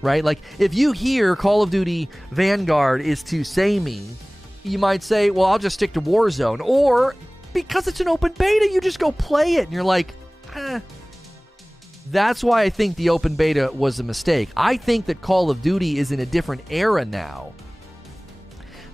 Right? Like, if you hear Call of Duty Vanguard is too samey, you might say, well, I'll just stick to Warzone. Or because it's an open beta, you just go play it. And you're like, eh, that's why I think the open beta was a mistake. I think that Call of Duty is in a different era now.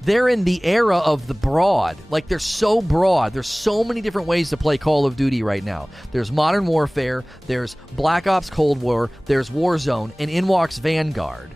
They're in the era of the broad. Like they're so broad. There's so many different ways to play Call of Duty right now. There's Modern Warfare, there's Black Ops Cold War, there's Warzone, and in walks Vanguard.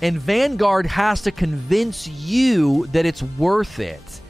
And Vanguard has to convince you that it's worth it.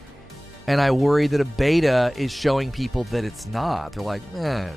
And I worry that a beta is showing people that it's not. They're like, eh,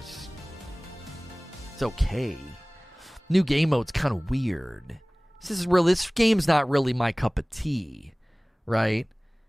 okay. New game mode's kind of weird. This is real. This game's not really my cup of tea, right?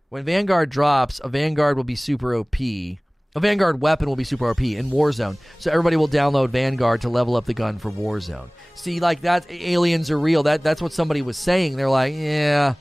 When Vanguard drops, a Vanguard will be super OP. A Vanguard weapon will be super OP in Warzone. So everybody will download Vanguard to level up the gun for Warzone. See, like that aliens are real. That that's what somebody was saying. They're like, yeah,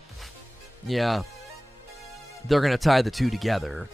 yeah. They're gonna tie the two together.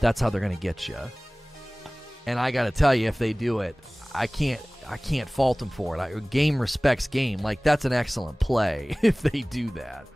That's how they're gonna get you. And I got to tell you, if they do it, I can't I can't fault them for it. I, game respects game. Like that's an excellent play if they do that.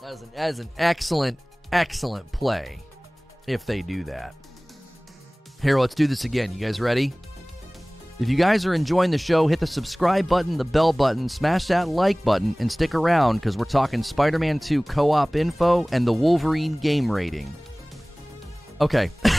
That is an, that is an excellent, excellent play if they do that. Here, let's do this again. You guys ready? If you guys are enjoying the show, hit the subscribe button, the bell button, smash that like button, and stick around because we're talking Spider Man 2 co op info and the Wolverine game rating. Okay.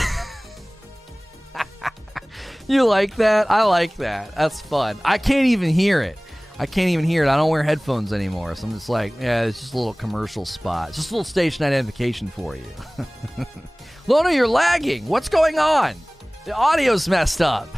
you like that? I like that. That's fun. I can't even hear it. I can't even hear it. I don't wear headphones anymore, so I'm just like, yeah, it's just a little commercial spot. It's just a little station identification for you. Lono, you're lagging. What's going on? The audio's messed up.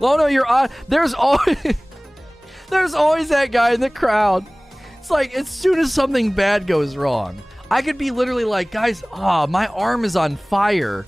Lono, you're on. There's always there's always that guy in the crowd. It's like as soon as something bad goes wrong, I could be literally like, guys, ah, oh, my arm is on fire.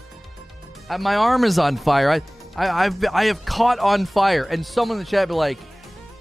My arm is on fire. I, I, I've I have caught on fire, and someone in the chat be like,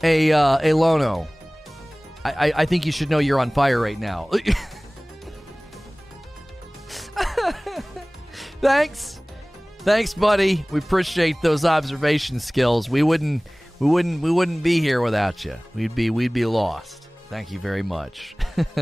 "Hey, uh, hey, Lono, I, I, I think you should know you're on fire right now." Thanks. Thanks, buddy. We appreciate those observation skills. We wouldn't we wouldn't we wouldn't be here without you. We'd be we'd be lost. Thank you very much.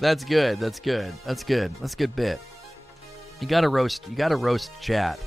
That's good. That's good. That's good. That's a good bit. You got to roast. You got to roast chat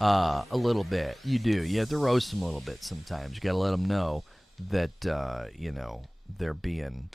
uh, a little bit. You do. You have to roast them a little bit sometimes. You got to let them know that uh, you know they're being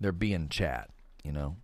they're being chat. You know.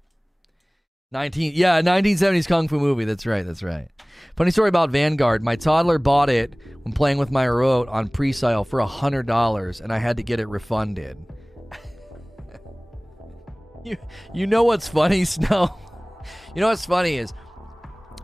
19 yeah 1970s kung fu movie that's right that's right funny story about vanguard my toddler bought it when playing with my remote on pre-sale for a hundred dollars and i had to get it refunded you, you know what's funny snow you know what's funny is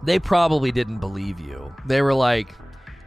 they probably didn't believe you they were like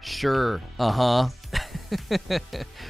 sure uh-huh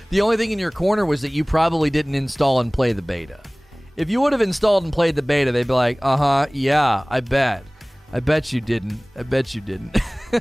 the only thing in your corner was that you probably didn't install and play the beta if you would have installed and played the beta, they'd be like, uh huh, yeah, I bet. I bet you didn't. I bet you didn't.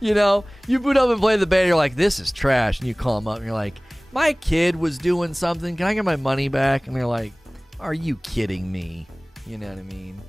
you know, you boot up and play the beta, you're like, this is trash. And you call them up and you're like, my kid was doing something. Can I get my money back? And they're like, are you kidding me? You know what I mean?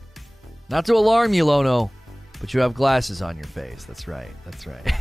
Not to alarm you, Lono, but you have glasses on your face. That's right. That's right.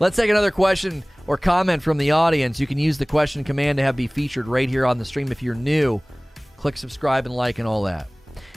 Let's take another question or comment from the audience. You can use the question command to have be featured right here on the stream. If you're new, click subscribe and like and all that.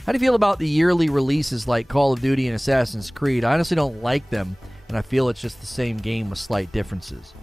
How do you feel about the yearly releases like Call of Duty and Assassin's Creed? I honestly don't like them, and I feel it's just the same game with slight differences.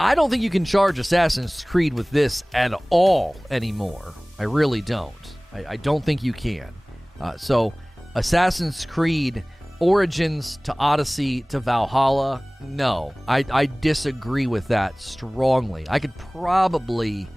I don't think you can charge Assassin's Creed with this at all anymore. I really don't. I, I don't think you can. Uh, so, Assassin's Creed Origins to Odyssey to Valhalla, no. I, I disagree with that strongly. I could probably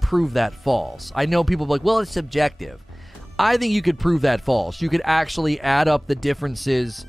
prove that false. I know people like, well, it's subjective. I think you could prove that false. You could actually add up the differences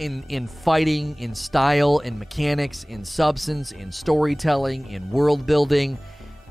in in fighting, in style, in mechanics, in substance, in storytelling, in world building,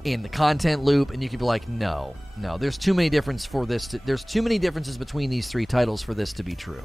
in the content loop, and you could be like, no, no, there's too many differences for this. To, there's too many differences between these three titles for this to be true.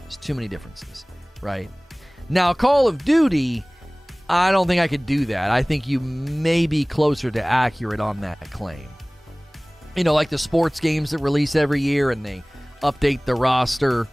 There's too many differences, right? Now, Call of Duty, I don't think I could do that. I think you may be closer to accurate on that claim. You know, like the sports games that release every year and they update the roster.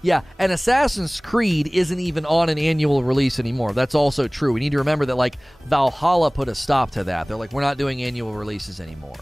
Yeah, and Assassin's Creed isn't even on an annual release anymore. That's also true. We need to remember that, like, Valhalla put a stop to that. They're like, we're not doing annual releases anymore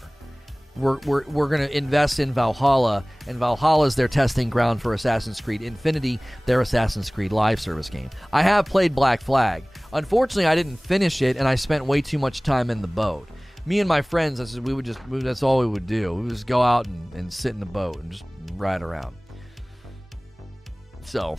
we're, we're, we're going to invest in Valhalla, and Valhalla is their testing ground for Assassin's Creed Infinity, their Assassin's Creed live service game. I have played Black Flag. Unfortunately, I didn't finish it, and I spent way too much time in the boat. Me and my friends, we would just, that's all we would do. We would just go out and, and sit in the boat and just ride around. So,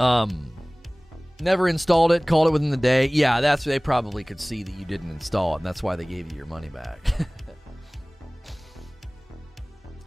um, never installed it, called it within the day. Yeah, that's they probably could see that you didn't install it, and that's why they gave you your money back.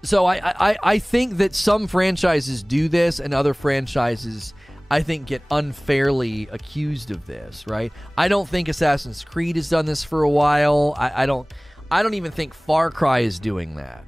So I, I, I think that some franchises do this and other franchises I think get unfairly accused of this, right? I don't think Assassin's Creed has done this for a while. I, I don't I don't even think Far Cry is doing that.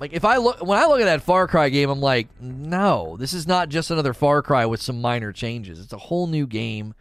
Like if I look when I look at that Far Cry game, I'm like, no, this is not just another Far Cry with some minor changes. It's a whole new game,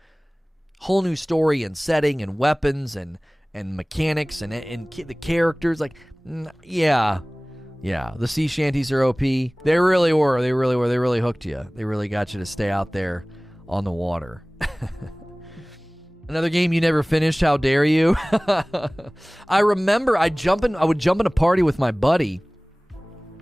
whole new story and setting and weapons and and mechanics and and the characters. Like, yeah, yeah, the sea shanties are OP. They really were. They really were. They really hooked you. They really got you to stay out there on the water. Another game you never finished. How dare you? I remember I jump in. I would jump in a party with my buddy,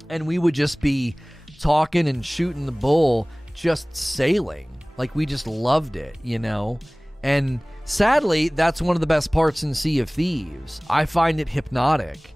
and we would just be talking and shooting the bull, just sailing. Like we just loved it, you know. And sadly, that's one of the best parts in Sea of Thieves. I find it hypnotic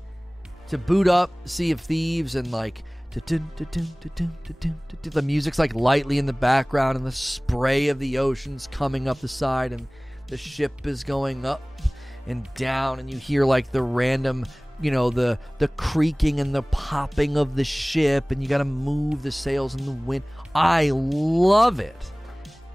to boot up Sea of Thieves and like the music's like lightly in the background and the spray of the ocean's coming up the side and the ship is going up and down and you hear like the random you know the the creaking and the popping of the ship and you got to move the sails in the wind. I love it.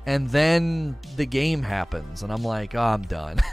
And then the game happens and i'm like oh, i'm done.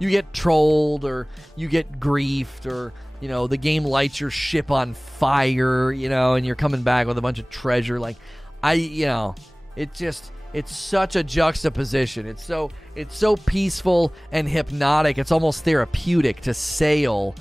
You get trolled or you get griefed or you know the game lights your ship on fire you know and you're coming back with a bunch of treasure. Like i you know it just it's such a juxtaposition. It's so it's so peaceful and hypnotic. It's almost therapeutic to sail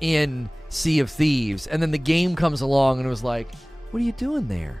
in sea of thieves. And then the game comes along and it was like what are you doing there?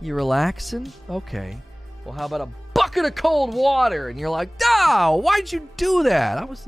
You relaxing? Okay. Well how about a bucket of cold water? And you're like ah why'd you do that? I was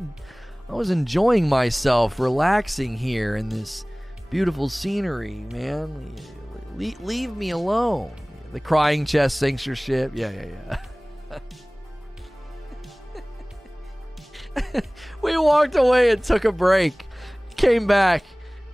i was enjoying myself relaxing here in this beautiful scenery man. Leave, leave me alone the crying chest sinks your ship yeah yeah yeah we walked away and took a break came back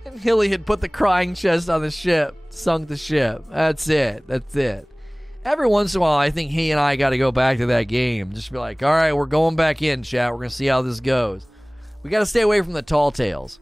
and hilly had put the crying chest on the ship sunk the ship that's it that's it every once in a while, I think he and I got to go back to that game. Just be like, all right, we're going back in, chat. We're going to see how this goes. We got to stay away from the tall tales.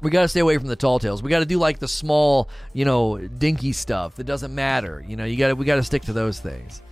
We got to stay away from the tall tales. We got to do like the small, you know, dinky stuff that doesn't matter. You know, you got we got to stick to those things.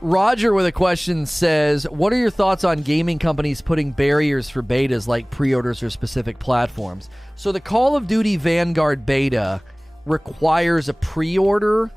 Roger with a question says, "What are your thoughts on gaming companies putting barriers for betas like pre-orders or specific platforms?" So the Call of Duty Vanguard beta requires a pre-order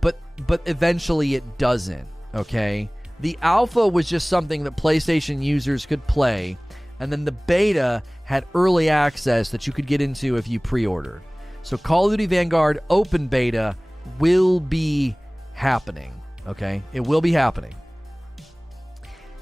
but but eventually it doesn't. Okay, the alpha was just something that PlayStation users could play, and then the beta had early access that you could get into if you pre-ordered. So Call of Duty Vanguard open beta will be happening. Okay, it will be happening.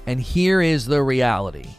And here is the reality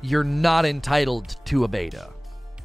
you're not entitled to a beta.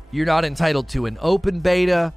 You're not entitled to an open beta,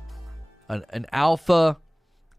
an, an alpha,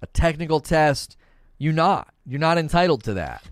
a technical test. You're not. You're not entitled to that.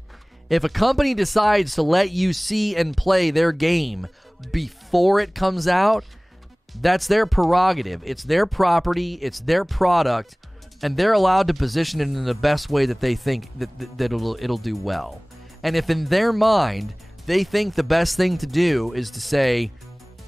If a company decides to let you see and play their game before it comes out, that's their prerogative. It's their property, it's their product, and they're allowed to position it in the best way that they think that, that, it'll, it'll do well. And if in their mind they think the best thing to do is to say,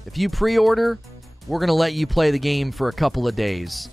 if you pre order, we're going to let you play the game for a couple of days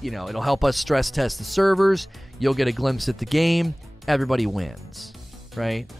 you know, it'll help us stress test the servers. You'll get a glimpse at the game. Everybody wins, right?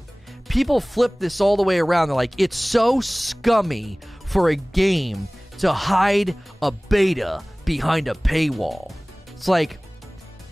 People flip this all the way around. They're like, it's so scummy for a game to hide a beta behind a paywall. It's like,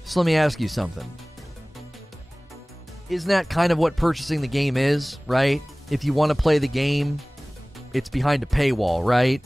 so let me ask you something. Isn't that kind of what purchasing the game is, right? If you want to play the game, it's behind a paywall, right?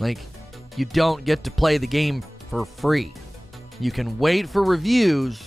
Like, you don't get to play the game for free. You can wait for reviews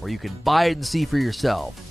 or you can buy it and see for yourself.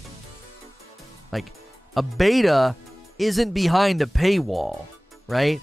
A beta isn't behind a paywall, right?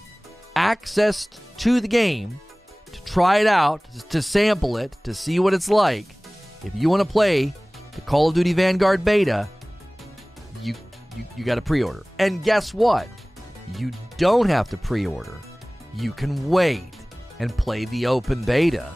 Access to the game to try it out, to sample it, to see what it's like. If you want to play the Call of Duty Vanguard beta, you you, you got to pre-order. And guess what? You don't have to pre-order. You can wait and play the open beta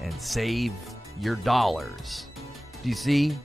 and save your dollars. Do you see?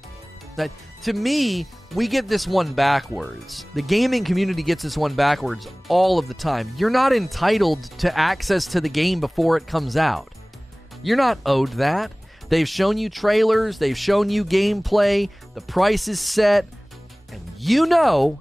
That to me, we get this one backwards. The gaming community gets this one backwards all of the time. You're not entitled to access to the game before it comes out. You're not owed that. They've shown you trailers, they've shown you gameplay, the price is set, and you know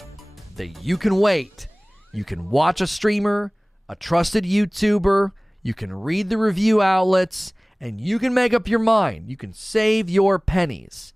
that you can wait. You can watch a streamer, a trusted YouTuber, you can read the review outlets, and you can make up your mind. You can save your pennies.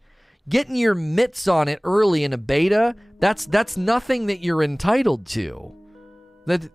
Getting your mitts on it early in a beta, that's that's nothing that you're entitled to. That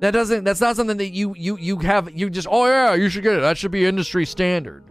that doesn't that's not something that you you you have you just oh yeah, you should get it. That should be industry standard.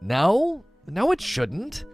No? No it shouldn't.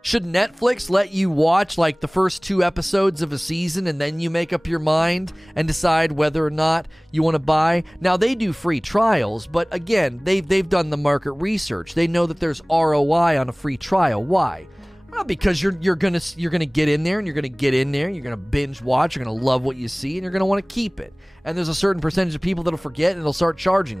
Should Netflix let you watch like the first two episodes of a season and then you make up your mind and decide whether or not you want to buy? Now they do free trials, but again, they've they've done the market research. They know that there's ROI on a free trial. Why? Well, because you're you're gonna you're gonna get in there and you're gonna get in there. You're gonna binge watch. You're gonna love what you see, and you're gonna want to keep it. And there's a certain percentage of people that'll forget, and they'll start charging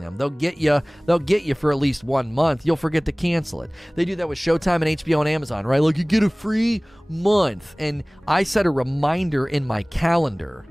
them. They'll get you. They'll get you for at least one month. You'll forget to cancel it. They do that with Showtime and HBO and Amazon, right? Like you get a free month, and I set a reminder in my calendar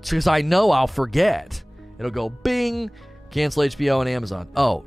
because I know I'll forget. It'll go Bing, cancel HBO and Amazon. Oh,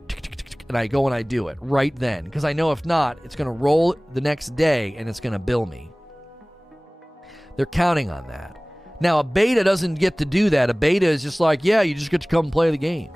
and I go and I do it right then because I know if not, it's going to roll the next day and it's going to bill me. They're counting on that. Now, a beta doesn't get to do that. A beta is just like, yeah, you just get to come play the game.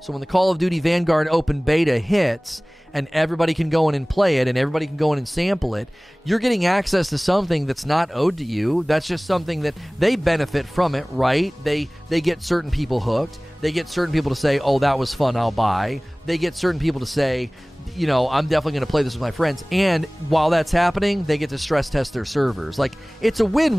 So when the Call of Duty Vanguard open beta hits and everybody can go in and play it and everybody can go in and sample it, you're getting access to something that's not owed to you. That's just something that they benefit from it, right? They they get certain people hooked. They get certain people to say, "Oh, that was fun, I'll buy." They get certain people to say, you know, I'm definitely going to play this with my friends. And while that's happening, they get to stress test their servers. Like, it's a win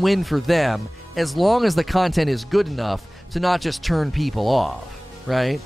win for them as long as the content is good enough to not just turn people off, right?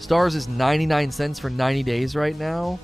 Starz is 99 cents for 90 days right now.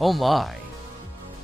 Oh my.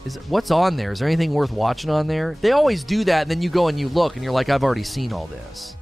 Is what's on there? Is there anything worth watching on there? They always do that and then you go and you look and you're like I've already seen all this.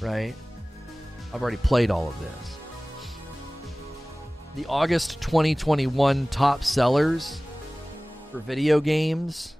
Right? I've already played all of this. The August 2021 top sellers for video games.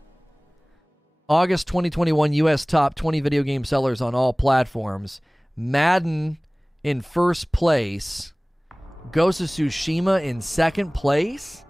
August 2021 US top 20 video game sellers on all platforms. Madden in first place. Ghost of Tsushima in second place.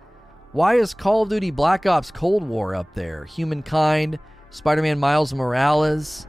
Why is Call of Duty Black Ops Cold War up there? Humankind, Spider Man Miles Morales.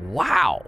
Wow.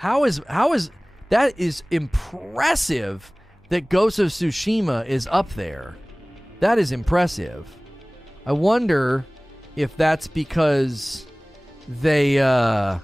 How is how is that is impressive that Ghost of Tsushima is up there. That is impressive. I wonder if that's because they uh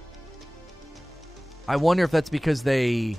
I wonder if that's because they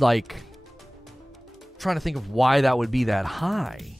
like trying to think of why that would be that high.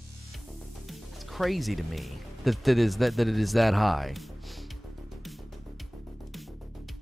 It's crazy to me that that is that, that it is that high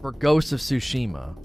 for Ghost of Tsushima.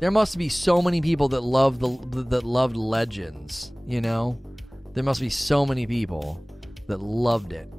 There must be so many people that love the that loved Legends, you know? There must be so many people that loved it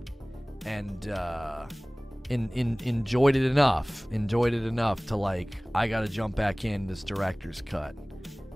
and uh in, in, enjoyed it enough, enjoyed it enough to like I got to jump back in this director's cut.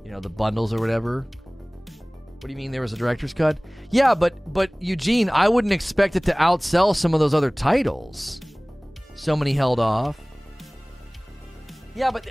You know, the bundles or whatever. What do you mean there was a director's cut? Yeah, but but Eugene, I wouldn't expect it to outsell some of those other titles. So many held off. Yeah, but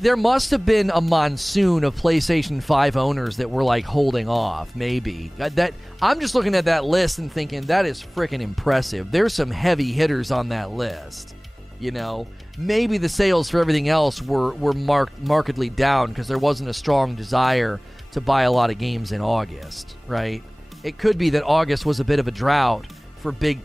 there must have been a monsoon of PlayStation 5 owners that were like holding off, maybe. Uh, that I'm just looking at that list and thinking that is freaking impressive. There's some heavy hitters on that list. You know, maybe the sales for everything else were were marked markedly down because there wasn't a strong desire to buy a lot of games in August, right? It could be that August was a bit of a drought for big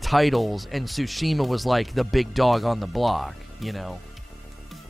titles and Tsushima was like the big dog on the block, you know.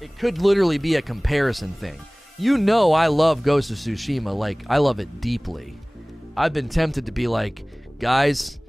It could literally be a comparison thing. You know, I love Ghost of Tsushima. Like, I love it deeply. I've been tempted to be like, guys,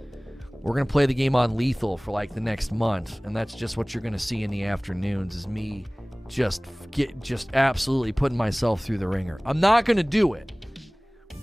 we're gonna play the game on lethal for like the next month, and that's just what you're gonna see in the afternoons. Is me just get just absolutely putting myself through the ringer. I'm not gonna do it,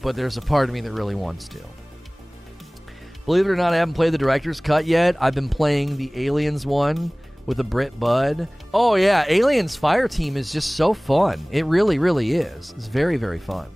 but there's a part of me that really wants to. Believe it or not, I haven't played the director's cut yet. I've been playing the Aliens one with a Brit Bud. Oh yeah, Aliens Fire Team is just so fun. It really, really is. It's very, very fun.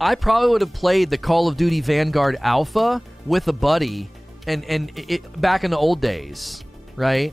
I probably would have played the Call of Duty Vanguard Alpha with a buddy, and and it, back in the old days, right?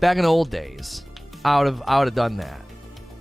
Back in the old days, I would have I would have done that,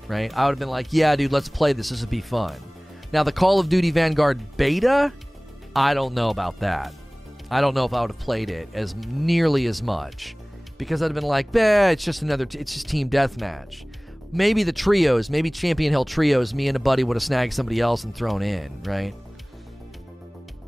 right? I would have been like, yeah, dude, let's play this. This would be fun. Now the Call of Duty Vanguard beta, I don't know about that. I don't know if I would have played it as nearly as much because I'd have been like, "Bah, it's just another. T- it's just team deathmatch." Maybe the trios, maybe Champion Hill trios, me and a buddy would have snagged somebody else and thrown in, right?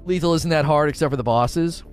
Lethal isn't that hard except for the bosses.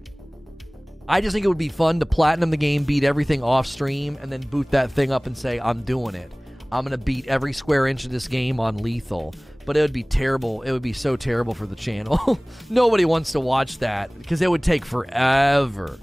I just think it would be fun to platinum the game, beat everything off stream, and then boot that thing up and say, I'm doing it. I'm going to beat every square inch of this game on lethal. But it would be terrible. It would be so terrible for the channel. Nobody wants to watch that because it would take forever.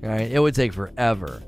Right? It would take forever.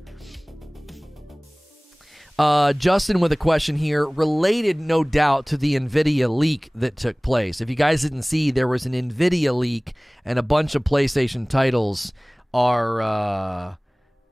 Uh, Justin with a question here, related no doubt to the NVIDIA leak that took place. If you guys didn't see, there was an NVIDIA leak and a bunch of PlayStation titles are. Uh,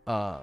um,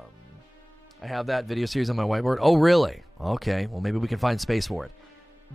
I have that video series on my whiteboard. Oh, really? Okay. Well, maybe we can find space for it.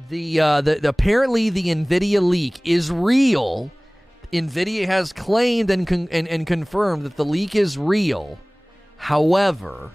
The, uh, the, apparently the NVIDIA leak is real. NVIDIA has claimed and, con- and, and confirmed that the leak is real. However,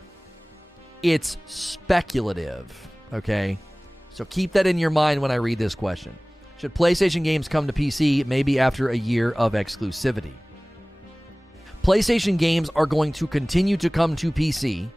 it's speculative. Okay? So keep that in your mind when I read this question. Should PlayStation games come to PC maybe after a year of exclusivity? PlayStation games are going to continue to come to PC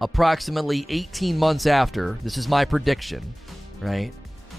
approximately 18 months after. This is my prediction, right?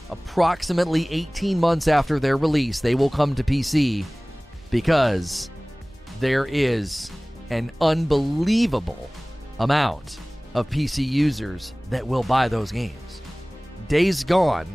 Approximately 18 months after their release, they will come to PC because there is an unbelievable amount of PC users that will buy those games. Days Gone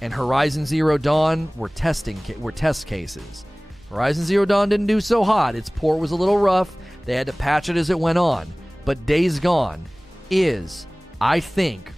and Horizon Zero Dawn were testing were test cases. Horizon Zero Dawn didn't do so hot. Its port was a little rough. They had to patch it as it went on. But Days Gone is, I think,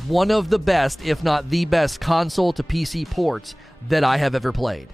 one of the best, if not the best, console to PC ports that I have ever played.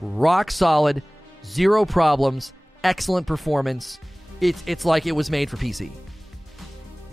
Rock solid, zero problems, excellent performance. It's it's like it was made for PC.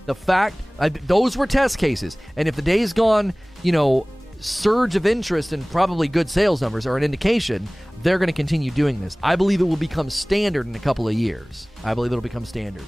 The fact I, those were test cases, and if the Days Gone, you know, surge of interest and probably good sales numbers are an indication they're going to continue doing this. I believe it will become standard in a couple of years. I believe it'll become standard.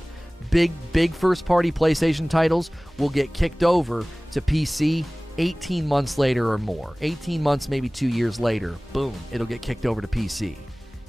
Big, big first party PlayStation titles will get kicked over to PC 18 months later or more. 18 months, maybe two years later, boom, it'll get kicked over to PC.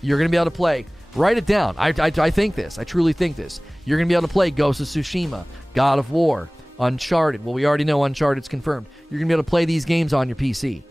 You're going to be able to play. Write it down. I, I, I think this. I truly think this. You're going to be able to play Ghost of Tsushima, God of War, Uncharted. Well, we already know Uncharted's confirmed. You're going to be able to play these games on your PC.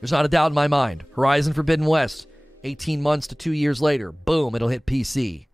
There's not a doubt in my mind. Horizon Forbidden West, 18 months to two years later, boom, it'll hit PC.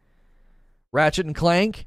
Ratchet and Clank,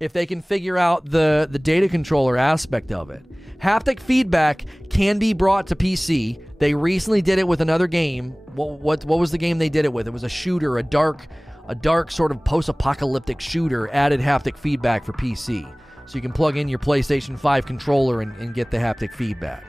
if they can figure out the, the data controller aspect of it. Haptic feedback can be brought to PC. They recently did it with another game. What, what, what was the game they did it with? It was a shooter, a dark, a dark sort of post-apocalyptic shooter. Added haptic feedback for PC so you can plug in your PlayStation 5 controller and, and get the haptic feedback.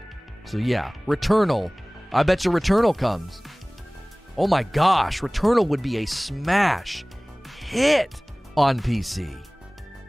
So yeah, Returnal. I bet you Returnal comes. Oh my gosh, Returnal would be a smash hit on PC.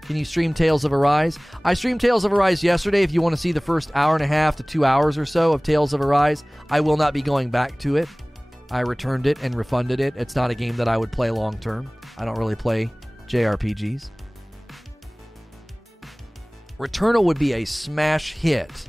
Can you stream Tales of Arise? I streamed Tales of Arise yesterday. If you want to see the first hour and a half to two hours or so of Tales of Arise, I will not be going back to it. I returned it and refunded it. It's not a game that I would play long term. I don't really play JRPGs. Returnal would be a smash hit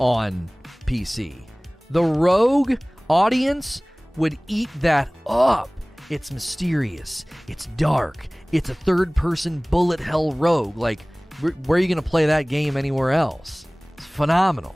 on PC. The Rogue audience would eat that up. It's mysterious, it's dark, it's a third person bullet hell rogue. Like, where, are you going to play that game anywhere else? It's phenomenal.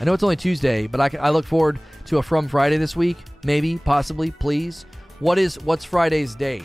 I know it's only Tuesday, but I, I look forward to a From Friday this week. Maybe, possibly, please. What is what's Friday's date?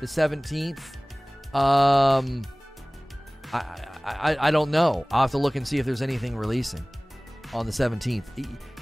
The seventeenth. Um, I, I, I don't know. I'll have to look and see if there's anything releasing on the 17th.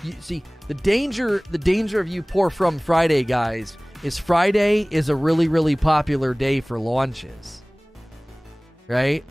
You, see, the danger the danger of you poor from Friday guys is Friday is a really really popular day for launches. Right?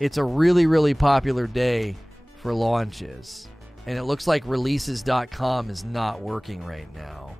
It's a really really popular day for launches. And it looks like releases.com is not working right now.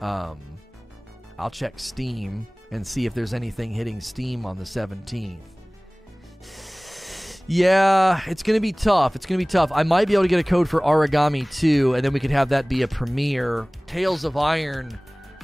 Um I'll check Steam and see if there's anything hitting Steam on the 17th. Yeah, it's going to be tough. It's going to be tough. I might be able to get a code for Aragami 2, and then we could have that be a premiere. Tails of Iron.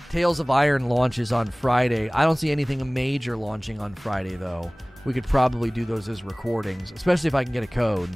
Tails of Iron launches on Friday. I don't see anything major launching on Friday, though. We could probably do those as recordings, especially if I can get a code.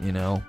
You know?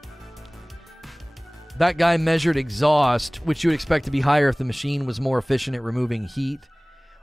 That guy measured exhaust, which you would expect to be higher if the machine was more efficient at removing heat.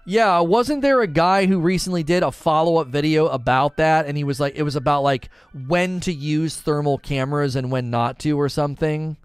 Yeah, wasn't there a guy who recently did a follow up video about that? And he was like, it was about like when to use thermal cameras and when not to, or something.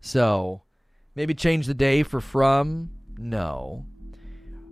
So maybe change the day for from No.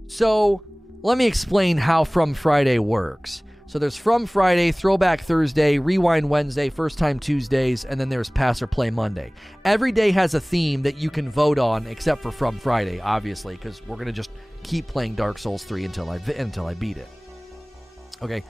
So let me explain how From Friday works. So there's From Friday, Throwback Thursday, Rewind Wednesday, First Time Tuesdays, and then there's Pass or Play Monday. Every day has a theme that you can vote on, except for From Friday, obviously, because we're gonna just keep playing Dark Souls 3 until I until I beat it. Okay,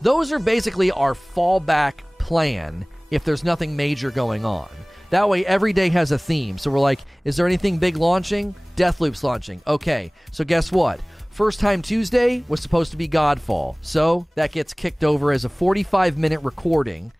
those are basically our fallback plan if there's nothing major going on. That way, every day has a theme. So we're like, is there anything big launching? Deathloop's launching. Okay, so guess what? First Time Tuesday was supposed to be Godfall. So that gets kicked over as a 45 minute recording.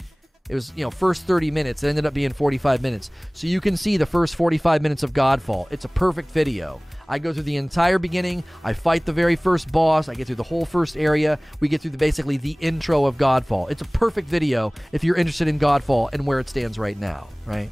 It was, you know, first 30 minutes. It ended up being 45 minutes. So you can see the first 45 minutes of Godfall. It's a perfect video. I go through the entire beginning. I fight the very first boss. I get through the whole first area. We get through the, basically the intro of Godfall. It's a perfect video if you're interested in Godfall and where it stands right now, right?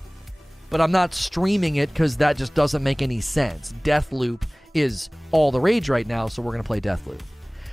But I'm not streaming it because that just doesn't make any sense. Deathloop is all the rage right now, so we're going to play Deathloop.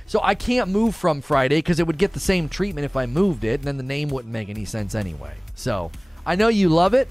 So I can't move from Friday because it would get the same treatment if I moved it, and then the name wouldn't make any sense anyway. So I know you love it,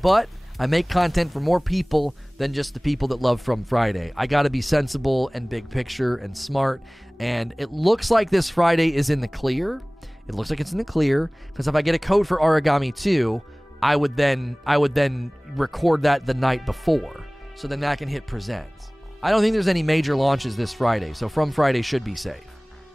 but I make content for more people than just the people that love From Friday. I got to be sensible and big picture and smart, and it looks like this Friday is in the clear. It looks like it's in the clear because if I get a code for Aragami 2, I would then I would then record that the night before, so then that can hit presents. I don't think there's any major launches this Friday, so from Friday should be safe.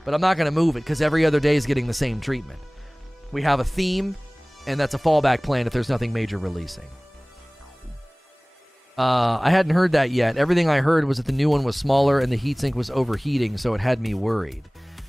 But I'm not going to move it because every other day is getting the same treatment. We have a theme, and that's a fallback plan if there's nothing major releasing. Uh, I hadn't heard that yet. Everything I heard was that the new one was smaller and the heatsink was overheating, so it had me worried.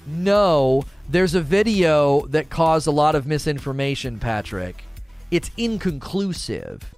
No, there's a video that caused a lot of misinformation, Patrick. It's inconclusive.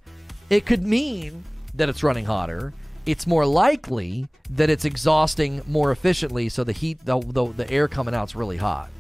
It could mean that it's running hotter it's more likely that it's exhausting more efficiently so the heat the, the, the air coming out's really hot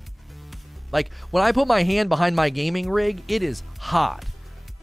like when i put my hand behind my gaming rig it is hot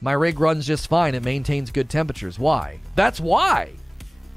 my rig runs just fine. It maintains good temperatures. Why? That's why.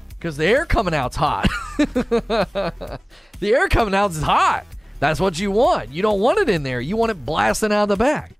Because the air coming out's hot. The air coming out is hot. That's what you want. You don't want it in there. You want it blasting out of the back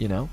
you know?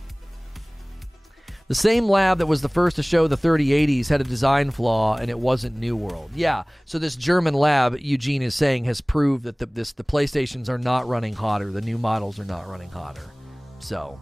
The same lab that was the first to show the 3080s had a design flaw and it wasn't New World. Yeah, so this German lab, Eugene is saying, has proved that the, this, the PlayStations are not running hotter. The new models are not running hotter. So,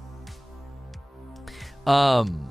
um,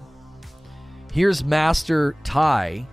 here's Master Ty.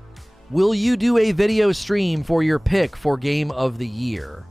Will you do a video stream for your pick for Game of the Year?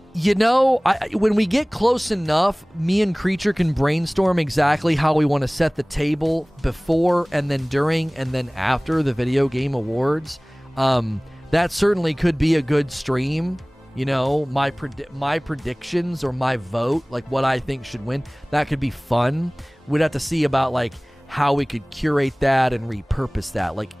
You know, I, when we get close enough, me and Creature can brainstorm exactly how we want to set the table before and then during and then after the video game awards. Um, that certainly could be a good stream. You know, my predi- my predictions or my vote, like what I think should win, that could be fun. We'd have to see about like how we could curate that and repurpose that. Like,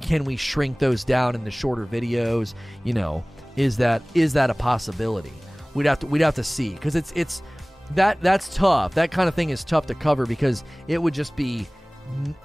can we shrink those down into shorter videos? You know, is that is that a possibility? we'd have to we'd have to see because it's it's that that's tough. That kind of thing is tough to cover because it would just be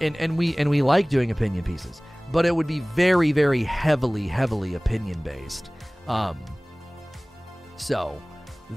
and and we and we like doing opinion pieces, but it would be very very heavily heavily opinion based. Um, so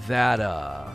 that uh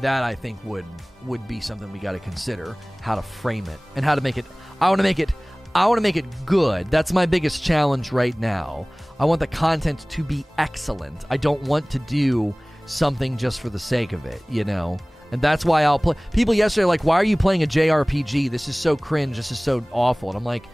that I think would would be something we got to consider how to frame it and how to make it. I want to make it. I want to make it good. That's my biggest challenge right now. I want the content to be excellent. I don't want to do something just for the sake of it, you know? And that's why I'll play. People yesterday like, why are you playing a JRPG? This is so cringe. This is so awful. And I'm like,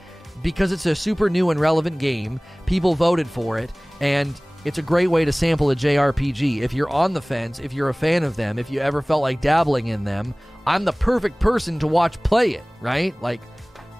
because it's a super new and relevant game. People voted for it. And it's a great way to sample a JRPG. If you're on the fence, if you're a fan of them, if you ever felt like dabbling in them, I'm the perfect person to watch play it, right? Like,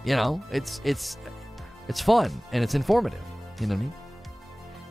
you know, it's it's it's fun and it's informative. You know what I mean?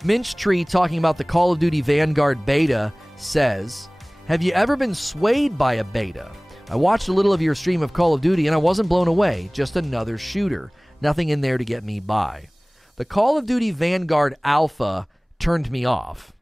Minch Tree talking about the Call of Duty Vanguard beta says, Have you ever been swayed by a beta? I watched a little of your stream of Call of Duty and I wasn't blown away. Just another shooter. Nothing in there to get me by. The Call of Duty Vanguard Alpha turned me off.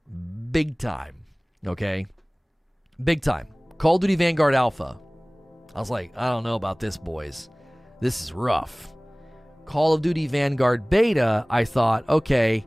Big time. Okay? Big time. Call of Duty Vanguard Alpha. I was like, I don't know about this, boys. This is rough. Call of Duty Vanguard Beta, I thought, okay,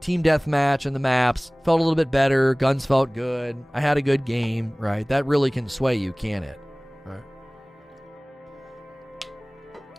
team deathmatch and the maps felt a little bit better. Guns felt good. I had a good game, right? That really can sway you, can it? Right.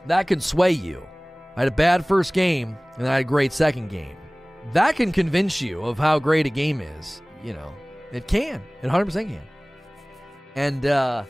That can sway you. I had a bad first game, and I had a great second game. That can convince you of how great a game is. You know, it can. It 100% can. And, uh,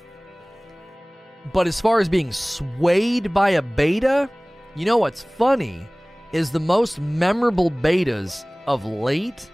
but as far as being swayed by a beta, you know what's funny is the most memorable betas of late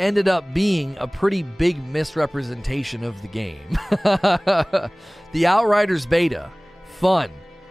ended up being a pretty big misrepresentation of the game. the Outriders beta, fun,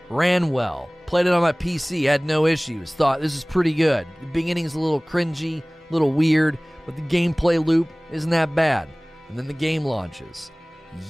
ran well, played it on my PC, had no issues, thought this is pretty good. The beginning's a little cringy, a little weird, but the gameplay loop isn't that bad. And then the game launches.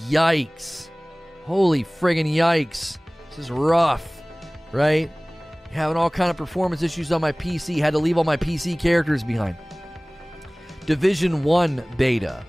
Yikes. Holy friggin' yikes. This is rough, right? Having all kind of performance issues on my PC, had to leave all my PC characters behind. Division 1 beta.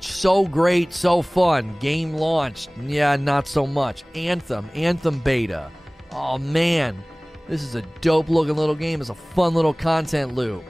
So great, so fun. Game launched. Yeah, not so much. Anthem, Anthem beta. Oh man, this is a dope looking little game. It's a fun little content loop.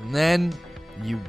And then you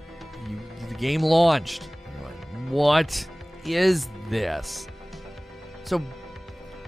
you the game launched. Like, what is this? So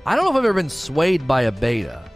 I don't know if I've ever been swayed by a beta.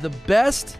The best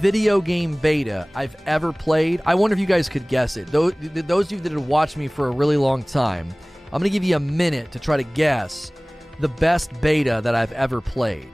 video game beta I've ever played. I wonder if you guys could guess it. Those, those of you that have watched me for a really long time, I'm going to give you a minute to try to guess the best beta that I've ever played.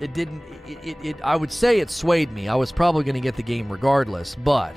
It didn't. It, it, it I would say it swayed me. I was probably going to get the game regardless, but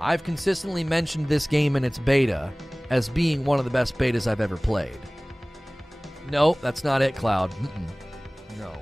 I've consistently mentioned this game in its beta as being one of the best betas I've ever played. No, that's not it, Cloud. Mm-mm. No.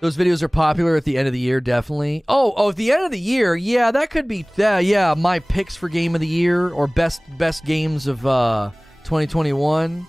Those videos are popular at the end of the year, definitely. Oh, oh, at the end of the year, yeah, that could be. Uh, yeah, my picks for game of the year or best best games of uh, 2021.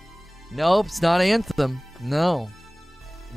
Nope, it's not Anthem. No,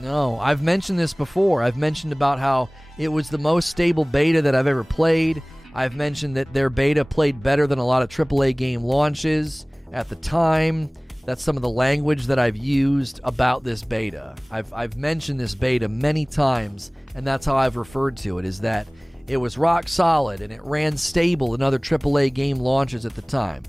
no. I've mentioned this before. I've mentioned about how it was the most stable beta that I've ever played. I've mentioned that their beta played better than a lot of AAA game launches at the time. That's some of the language that I've used about this beta. I've, I've mentioned this beta many times, and that's how I've referred to it, is that it was rock solid and it ran stable in other AAA game launches at the time.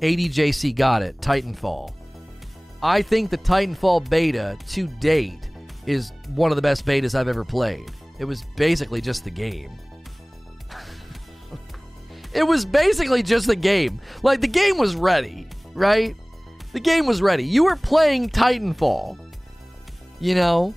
ADJC got it, Titanfall. I think the Titanfall beta to date is one of the best betas I've ever played. It was basically just the game. it was basically just the game. Like, the game was ready, right? The game was ready. You were playing Titanfall. You know?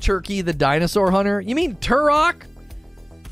Turkey the Dinosaur Hunter. You mean Turok?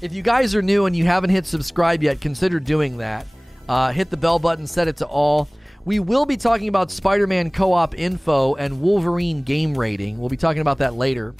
If you guys are new and you haven't hit subscribe yet, consider doing that. Uh, hit the bell button, set it to all. We will be talking about Spider Man co op info and Wolverine game rating. We'll be talking about that later.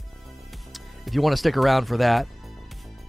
If you want to stick around for that,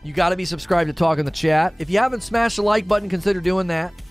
you got to be subscribed to Talk in the Chat. If you haven't smashed the like button, consider doing that.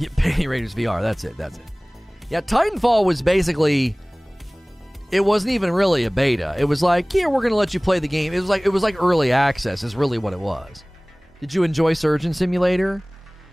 Yeah, Penny Raiders VR. That's it. That's it. Yeah, Titanfall was basically. It wasn't even really a beta. It was like, here, we're gonna let you play the game. It was like it was like early access. Is really what it was. Did you enjoy Surgeon Simulator?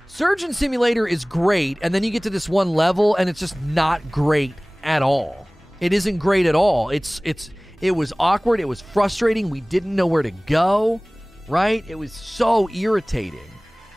Surgeon Simulator is great, and then you get to this one level, and it's just not great at all. It isn't great at all. It's it's it was awkward. It was frustrating. We didn't know where to go. Right? It was so irritating.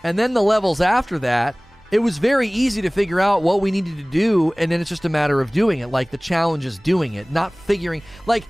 And then the levels after that it was very easy to figure out what we needed to do and then it's just a matter of doing it like the challenge is doing it not figuring like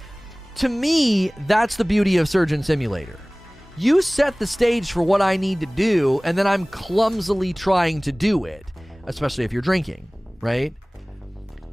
to me that's the beauty of surgeon simulator you set the stage for what i need to do and then i'm clumsily trying to do it especially if you're drinking right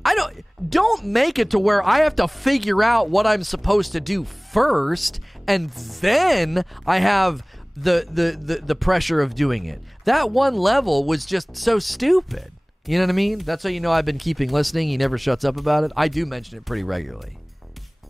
i don't don't make it to where i have to figure out what i'm supposed to do first and then i have the, the the the pressure of doing it. That one level was just so stupid. You know what I mean? That's how you know I've been keeping listening. He never shuts up about it. I do mention it pretty regularly.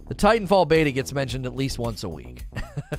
The Titanfall beta gets mentioned at least once a week.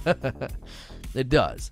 it does.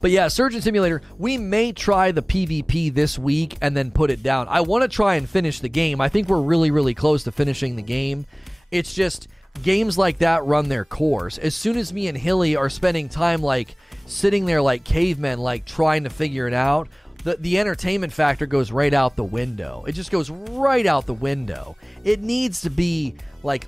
But yeah, Surgeon Simulator, we may try the PvP this week and then put it down. I want to try and finish the game. I think we're really, really close to finishing the game. It's just games like that run their course. As soon as me and Hilly are spending time like sitting there like cavemen, like trying to figure it out, the, the entertainment factor goes right out the window. It just goes right out the window. It needs to be like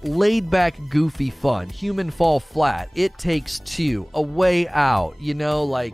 laid back, goofy fun. Human fall flat. It takes two. A way out. You know, like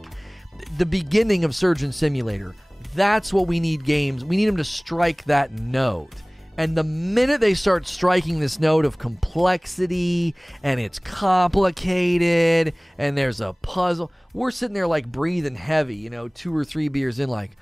the beginning of Surgeon Simulator. That's what we need games. We need them to strike that note And the minute they start striking this note of complexity and it's complicated and there's a puzzle, we're sitting there like breathing heavy, you know, two or three beers in, like,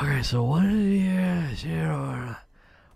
okay, so what did you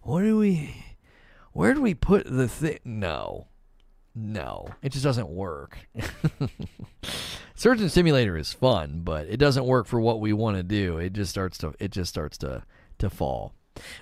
what do we, where do we put the thing? No, no, it just doesn't work. Surgeon Simulator is fun, but it doesn't work for what we want to do. It just starts to, it just starts to, to fall.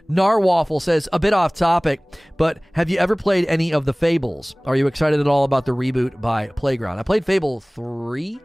Narwaffle says, a bit off topic, but have you ever played any of the Fables? Are you excited at all about the reboot by Playground? I played Fable 3.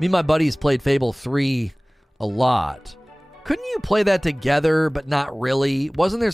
Me and my buddies played Fable 3 a lot. Couldn't you play that together, but not really? Wasn't there.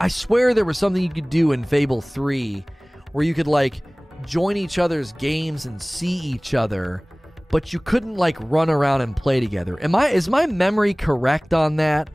I swear there was something you could do in Fable 3 where you could, like, join each other's games and see each other, but you couldn't, like, run around and play together. Am I. Is my memory correct on that?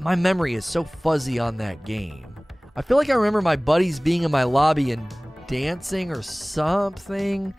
My memory is so fuzzy on that game. I feel like I remember my buddies being in my lobby and dancing or something.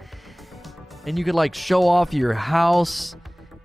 And you could like show off your house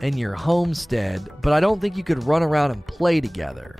and your homestead, but I don't think you could run around and play together.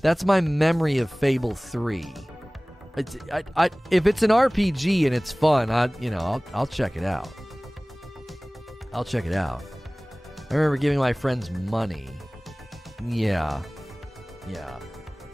That's my memory of Fable 3. It's, I, I, if it's an RPG and it's fun, I you know I'll, I'll check it out. I'll check it out. I remember giving my friends money. Yeah, yeah.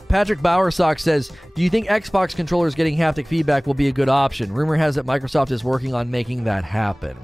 Patrick Bowersock says, "Do you think Xbox controllers getting haptic feedback will be a good option? Rumor has it Microsoft is working on making that happen."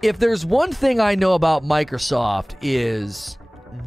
If there's one thing I know about Microsoft is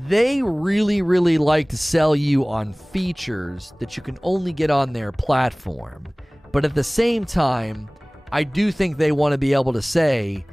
they really really like to sell you on features that you can only get on their platform. But at the same time, I do think they want to be able to say,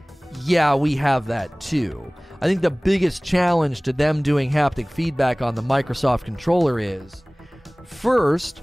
"Yeah, we have that too." I think the biggest challenge to them doing haptic feedback on the Microsoft controller is first,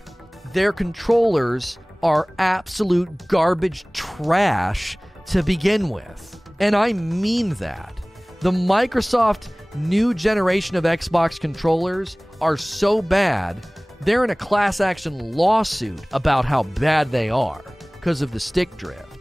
their controllers are absolute garbage trash to begin with. And I mean that. The Microsoft new generation of Xbox controllers are so bad, they're in a class action lawsuit about how bad they are because of the stick drift.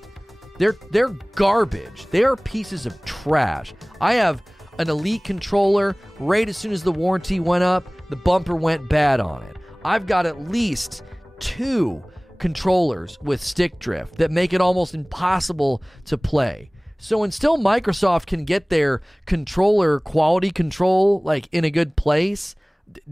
They're they're garbage. They are pieces of trash. I have an elite controller. Right as soon as the warranty went up, the bumper went bad on it. I've got at least two controllers with stick drift that make it almost impossible to play. So until Microsoft can get their controller quality control like in a good place,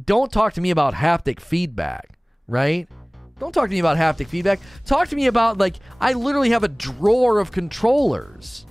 don't talk to me about haptic feedback, right? Don't talk to me about haptic feedback. Talk to me about like I literally have a drawer of controllers.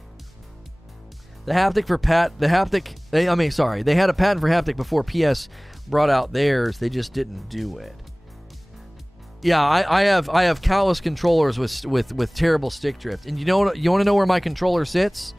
The haptic for Pat, the haptic. They, I mean, sorry, they had a patent for haptic before PS brought out theirs. They just didn't do it. Yeah, I, I have I have countless controllers with with with terrible stick drift. And you know you want to know where my controller sits,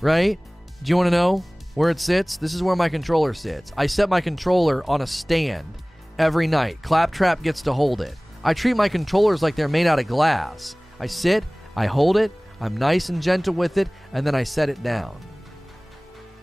right? Do you want to know where it sits? This is where my controller sits. I set my controller on a stand every night. Claptrap gets to hold it. I treat my controllers like they're made out of glass. I sit, I hold it, I'm nice and gentle with it, and then I set it down.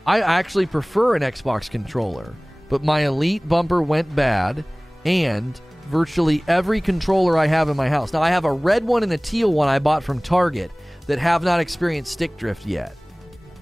I actually prefer an Xbox controller, but my Elite bumper went bad, and virtually every controller I have in my house. Now, I have a red one and a teal one I bought from Target that have not experienced stick drift yet.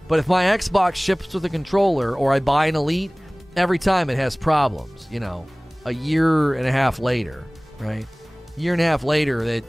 But if my Xbox ships with a controller or I buy an Elite, every time it has problems, you know, a year and a half later, right? Year and a half later that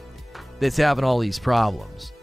that's having all these problems.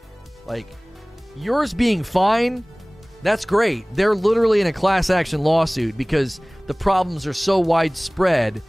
Like yours being fine, that's great. They're literally in a class action lawsuit because the problems are so widespread.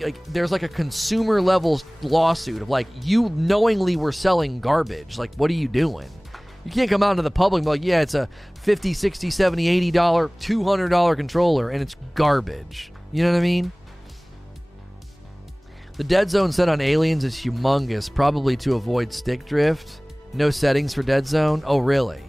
Like there's like a consumer level lawsuit of like you knowingly were selling garbage. Like what are you doing? You can't come out into the public like, yeah, it's a 50, 60, 70, 80 dollar, 200 dollar controller and it's garbage. You know what I mean? The dead zone set on aliens is humongous, probably to avoid stick drift. No settings for dead zone. Oh, really?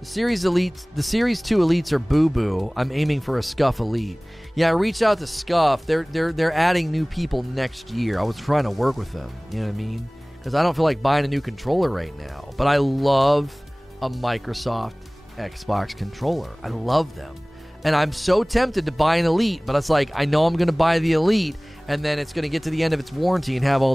The series elites, the series two elites are boo boo. I'm aiming for a Scuff elite. Yeah, I reached out to Scuff. They're they're they're adding new people next year. I was trying to work with them. You know what I mean? Because I don't feel like buying a new controller right now. But I love a Microsoft Xbox controller. I love them. And I'm so tempted to buy an Elite, but it's like I know I'm going to buy the Elite, and then it's going to get to the end of its warranty and have all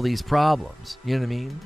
these problems. You know what I mean?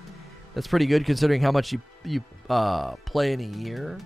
That's pretty good considering how much you you uh, play in a year.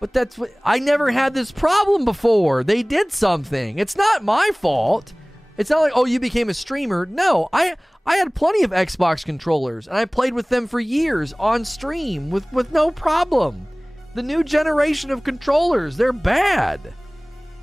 But that's what I never had this problem before. They did something. It's not my fault. It's not like, oh, you became a streamer. No, I I had plenty of Xbox controllers and I played with them for years on stream with, with no problem. The new generation of controllers, they're bad.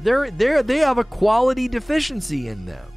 They're they're they have a quality deficiency in them.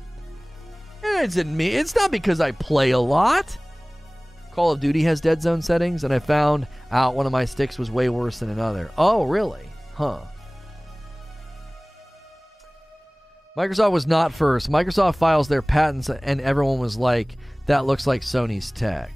It's in me. It's not because I play a lot. Call of Duty has dead zone settings, and I found out one of my sticks was way worse than another. Oh, really? Huh. Microsoft was not first. Microsoft files their patents, and everyone was like, that looks like Sony's tech.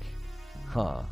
Huh.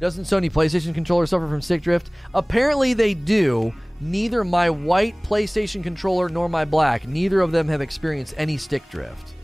Doesn't Sony PlayStation controller suffer from stick drift? Apparently they do. Neither my white PlayStation controller nor my black, neither of them have experienced any stick drift.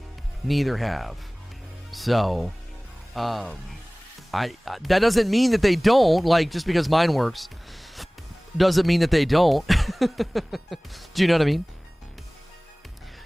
Neither have. So, um, I that doesn't mean that they don't. Like just because mine works, doesn't mean that they don't. do you know what I mean?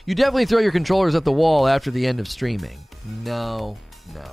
You definitely throw your controllers at the wall after the end of streaming. No, no.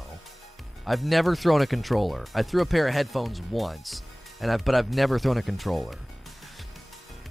I've never thrown a controller. I threw a pair of headphones once, and I've, but I've never thrown a controller.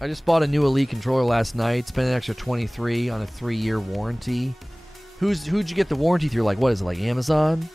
I just bought a new Elite controller last night. Spent an extra twenty three on a three year warranty. Who's who'd you get the warranty through? Like what is it? Like Amazon?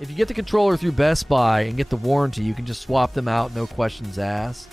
If you get the controller through Best Buy and get the warranty, you can just swap them out, no questions asked.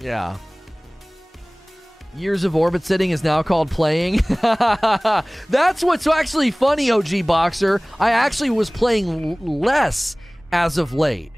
Yeah, Years of orbit sitting is now called playing. That's what's actually funny, OG Boxer. I actually was playing less as of late.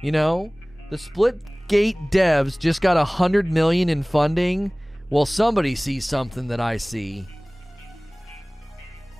You know, the split gate devs just got a hundred million in funding. Well, somebody sees something that I see.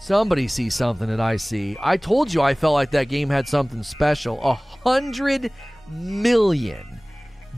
Somebody sees something that I see. I told you I felt like that game had something special. A hundred million.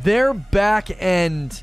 Their back end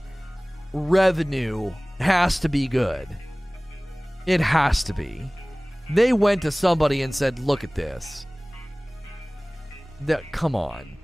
revenue has to be good. It has to be. They went to somebody and said, "Look at this." That come on.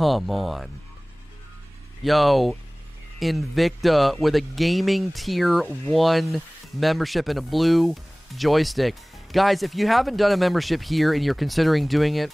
Come on. Yo, Invicta with a gaming tier 1 membership and a blue joystick. Guys, if you haven't done a membership here and you're considering doing it,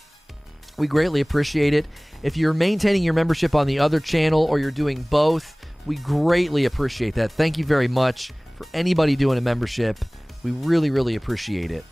we greatly appreciate it. If you're maintaining your membership on the other channel or you're doing both, we greatly appreciate that. Thank you very much for anybody doing a membership. We really, really appreciate it.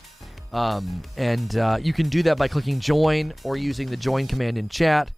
Um, and uh, you can do that by clicking join or using the join command in chat.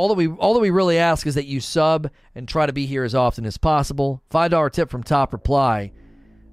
All that we all that we really ask is that you sub and try to be here as often as possible. Five dollar tip from Top Reply.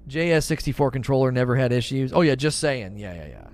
JS64 controller never had issues. Oh yeah, just saying. Yeah, yeah, yeah.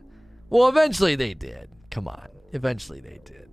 Well, eventually they did. Come on. Eventually they did.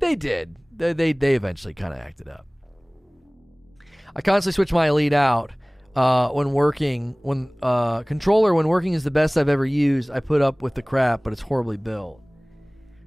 They did. They they, they eventually kind of acted up. I constantly switch my elite out uh, when working. When uh, controller when working is the best I've ever used. I put up with the crap, but it's horribly built.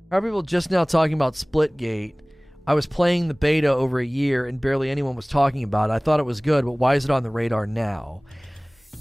Are people just now talking about Splitgate? I was playing the beta over a year and barely anyone was talking about it. I thought it was good, but why is it on the radar now?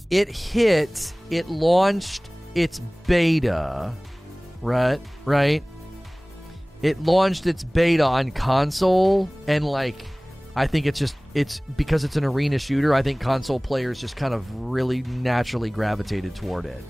It hit, it launched its beta, right? Right? it launched its beta on console and like I think it's just it's because it's an arena shooter. I think console players just kind of really naturally gravitated toward it,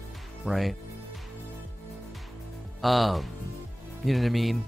right? Um, you know what I mean?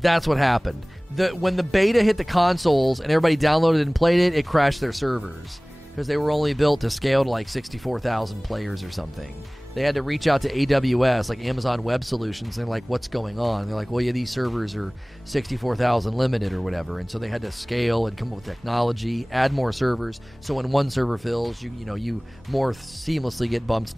That's what happened. The when the beta hit the consoles and everybody downloaded and played it, it crashed their servers because they were only built to scale to like 64,000 players or something they had to reach out to AWS, like Amazon Web Solutions. And they're like, what's going on? And they're like, well, yeah, these servers are 64,000 limited or whatever. And so they had to scale and come up with technology, add more servers. So when one server fills, you you know you more seamlessly get bumped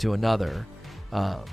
to another. Um,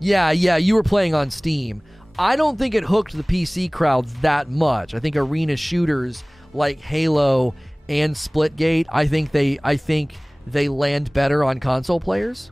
yeah, yeah, you were playing on Steam. I don't think it hooked the PC crowds that much. I think arena shooters like Halo and Splitgate, I think they I think they land better on console players.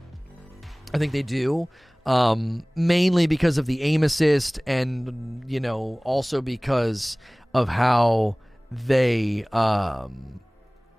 I think they do. Um, mainly because of the aim assist and, you know, also because of how they. Um,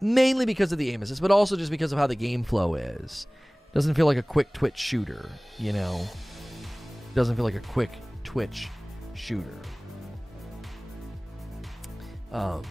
mainly because of the aim assist, but also just because of how the game flow is. Doesn't feel like a quick twitch shooter, you know? Doesn't feel like a quick twitch shooter. Um,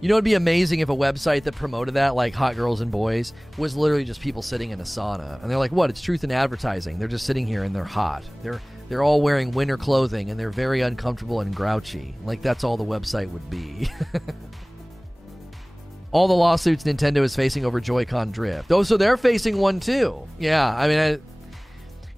you know, it'd be amazing if a website that promoted that, like Hot Girls and Boys, was literally just people sitting in a sauna, and they're like, "What? It's truth in advertising." They're just sitting here and they're hot. They're they're all wearing winter clothing and they're very uncomfortable and grouchy. Like that's all the website would be. all the lawsuits Nintendo is facing over Joy-Con drift. Oh, so they're facing one too. Yeah, I mean, I,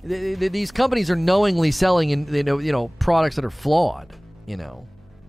th- th- these companies are knowingly selling in you know you know products that are flawed, you know,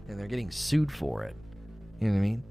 and they're getting sued for it. You know what I mean?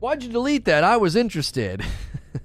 Why'd you delete that? I was interested.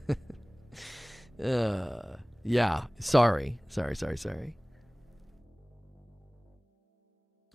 uh, yeah, sorry, sorry, sorry, sorry.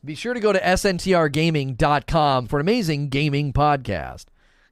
Be sure to go to sntrgaming.com for an amazing gaming podcast.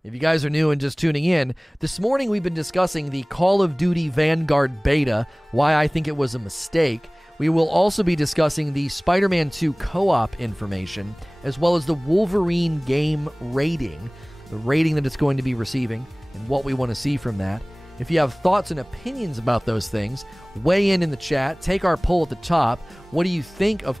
If you guys are new and just tuning in, this morning we've been discussing the Call of Duty Vanguard beta, why I think it was a mistake. We will also be discussing the Spider Man 2 co op information, as well as the Wolverine game rating, the rating that it's going to be receiving, and what we want to see from that. If you have thoughts and opinions about those things, weigh in in the chat. Take our poll at the top. What do you think of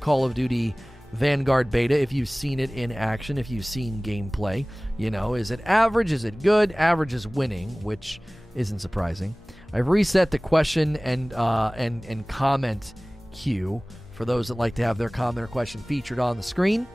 Call of Duty Vanguard beta if you've seen it in action, if you've seen gameplay. You know, is it average? Is it good? Average is winning, which isn't surprising. I've reset the question and uh, and and comment queue for those that like to have their comment or question featured on the screen.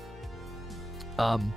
Um,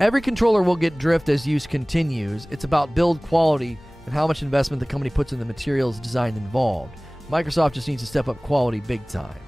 every controller will get drift as use continues. It's about build quality and how much investment the company puts in the materials design involved. Microsoft just needs to step up quality big time.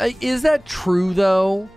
Is that true though?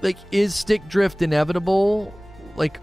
Like, is stick drift inevitable? Like,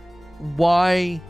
why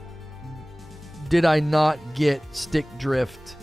did I not get stick drift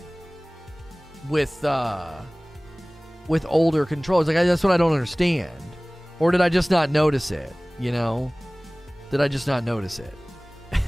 with uh with older controllers? Like, I, that's what I don't understand. Or did I just not notice it? You know, did I just not notice it?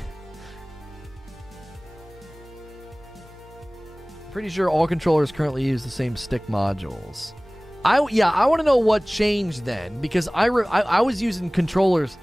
Pretty sure all controllers currently use the same stick modules. I yeah, I want to know what changed then because I, re, I I was using controllers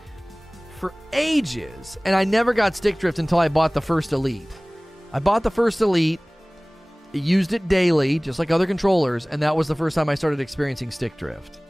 for ages and I never got stick drift until I bought the first Elite. I bought the first Elite, used it daily just like other controllers, and that was the first time I started experiencing stick drift.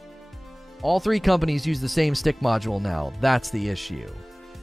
All three companies use the same stick module now. That's the issue.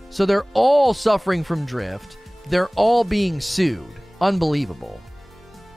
So they're all suffering from drift. They're all being sued. Unbelievable.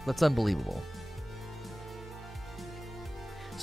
That's unbelievable.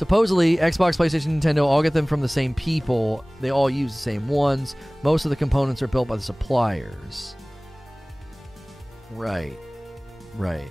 Supposedly, Xbox, PlayStation, Nintendo all get them from the same people. They all use the same ones. Most of the components are built by the suppliers. Right. Right.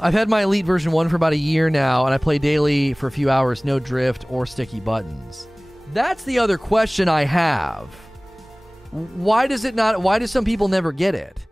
I've had my Elite version 1 for about a year now, and I play daily for a few hours, no drift or sticky buttons. That's the other question I have. Why does it not why do some people never get it?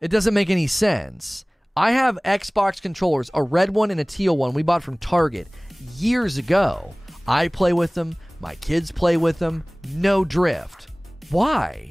It doesn't make any sense. I have Xbox controllers, a red one and a teal one we bought from Target years ago. I play with them, my kids play with them, no drift. Why?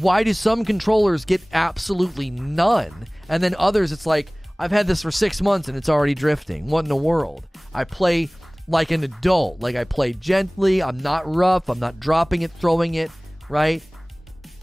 Why do some controllers get absolutely none? And then others, it's like, I've had this for six months and it's already drifting. What in the world? I play like an adult. Like I play gently. I'm not rough. I'm not dropping it, throwing it, right?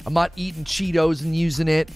I'm not eating Cheetos and using it.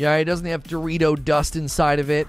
Yeah, it doesn't have Dorito dust inside of it.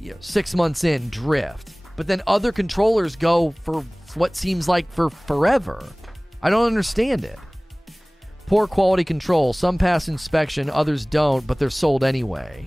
You know, six months in, drift. But then other controllers go for what seems like for forever. I don't understand it. Poor quality control. Some pass inspection, others don't, but they're sold anyway.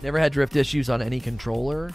Never had drift issues on any controller.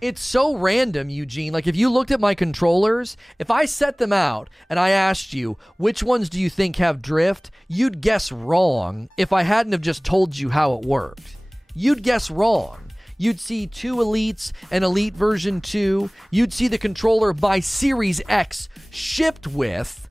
It's so random, Eugene. Like, if you looked at my controllers, if I set them out and I asked you, which ones do you think have drift, you'd guess wrong if I hadn't have just told you how it worked. You'd guess wrong. You'd see two Elites and Elite version 2. You'd see the controller by Series X shipped with.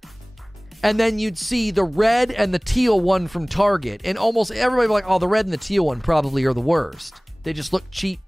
And then you'd see the red and the teal one from Target. And almost everybody like, oh, the red and the teal one probably are the worst. They just look cheap,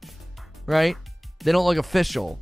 right? They don't look official.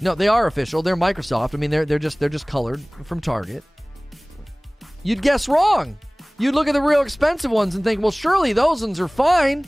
No, they are official. They're Microsoft. I mean, they're they're just they're just colored from Target. You'd guess wrong. You'd look at the real expensive ones and think, well, surely those ones are fine.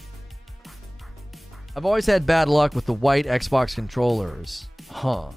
I've always had bad luck with the white Xbox controllers. Huh.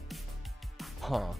Huh.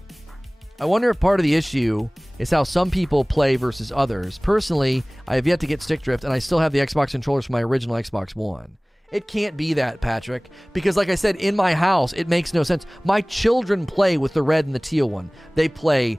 I wonder if part of the issue is how some people play versus others. Personally, I have yet to get stick drift, and I still have the Xbox controllers from my original Xbox One. It can't be that, Patrick, because like I said, in my house, it makes no sense. My children play with the red and the teal one. They play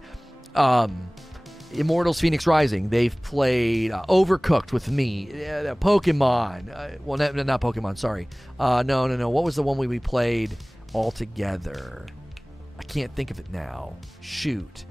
um, Immortals Phoenix Rising. They've played uh, Overcooked with me. Uh, Pokemon. Uh, well, not, not, Pokemon, sorry. Uh, no, no, no. What was the one we, we played all together? I can't think of it now. Shoot.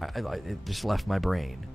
I, I, it just left my brain.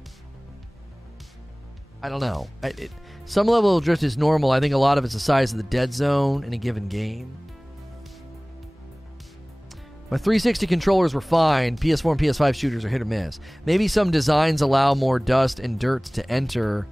I don't know. I, it, some level of drift is normal. I think a lot of it's the size of the dead zone in a given game. My 360 controllers were fine. PS4 and PS5 shooters are hit or miss. Maybe some designs allow more dust and dirt to enter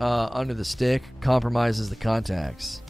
uh, under the stick, compromises the contacts.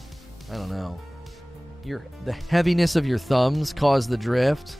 I don't know. Your the heaviness of your thumbs caused the drift.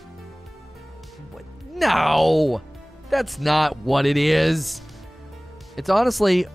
What? No, that's not what it is. It's honestly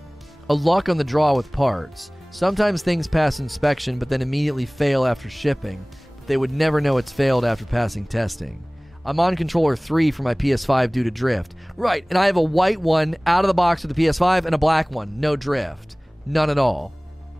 a luck on the draw with parts. Sometimes things pass inspection, but then immediately fail after shipping but they would never know it's failed after passing testing. I'm on controller 3 for my PS5 due to drift. Right, and I have a white one out of the box with the PS5 and a black one, no drift. None at all.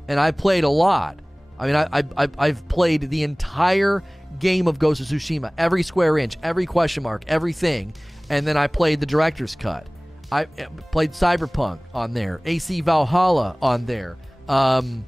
And I played a lot. I mean, I, I, I've played the entire game of Ghost of Tsushima, every square inch, every question mark, everything. And then I played the director's cut. I eh, played Cyberpunk on there, AC Valhalla on there. Um,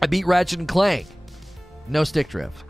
I beat Ratchet and Clank. No stick drift.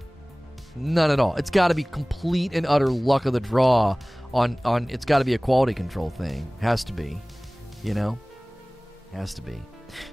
None at all. It's got to be complete and utter luck of the draw on on it's got to be a quality control thing. Has to be. You know? Has to be.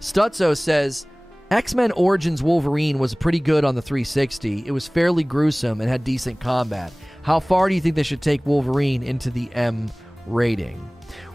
Stutzo says X-Men Origins Wolverine was pretty good on the 360. It was fairly gruesome and had decent combat. How far do you think they should take Wolverine into the M rating?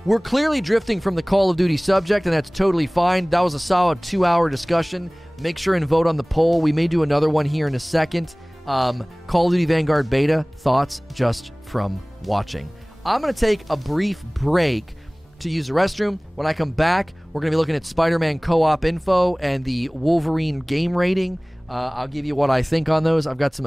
We're clearly drifting from the Call of Duty subject, and that's totally fine. That was a solid two hour discussion. Make sure and vote on the poll. We may do another one here in a second. Um, Call of Duty Vanguard beta thoughts just from watching. I'm going to take a brief break to use the restroom. When I come back, we're going to be looking at Spider Man co op info and the Wolverine game rating. Uh, I'll give you what I think on those. I've got some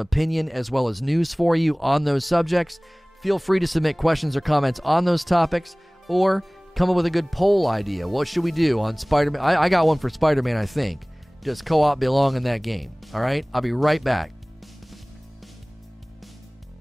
opinion as well as news for you on those subjects. Feel free to submit questions or comments on those topics or come up with a good poll idea. What should we do on Spider Man? I, I got one for Spider Man, I think. Does co op belong in that game? All right, I'll be right back.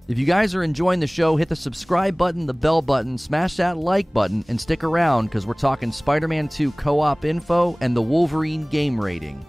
If you guys are enjoying the show, hit the subscribe button, the bell button, smash that like button, and stick around because we're talking Spider Man 2 co op info and the Wolverine game rating.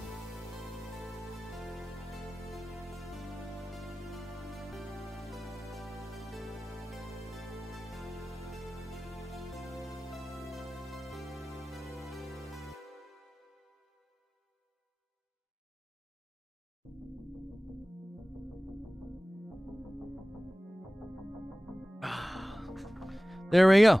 There we go.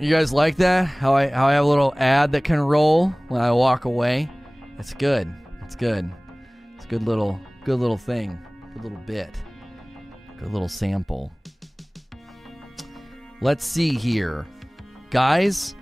You guys like that? How I how I have a little ad that can roll when I walk away. It's good. It's good. It's a good little good little thing. Good little bit. Good little sample. Let's see here. Guys,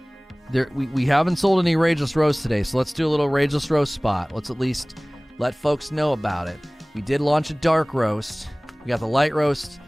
there we, we haven't sold any Rageless Roast today, so let's do a little Rageless Roast spot. Let's at least let folks know about it. We did launch a dark roast. We got the light roast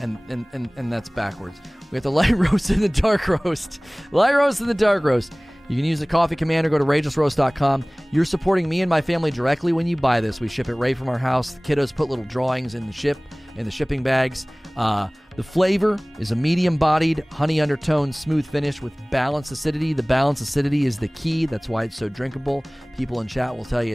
and and, and, and that's backwards. We have the light roast and the dark roast. Light roast and the dark roast. You can use the coffee command or go to ragelessroast.com. You're supporting me and my family directly when you buy this. We ship it right from our house. The kiddos put little drawings in the ship in the shipping bags. Uh, the flavor is a medium bodied, honey undertone, smooth finish with balanced acidity. The balanced acidity is the key. That's why it's so drinkable. People in chat will tell you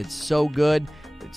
it's so good.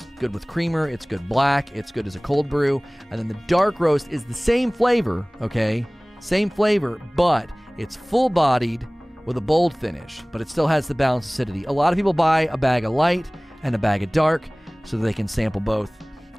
It's good with creamer, it's good black, it's good as a cold brew. And then the dark roast is the same flavor, okay? Same flavor, but it's full bodied with a bold finish, but it still has the balanced acidity. A lot of people buy a bag of light and a bag of dark so they can sample both.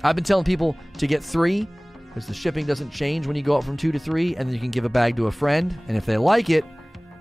I've been telling people to get three because the shipping doesn't change when you go up from two to three, and then you can give a bag to a friend. And if they like it,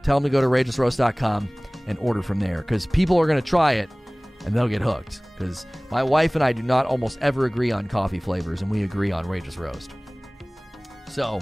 tell them to go to ragelessroast.com and order from there because people are going to try it and they'll get hooked. Because my wife and I do not almost ever agree on coffee flavors, and we agree on Rageless Roast. So,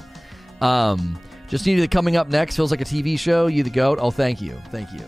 um, just needed coming up next. Feels like a TV show. You the goat. Oh, thank you. Thank you.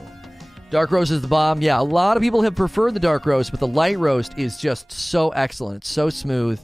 Dark roast is the bomb. Yeah, a lot of people have preferred the dark roast, but the light roast is just so excellent. It's so smooth.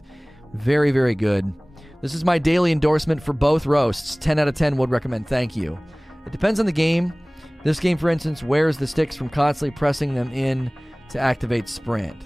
Very, very good. This is my daily endorsement for both roasts. 10 out of 10 would recommend. Thank you. It depends on the game. This game, for instance, wears the sticks from constantly pressing them in to activate sprint.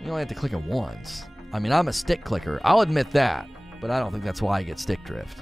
You only have to click it once. I mean, I'm a stick clicker. I'll admit that, but I don't think that's why I get stick drift.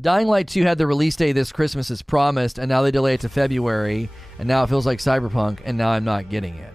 Dying Light 2 had the release day this Christmas as promised, and now they delay it to February, and now it feels like Cyberpunk, and now I'm not getting it.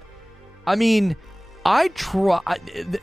I mean, I try,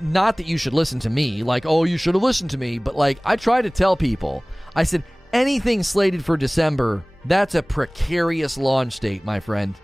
not that you should listen to me, like, oh, you should have listened to me, but like, I try to tell people, I said, anything slated for December, that's a precarious launch date, my friend.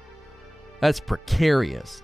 That's precarious.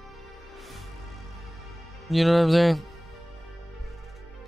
You know what I'm saying?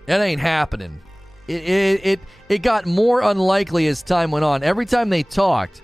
That ain't happening. It, it it it got more unlikely as time went on. Every time they talked,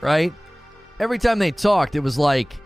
right? Every time they talked, it was like,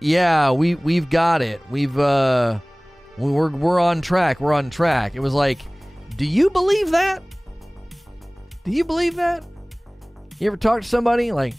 "Yeah, we we've got it. We've uh, we're we're on track. We're on track." It was like, "Do you believe that? Do you believe that? You ever talk to somebody like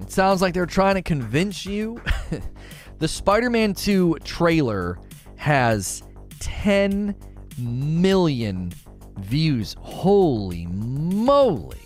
it sounds like they're trying to convince you?" the Spider-Man 2 trailer has 10 million views. Holy moly.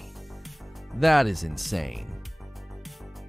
That is insane.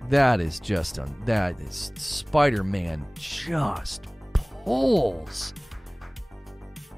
That is just un- that is Spider-Man just pulls.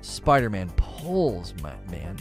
Spider-Man pulls, man.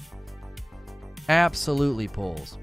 Absolutely pulls.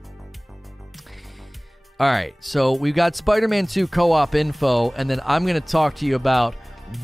All right, so we've got Spider-Man 2 co-op info and then I'm going to talk to you about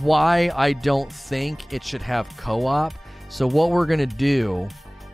why I don't think it should have co-op so what we're going to do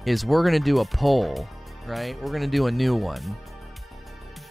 is we're going to do a poll, right? We're going to do a new one.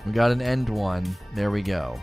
We got an end one. There we go.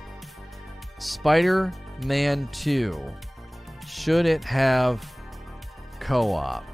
Spider Man 2. Should it have co op?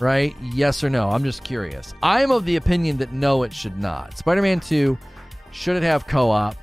Right? Yes or no? I'm just curious. I am of the opinion that no, it should not. Spider Man 2. Should it have co op?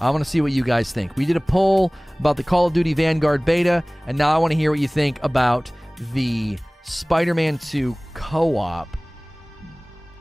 I want to see what you guys think. We did a poll about the Call of Duty Vanguard beta, and now I want to hear what you think about the Spider Man 2 co op.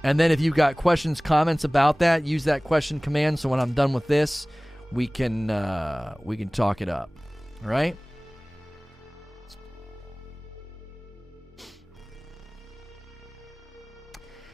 And then if you've got questions, comments about that, use that question command so when I'm done with this, we can uh, we can talk it up. All right?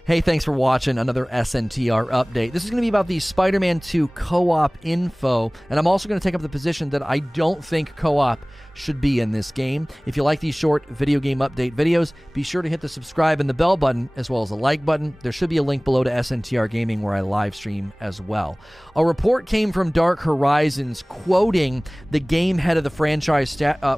Hey, thanks for watching another SNTR update. This is going to be about the Spider Man 2 co op info, and I'm also going to take up the position that I don't think co op should be in this game. If you like these short video game update videos, be sure to hit the subscribe and the bell button, as well as the like button. There should be a link below to SNTR Gaming where I live stream as well. A report came from Dark Horizons quoting the game head of the franchise sta- uh,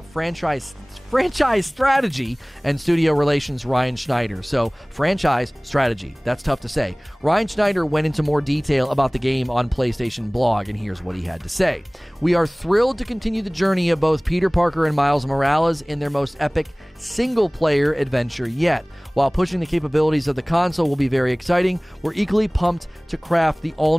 franchise franchise strategy and studio relations Ryan Schneider. So, franchise strategy. That's tough to say. Ryan Schneider went into more detail about the game on PlayStation blog and here's what he had to say. We are thrilled to continue the journey of both Peter Parker Parker and Miles Morales in their most epic single player adventure yet. While pushing the capabilities of the console will be very exciting, we're equally pumped to craft the all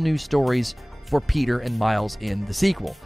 new stories for Peter and Miles in the sequel.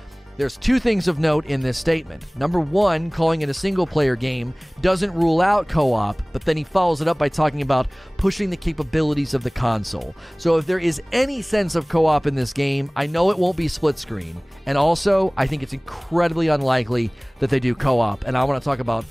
There's two things of note in this statement. Number one, calling it a single player game doesn't rule out co op, but then he follows it up by talking about pushing the capabilities of the console. So if there is any sense of co op in this game, I know it won't be split screen. And also, I think it's incredibly unlikely that they do co op, and I want to talk about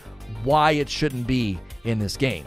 why it shouldn't be in this game.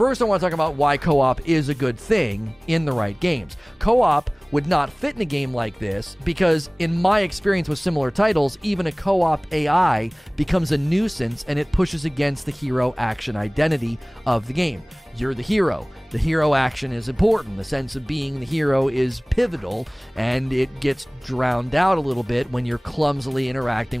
First, I want to talk about why co op is a good thing in the right games. Co op would not fit in a game like this because, in my experience with similar titles, even a co op AI becomes a nuisance and it pushes against the hero action identity of the game. You're the hero. The hero action is important. The sense of being the hero is pivotal, and it gets drowned out a little bit when you're clumsily interacting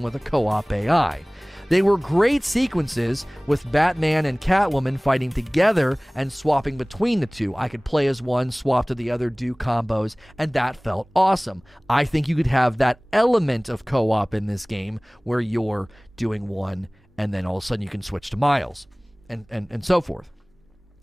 with a co op AI. They were great sequences with Batman and Catwoman fighting together and swapping between the two. I could play as one, swap to the other, do combos, and that felt awesome. I think you could have that element of co op in this game where you're doing one and then all of a sudden you can switch to Miles and, and, and so forth.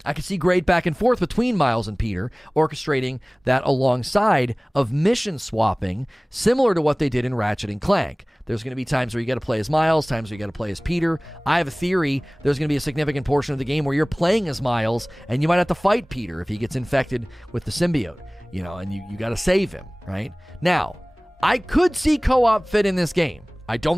I could see great back and forth between Miles and Peter, orchestrating that alongside of mission swapping, similar to what they did in Ratchet and Clank. There's going to be times where you got to play as Miles, times where you got to play as Peter. I have a theory there's going to be a significant portion of the game where you're playing as Miles and you might have to fight Peter if he gets infected with the symbiote, you know, and you, you got to save him, right? Now, I could see co-op fit in this game. I don't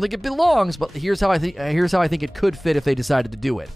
think it belongs, but here's how I think here's how I think it could fit if they decided to do it.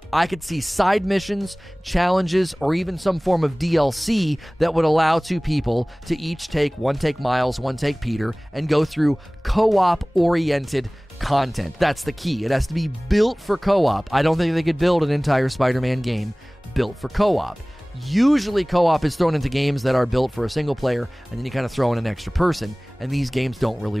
I could see side missions, challenges, or even some form of DLC that would allow two people to each take one take Miles, one take Peter, and go through co op oriented content. That's the key. It has to be built for co op. I don't think they could build an entire Spider Man game built for co op. Usually, co op is thrown into games that are built for a single player, and then you kind of throw in an extra person, and these games don't really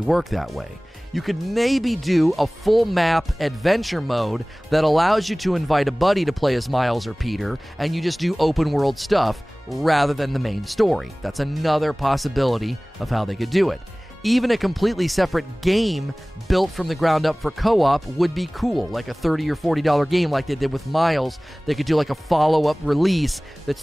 work that way you could maybe do a full map adventure mode that allows you to invite a buddy to play as Miles or Peter, and you just do open world stuff rather than the main story. That's another possibility of how they could do it. Even a completely separate game built from the ground up for co op would be cool, like a 30 or $40 game like they did with Miles. They could do like a follow up release that's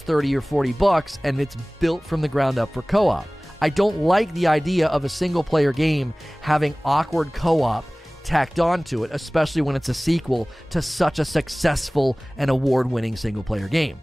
30 or 40 bucks and it's built from the ground up for co op. I don't like the idea of a single player game having awkward co op tacked onto it, especially when it's a sequel to such a successful and award winning single player game.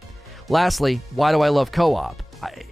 Lastly, why do I love co op?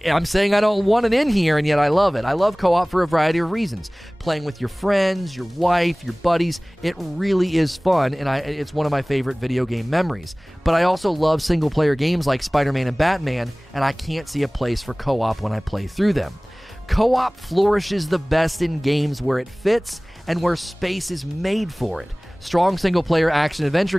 I'm saying I don't want it in here, and yet I love it. I love co op for a variety of reasons. Playing with your friends, your wife, your buddies, it really is fun, and I, it's one of my favorite video game memories. But I also love single player games like Spider Man and Batman, and I can't see a place for co op when I play through them. Co op flourishes the best in games where it fits and where space is made for it. Strong single player action adventure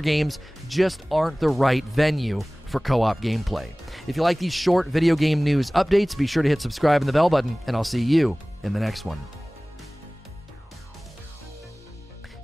games just aren't the right venue for co op gameplay. If you like these short video game news updates, be sure to hit subscribe and the bell button, and I'll see you in the next one.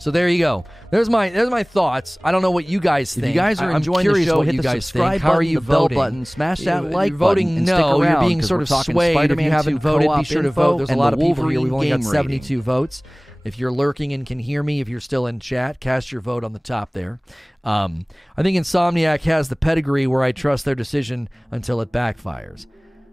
So there you go. There's my there's my thoughts. I don't know what you guys think. If you guys are I'm enjoying the show, what hit the guys subscribe think. How are button, you the bell button, smash that You're like voting button, no. stick You're around, being sort of swayed. If Spider-Man you haven't voted, be sure to vote. There's a lot the of people here. We've only got 72 rating. votes. If you're lurking and can hear me, if you're still in chat, cast your vote on the top there. Um, I think Insomniac has the pedigree where I trust their decision until it backfires.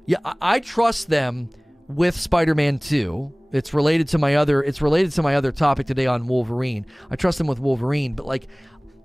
Yeah, I, I trust them with Spider-Man 2. It's related to my other it's related to my other topic today on Wolverine. I trust him with Wolverine, but like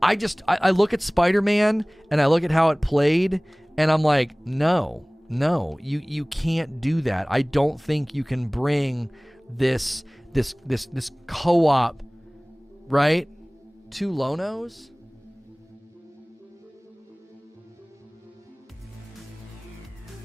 I just I, I look at Spider-Man and I look at how it played and I'm like, no, no, you you can't do that. I don't think you can bring this this this this co-op right? Two Lonos?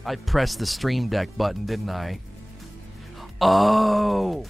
I pressed the stream deck button, didn't I? Oh.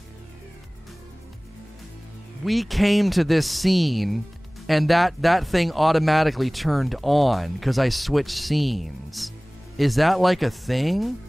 We came to this scene and that that thing automatically turned on cuz I switched scenes. Is that like a thing?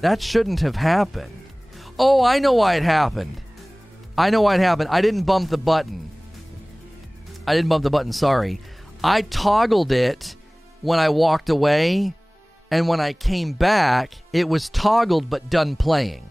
That shouldn't have happened. Oh, I know why it happened. I know why it happened. I didn't bump the button. I didn't bump the button, sorry. I toggled it when I walked away, and when I came back, it was toggled but done playing.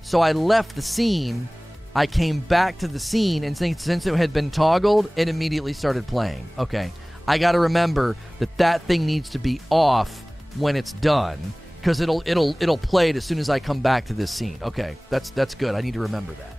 So I left the scene, I came back to the scene, and since, since it had been toggled, it immediately started playing. Okay. I got to remember that that thing needs to be off when it's done because it'll it'll it'll play it as soon as I come back to this scene. Okay, that's that's good. I need to remember that.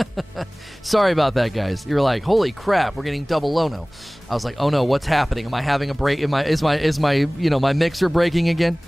Sorry about that, guys. You're like, holy crap, we're getting double Lono. I was like, oh no, what's happening? Am I having a break? Am I is my is my you know my mixer breaking again?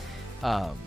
Um,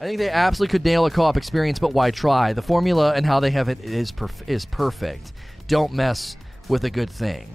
I think they absolutely could nail a co-op experience, but why try? The formula and how they have it is perf- is perfect. Don't mess with a good thing.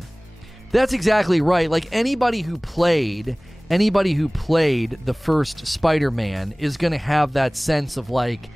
That's exactly right. Like anybody who played anybody who played the first Spider-Man is going to have that sense of like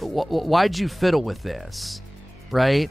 why'd you fiddle with this? Right?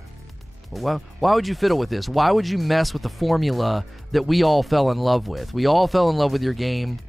Why, why would you fiddle with this? Why would you mess with the formula that we all fell in love with? We all fell in love with your game.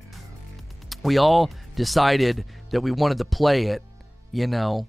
We all decided that we wanted to play it, you know.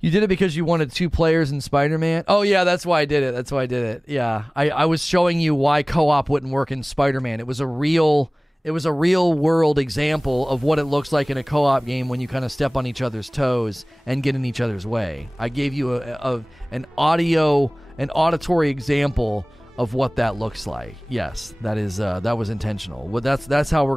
You did it because you wanted two players in Spider Man? Oh, yeah, that's why I did it. That's why I did it. Yeah. I, I was showing you why co op wouldn't work in Spider Man. It was a real. It was a real world example of what it looks like in a co-op game when you kind of step on each other's toes and get in each other's way. I gave you a, a an audio, an auditory example of what that looks like. Yes, that is uh, that was intentional. Well, that's that's how we're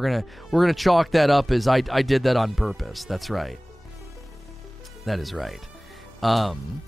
gonna we're gonna chalk that up as I I did that on purpose. That's right. That is right. Um,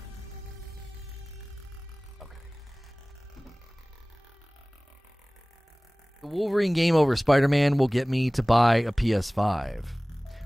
The Wolverine game over Spider Man will get me to buy a PS5.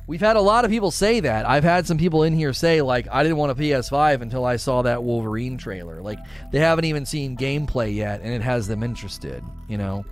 We've had a lot of people say that. I've had some people in here say, like, I didn't want a PS5 until I saw that Wolverine trailer. Like, they haven't even seen gameplay yet, and it has them interested, you know?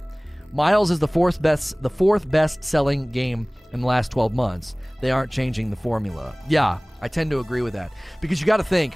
Miles is the fourth best the fourth best selling game in the last 12 months. They aren't changing the formula. Yeah, I tend to agree with that. Because you got to think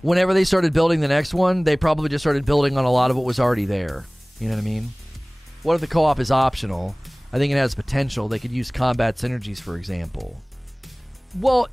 whenever they started building the next one, they probably just started building on a lot of what was already there. You know what I mean? What if the co-op is optional? I think it has potential. They could use combat synergies, for example. Well,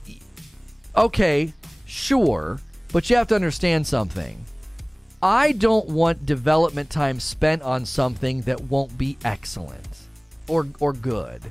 okay, sure, but you have to understand something. I don't want development time spent on something that won't be excellent or or good.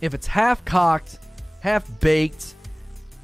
If it's half cocked, half baked,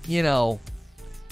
you know,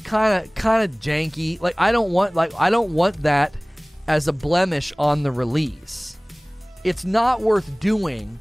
kind of kind of janky, like I don't want like I don't want that as a blemish on the release. It's not worth doing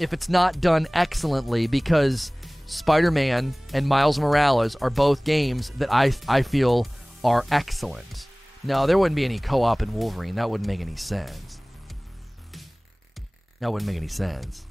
if it's not done excellently because Spider-Man and Miles Morales are both games that I I feel are excellent. No, there wouldn't be any co-op in Wolverine. That wouldn't make any sense. That wouldn't make any sense.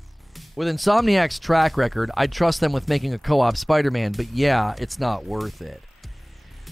With Insomniac's track record, I'd trust them with making a co-op Spider-Man, but yeah, it's not worth it.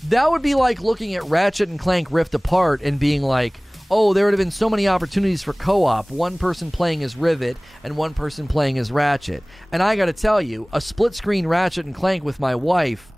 That would be like looking at Ratchet and Clank Rift Apart and being like, oh, there would have been so many opportunities for co op, one person playing as Rivet and one person playing as Ratchet. And I got to tell you, a split screen Ratchet and Clank with my wife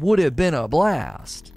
would have been a blast.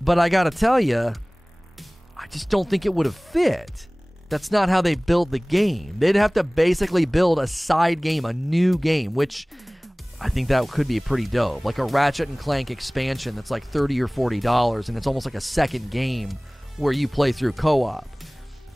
But I got to tell you, I just don't think it would have fit. That's not how they build the game. They'd have to basically build a side game, a new game, which I think that could be pretty dope. Like a Ratchet and Clank expansion that's like 30 or 40 dollars and it's almost like a second game where you play through co-op.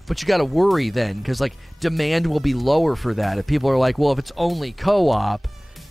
But you got to worry then because like demand will be lower for that. If people are like, well, if it's only co-op,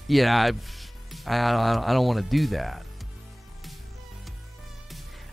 yeah, I've, I, I don't want to do that.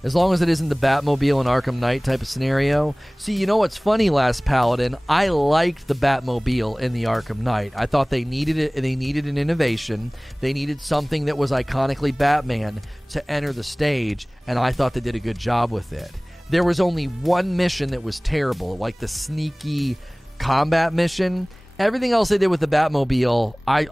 As long as it isn't the Batmobile and Arkham Knight type of scenario. See, you know what's funny, Last Paladin? I liked the Batmobile in the Arkham Knight. I thought they needed it. They needed an innovation. They needed something that was iconically Batman to enter the stage, and I thought they did a good job with it. There was only one mission that was terrible, like the sneaky combat mission. Everything else they did with the Batmobile, I,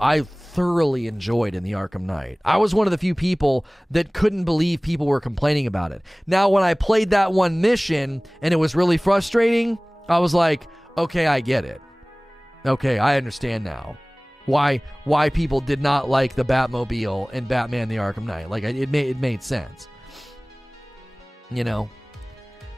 I thoroughly enjoyed in the Arkham Knight. I was one of the few people that couldn't believe people were complaining about it. Now, when I played that one mission and it was really frustrating, I was like, okay, I get it. Okay, I understand now why why people did not like the Batmobile and Batman the Arkham Knight. Like it made it made sense. You know,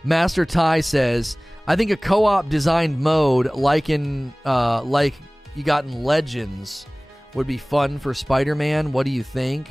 Master Ty says, I think a co-op designed mode like in uh, like you got in Legends would be fun for Spider-Man. What do you think?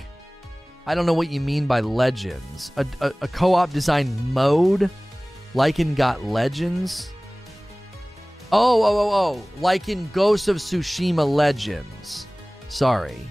I don't know what you mean by Legends. A, a, a co-op designed mode like in got Legends. Oh, oh, oh, oh! Like in Ghost of Tsushima Legends. Sorry,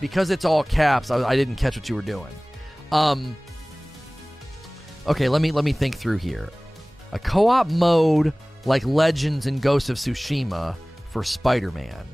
because it's all caps. I, I didn't catch what you were doing. Um, Okay, let me let me think through here. A co-op mode like Legends and Ghost of Tsushima for Spider-Man.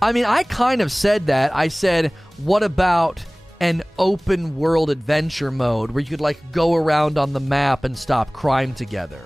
I mean, I kind of said that. I said, "What about an open world adventure mode where you could like go around on the map and stop crime together?"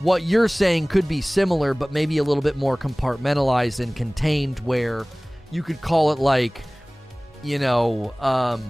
What you're saying could be similar, but maybe a little bit more compartmentalized and contained, where you could call it like, you know, um,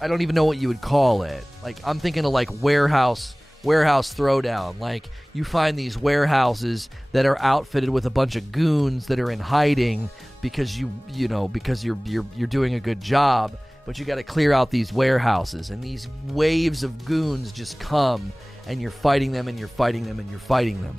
I don't even know what you would call it. Like I'm thinking of like warehouse warehouse throwdown. Like you find these warehouses that are outfitted with a bunch of goons that are in hiding because you you know because you're you're you're doing a good job, but you got to clear out these warehouses and these waves of goons just come and you're fighting them and you're fighting them and you're fighting them.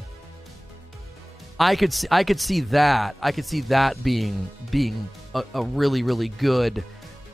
I could see, I could see that. I could see that being being a, a really really good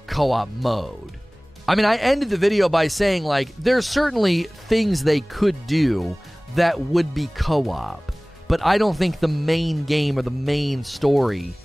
co-op mode. I mean, I ended the video by saying like there's certainly things they could do that would be co-op, but I don't think the main game or the main story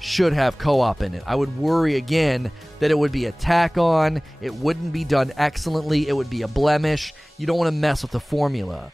should have co-op in it. I would worry again that it would be a tack on, it wouldn't be done excellently, it would be a blemish. You don't want to mess with the formula.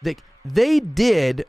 They they did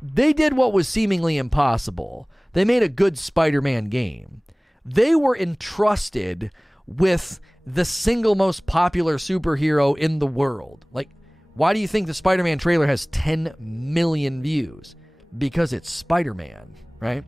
they did what was seemingly impossible. They made a good Spider-Man game. They were entrusted with the single most popular superhero in the world. Like why do you think the Spider-Man trailer has 10 million views? Because it's Spider-Man, right?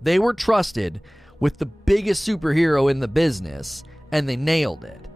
They were trusted with the biggest superhero in the business and they nailed it.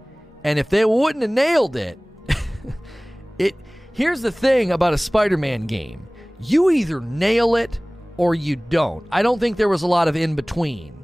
And if they wouldn't have nailed it, it here's the thing about a Spider-Man game. You either nail it or you don't. I don't think there was a lot of in between.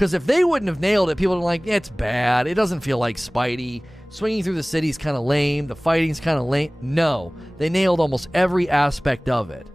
Because if they wouldn't have nailed it, people would like, it's bad. It doesn't feel like Spidey. Swinging through the city's kind of lame. The fighting's kind of lame. No, they nailed almost every aspect of it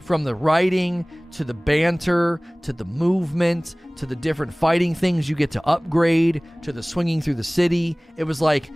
from the writing to the banter to the movement to the different fighting things you get to upgrade to the swinging through the city. It was like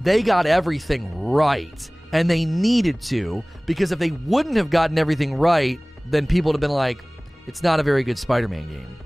they got everything right. And they needed to, because if they wouldn't have gotten everything right, then people would have been like, it's not a very good Spider Man game.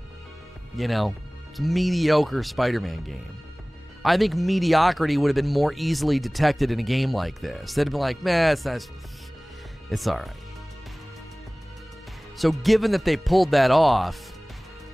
You know, mediocre Spider Man game. I think mediocrity would have been more easily detected in a game like this. They'd have been like, man, it's not. It's all right. So, given that they pulled that off,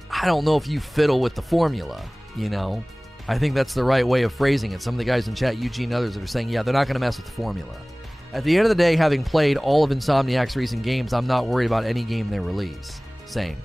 I don't know if you fiddle with the formula, you know? I think that's the right way of phrasing it. Some of the guys in chat, Eugene and others, are saying, yeah, they're not going to mess with the formula. At the end of the day, having played all of Insomniac's recent games, I'm not worried about any game they release. Same.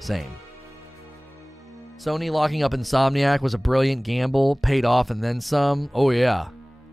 Same. Sony locking up Insomniac was a brilliant gamble, paid off and then some. Oh, yeah.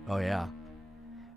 Oh, yeah.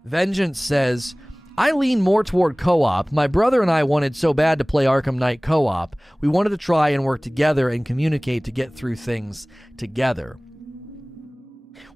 Vengeance says, I lean more toward co op. My brother and I wanted so bad to play Arkham Knight co op. We wanted to try and work together and communicate to get through things together.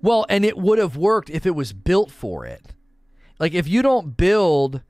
Well, and it would have worked if it was built for it. Like if you don't build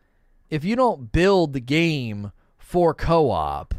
if you don't build the game for co-op,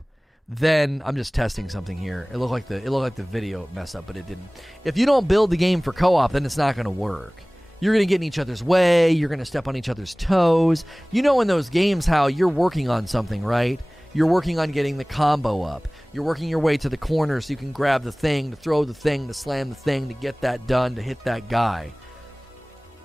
then I'm just testing something here. It looked like the it looked like the video messed up, but it didn't. If you don't build the game for co-op, then it's not going to work. You're going to get in each other's way. You're going to step on each other's toes. You know, in those games, how you're working on something, right? You're working on getting the combo up. You're working your way to the corner so you can grab the thing, to throw the thing, to slam the thing, to get that done, to hit that guy.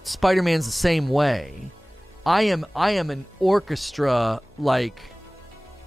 Spider Man's the same way. I am I am an orchestra like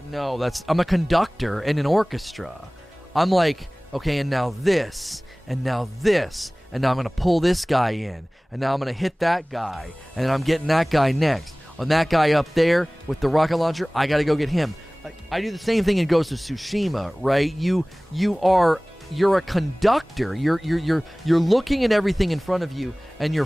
no, that's I'm a conductor in an orchestra. I'm like, okay, and now this, and now this, and now I'm gonna pull this guy in, and now I'm gonna hit that guy, and I'm getting that guy next. On that guy up there with the rocket launcher, I gotta go get him. I, I do the same thing in Ghost of Tsushima, right? You you are you're a conductor. You're you're you're you're looking at everything in front of you and you're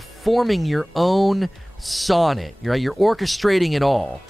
forming your own sonnet. Right? You're orchestrating it all.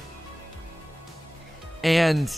And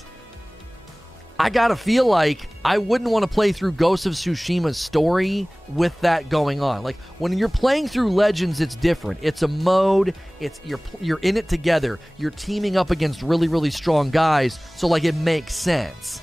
I gotta feel like I wouldn't want to play through Ghost of Tsushima's story with that going on. Like when you're playing through Legends, it's different. It's a mode. It's you're you're in it together. You're teaming up against really really strong guys. So like it makes sense.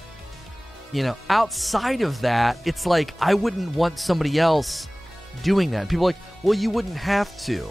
You know, outside of that, it's like I wouldn't want somebody else doing that. People like, well, you wouldn't have to,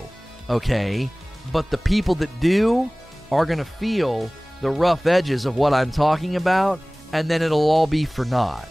okay? But the people that do are to feel the rough edges of what I'm talking about, and then it'll all be for naught.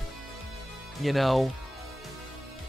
You know,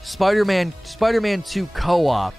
Spider-Man Spider-Man 2 co-op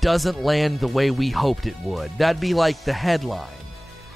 doesn't land the way we hoped it would. That'd be like the headline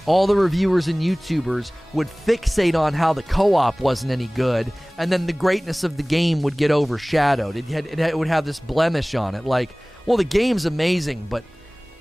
all the reviewers and YouTubers would fixate on how the co op wasn't any good, and then the greatness of the game would get overshadowed. It, had, it, would have this blemish on it like, well, the game's amazing, but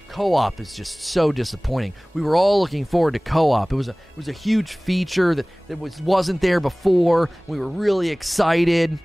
co op is just so disappointing. We were all looking forward to co op. It was a, it was a huge feature that, that was, wasn't there before. We were really excited.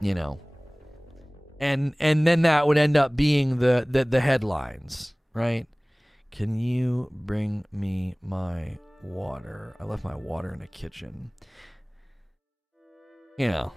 You know. and and then that would end up being the the, the headlines, right? Can you bring me my water? I left my water in the kitchen. You know.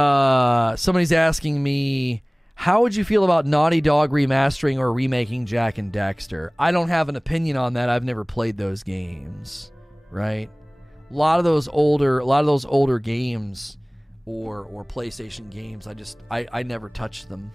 Uh somebody's asking me how would you feel about Naughty Dog remastering or remaking Jak and Daxter? I don't have an opinion on that. I've never played those games, right? A lot of those older a lot of those older games or or PlayStation games, I just I I never touched them,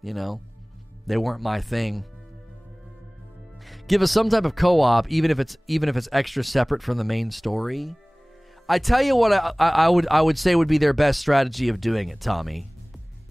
you know. They weren't my thing. Give us some type of co-op even if it's even if it's extra separate from the main story. I tell you what I, I would I would say would be their best strategy of doing it, Tommy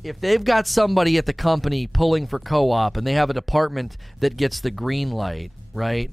if they've got somebody at the company pulling for co-op and they have a department that gets the green light, right?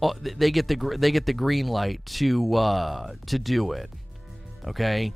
Oh, they get the they get the green light to uh, to do it. Okay,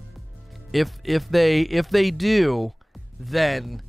if if they if they do, then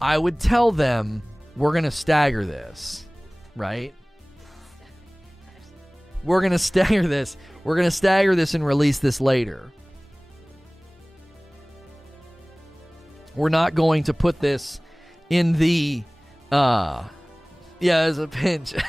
I would tell them we're gonna stagger this, right? We're gonna stagger this. We're gonna stagger this and release this later. We're not going to put this in the uh yeah, as a pinch.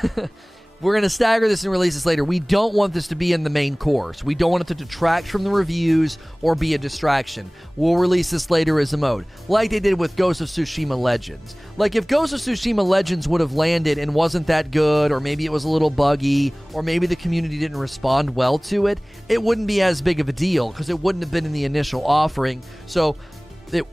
We're going to stagger this and release this later. We don't want this to be in the main course. We don't want it to detract from the reviews or be a distraction. We'll release this later as a mode, like they did with Ghost of Tsushima Legends. Like if Ghost of Tsushima Legends would have landed and wasn't that good, or maybe it was a little buggy, or maybe the community didn't respond well to it, it wouldn't be as big of a deal because it wouldn't have been in the initial offering. So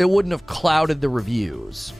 it wouldn't have clouded the reviews.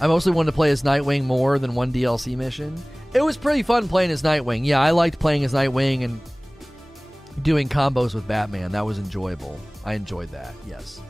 I mostly wanted to play as Nightwing more than one DLC mission. It was pretty fun playing as Nightwing. Yeah, I liked playing as Nightwing and doing combos with Batman. That was enjoyable. I enjoyed that, yes.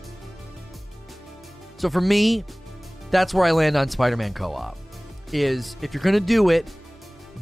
So for me, that's where I land on Spider-Man co-op. Is if you're to do it,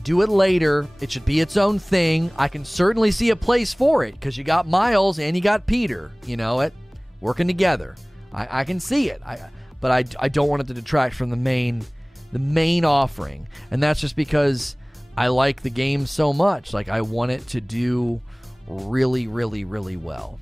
do it later. It should be its own thing. I can certainly see a place for it because you got Miles and you got Peter. You know it working together. I, I can see it. I, but I, I don't want it to detract from the main the main offering, and that's just because I like the game so much. Like I want it to do really, really, really well.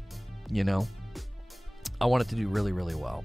You know, I want it to do really, really well.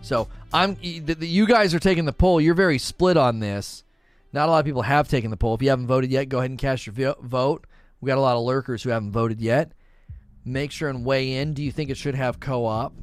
So I'm you guys are taking the poll. You're very split on this. Not a lot of people have taken the poll. If you haven't voted yet, go ahead and cast your vote. We got a lot of lurkers who haven't voted yet. Make sure and weigh in. Do you think it should have co-op?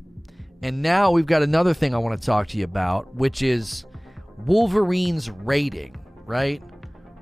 And now we've got another thing I want to talk to you about, which is Wolverine's rating, right?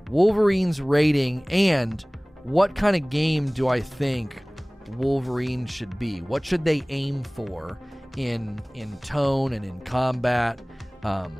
Wolverine's rating and what kind of game do I think Wolverine should be? What should they aim for in in tone and in combat? Um,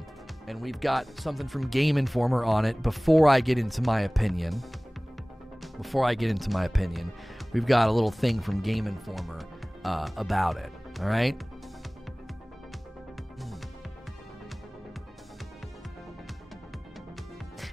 and we've got something from Game Informer on it. Before I get into my opinion, before I get into my opinion, we've got a little thing from Game Informer uh, about it. All right.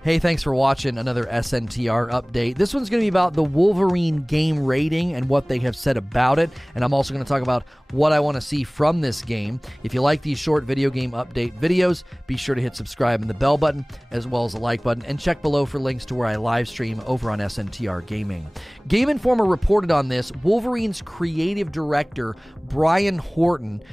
Hey, thanks for watching another SNTR update. This one's going to be about the Wolverine game rating and what they have said about it. And I'm also going to talk about what I want to see from this game. If you like these short video game update videos, be sure to hit subscribe and the bell button, as well as the like button, and check below for links to where I live stream over on SNTR Gaming. Game Informer reported on this. Wolverine's creative director, Brian Horton,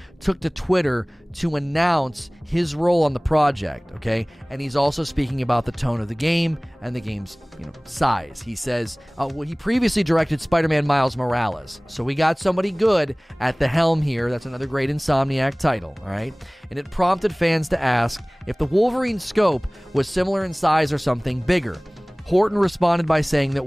took to Twitter to announce his role on the project, okay? And he's also speaking about the tone of the game and the game's, you know, size. He says, uh, well, he previously directed Spider-Man Miles Morales. So we got somebody good at the helm here. That's another great Insomniac title, all right? And it prompted fans to ask if the Wolverine scope was similar in size or something bigger. Horton responded by saying that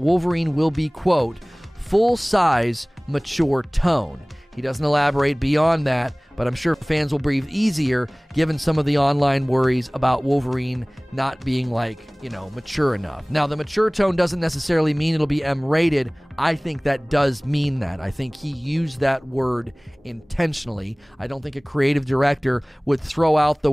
Wolverine will be, quote, full size, mature tone. He doesn't elaborate beyond that, but I'm sure fans will breathe easier given some of the online worries about Wolverine not being like, you know, mature enough. Now, the mature tone doesn't necessarily mean it'll be M rated. I think that does mean that. I think he used that word intentionally. I don't think a creative director would throw out the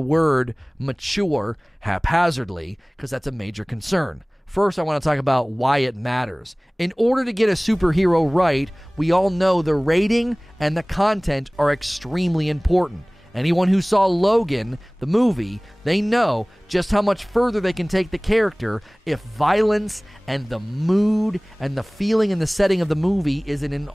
word mature haphazardly because that's a major concern. First, I want to talk about why it matters. In order to get a superhero right, we all know the rating and the content are extremely important. Anyone who saw Logan, the movie, they know just how much further they can take the character if violence and the mood and the feeling and the setting of the movie is in an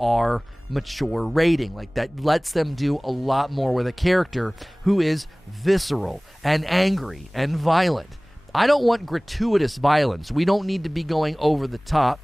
R mature rating. Like that lets them do a lot more with a character who is visceral and angry and violent. I don't want gratuitous violence. We don't need to be going over the top.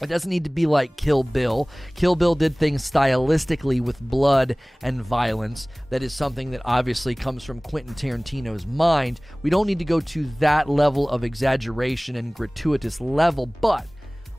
It doesn't need to be like Kill Bill. Kill Bill did things stylistically with blood and violence. That is something that obviously comes from Quentin Tarantino's mind. We don't need to go to that level of exaggeration and gratuitous level, but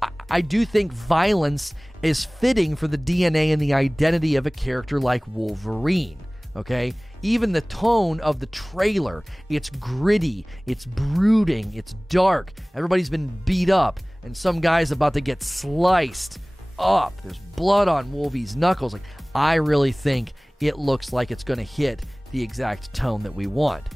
I, I do think violence is fitting for the DNA and the identity of a character like Wolverine. Okay? Even the tone of the trailer, it's gritty, it's brooding, it's dark. Everybody's been beat up, and some guy's about to get sliced up. There's blood on Wolvie's knuckles. Like, I really think it looks like it's going to hit the exact tone that we want.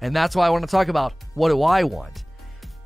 And that's why I want to talk about what do I want.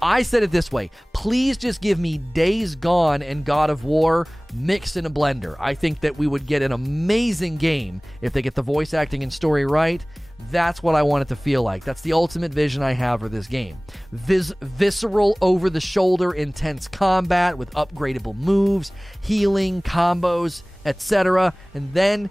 I said it this way please just give me Days Gone and God of War mixed in a blender. I think that we would get an amazing game if they get the voice acting and story right. That's what I want it to feel like. That's the ultimate vision I have for this game. Vis- visceral, over the shoulder, intense combat with upgradable moves, healing, combos, etc. And then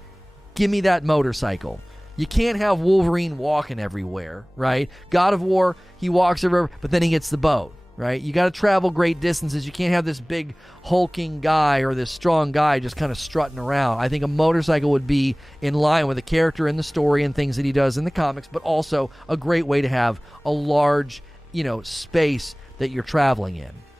give me that motorcycle. You can't have Wolverine walking everywhere, right? God of War, he walks everywhere, but then he gets the boat, right? You got to travel great distances. You can't have this big hulking guy or this strong guy just kind of strutting around. I think a motorcycle would be in line with the character in the story and things that he does in the comics, but also a great way to have a large, you know, space that you're traveling in.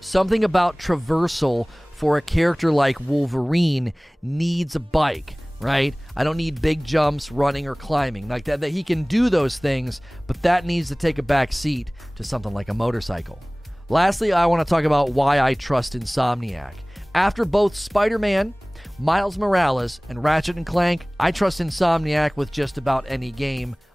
Something about traversal for a character like Wolverine needs a bike right? I don't need big jumps, running, or climbing like that. That he can do those things, but that needs to take a back seat to something like a motorcycle. Lastly, I want to talk about why I trust Insomniac. After both Spider-Man, Miles Morales, and Ratchet and Clank, I trust Insomniac with just about any game,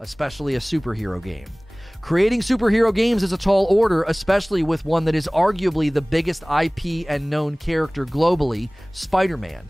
especially a superhero game. Creating superhero games is a tall order, especially with one that is arguably the biggest IP and known character globally, Spider Man.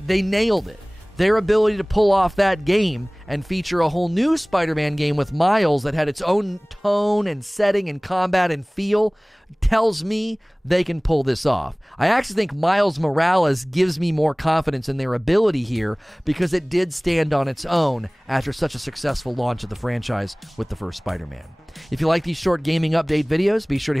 They nailed it. Their ability to pull off that game and feature a whole new Spider Man game with Miles that had its own tone and setting and combat and feel tells me they can pull this off. I actually think Miles Morales gives me more confidence in their ability here because it did stand on its own after such a successful launch of the franchise with the first Spider Man. If you like these short gaming update videos, be sure to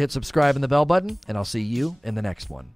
hit subscribe and the bell button, and I'll see you in the next one.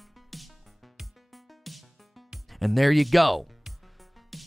And there you go.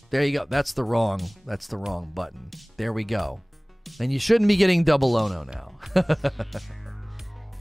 There you go. That's the wrong. That's the wrong button. There we go. And you shouldn't be getting double ono now.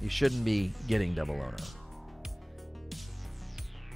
you shouldn't be getting double ono.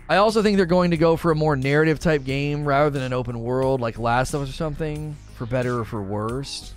I also think they're going to go for a more narrative type game rather than an open world like Last of Us or something, for better or for worse.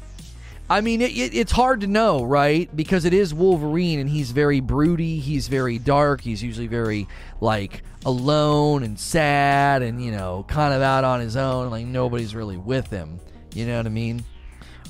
I mean, it, it, it's hard to know, right? Because it is Wolverine, and he's very broody. He's very dark. He's usually very like alone and sad, and you know, kind of out on his own. Like nobody's really with him. You know what I mean?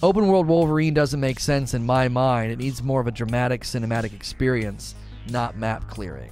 Open world Wolverine doesn't make sense in my mind. It needs more of a dramatic cinematic experience, not map clearing.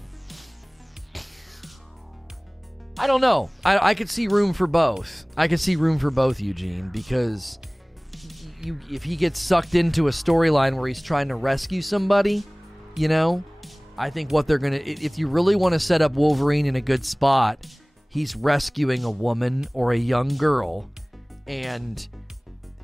I don't know. I, I could see room for both. I could see room for both, Eugene, because you if he gets sucked into a storyline where he's trying to rescue somebody, you know, I think what they're gonna if you really want to set up Wolverine in a good spot, he's rescuing a woman or a young girl, and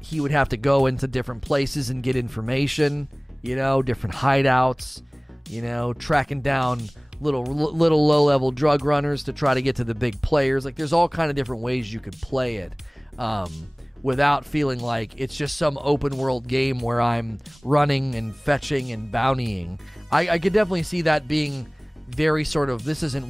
he would have to go into different places and get information, you know, different hideouts, you know, tracking down little little low level drug runners to try to get to the big players. Like there's all kind of different ways you could play it. Um, without feeling like it's just some open world game where I'm running and fetching and bountying. I, I could definitely see that being very sort of this isn't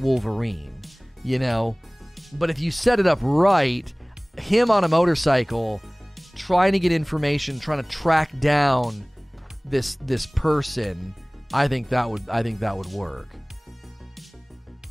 Wolverine, you know. But if you set it up right, him on a motorcycle trying to get information, trying to track down this this person, I think that would I think that would work.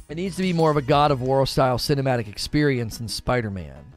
It needs to be more of a God of War style cinematic experience than Spider-Man.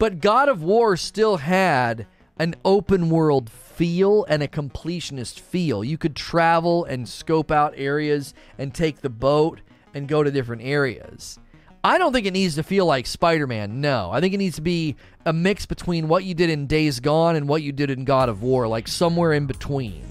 But God of War still had an open world feel and a completionist feel. You could travel and scope out areas and take the boat and go to different areas. I don't think it needs to feel like Spider Man. No. I think it needs to be a mix between what you did in Days Gone and what you did in God of War, like somewhere in between.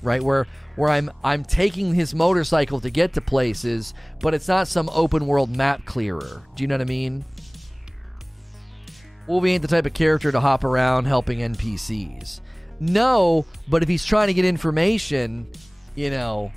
Right? Where where I'm I'm taking his motorcycle to get to places, but it's not some open world map clearer. Do you know what I mean? Wolvie ain't the type of character to hop around helping NPCs. No, but if he's trying to get information, you know,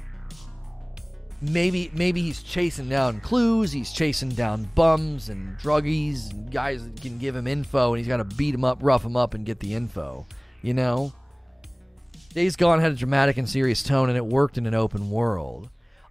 maybe maybe he's chasing down clues, he's chasing down bums and druggies and guys that can give him info, and he's got to beat him up, rough him up, and get the info. You know, Days Gone had a dramatic and serious tone, and it worked in an open world.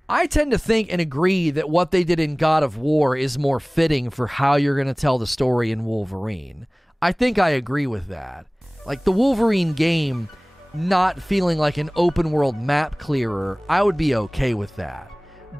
I tend to think and agree that what they did in God of War is more fitting for how you're going to tell the story in Wolverine. I think I agree with that. Like the Wolverine game not feeling like an open world map clearer, I would be okay with that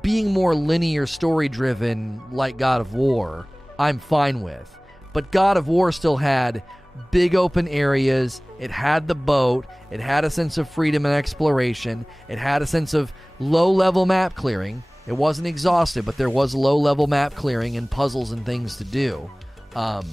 being more linear story driven like God of War, I'm fine with. But God of War still had big open areas. It had the boat. It had a sense of freedom and exploration. It had a sense of low level map clearing. It wasn't exhaustive, but there was low level map clearing and puzzles and things to do. Um,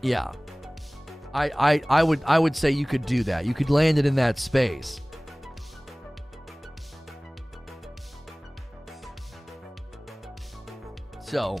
yeah, I, I, I would I would say you could do that. You could land it in that space. So,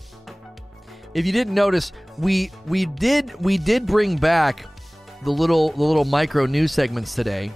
if you didn't notice, we we did we did bring back the little the little micro news segments today.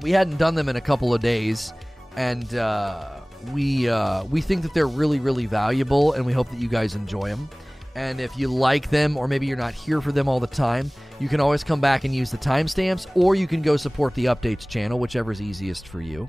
We hadn't done them in a couple of days, and uh, we uh, we think that they're really really valuable, and we hope that you guys enjoy them. And if you like them, or maybe you're not here for them all the time, you can always come back and use the timestamps, or you can go support the updates channel, whichever is easiest for you.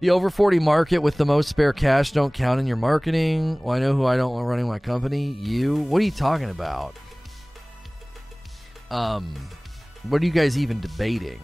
The over 40 market with the most spare cash don't count in your marketing. Well, I know who I don't want running my company. You. What are you talking about? Um, what are you guys even debating?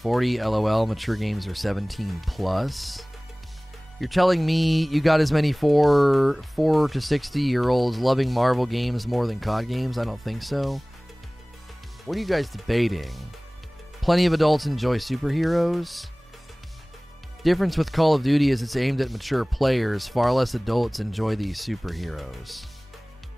40 LOL mature games are 17 plus. You're telling me you got as many four four to 60 year olds loving Marvel games more than COD games? I don't think so. What are you guys debating? Plenty of adults enjoy superheroes. Difference with Call of Duty is it's aimed at mature players. Far less adults enjoy these superheroes.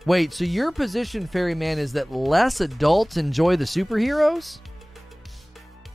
Wait, so your position, Ferryman, is that less adults enjoy the superheroes?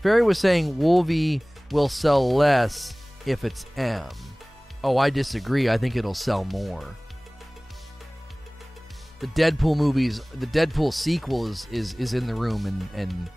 Ferry was saying Wolvie will sell less if it's M. Oh, I disagree. I think it'll sell more. The Deadpool movies, the Deadpool sequel is is, is in the room and and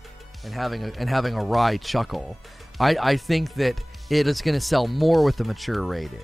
and having a and having a wry chuckle. I I think that it is going to sell more with the mature rating.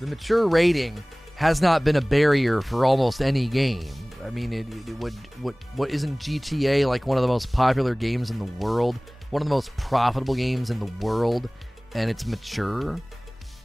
The mature rating has not been a barrier for almost any game. I mean, it, it would what what isn't GTA like one of the most popular games in the world, one of the most profitable games in the world, and it's mature.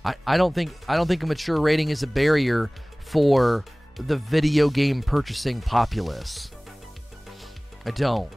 I, I don't think I don't think a mature rating is a barrier for the video game purchasing populace. I don't.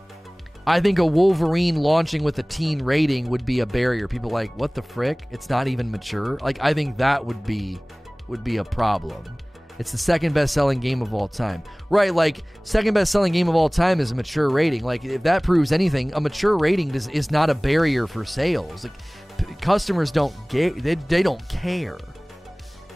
I think a Wolverine launching with a teen rating would be a barrier. People like, what the frick? It's not even mature. Like, I think that would be would be a problem. It's the second best selling game of all time. Right, like second best selling game of all time is a mature rating. Like if that proves anything, a mature rating is, is not a barrier for sales. Like p- customers don't get they, they don't care.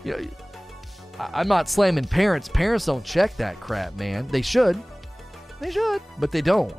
You know, I, I'm not slamming parents. Parents don't check that crap, man. They should. They should, but they don't.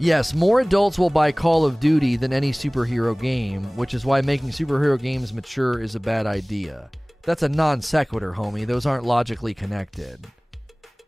Yes, more adults will buy Call of Duty than any superhero game, which is why making superhero games mature is a bad idea. That's a non sequitur, homie. Those aren't logically connected.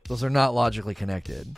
Those are not logically connected.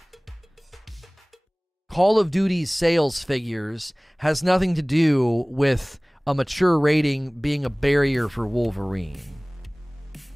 Call of Duty's sales figures has nothing to do with a mature rating being a barrier for Wolverine.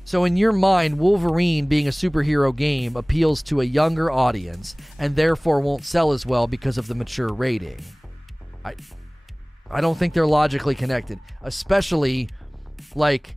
So, in your mind, Wolverine being a superhero game appeals to a younger audience and therefore won't sell as well because of the mature rating. I, I don't think they're logically connected, especially like.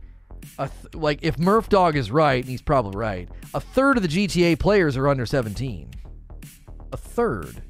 Th- like if Murph Dog is right, and he's probably right, a third of the GTA players are under 17. A third.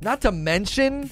Not to mention,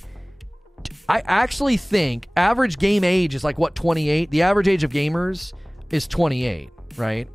I actually think average game age is like what 28. The average age of gamers is 28 right?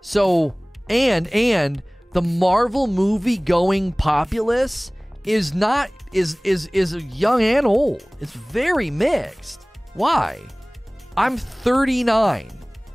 So, and and the Marvel movie going populace is not is is is young and old. It's very mixed. Why? I'm 39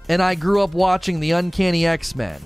and I grew up watching the Uncanny X Men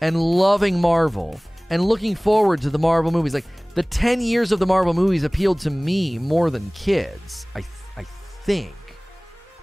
and loving Marvel and looking forward to the Marvel movies. Like the 10 years of the Marvel movies appealed to me more than kids, I, I think.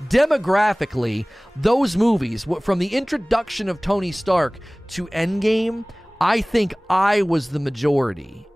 Demographically, those movies, from the introduction of Tony Stark to Endgame, I think I was the majority.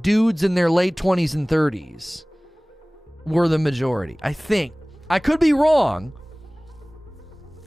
Dudes in their late 20s and 30s were the majority. I think. I could be wrong,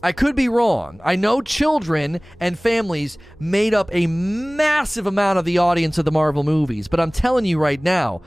I could be wrong. I know children and families made up a massive amount of the audience of the Marvel movies, but I'm telling you right now,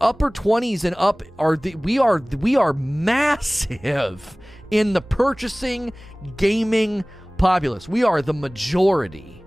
upper 20s and up are the, we are we are massive in the purchasing gaming populace. We are the majority.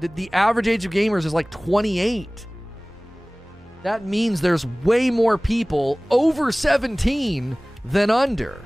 The, the average age of gamers is like 28. That means there's way more people over 17 than under.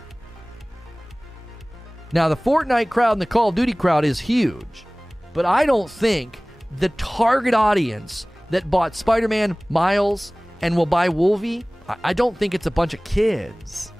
Now, the Fortnite crowd and the Call of Duty crowd is huge, but I don't think the target audience that bought Spider Man, Miles, and will buy Wolvie, I don't think it's a bunch of kids.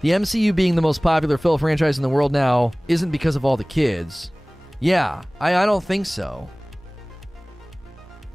The MCU being the most popular film franchise in the world now isn't because of all the kids. Yeah, I, I don't think so.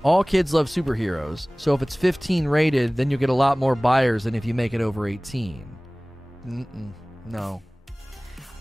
All kids love superheroes, so if it's 15 rated, then you'll get a lot more buyers than if you make it over 18. Mm-mm, no.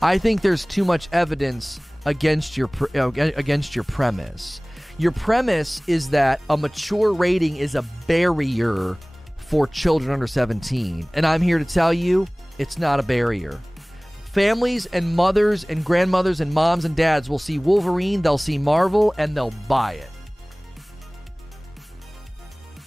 I think there's too much evidence against your uh, against your premise. Your premise is that a mature rating is a barrier for children under 17, and I'm here to tell you it's not a barrier. Families and mothers and grandmothers and moms and dads will see Wolverine, they'll see Marvel, and they'll buy it.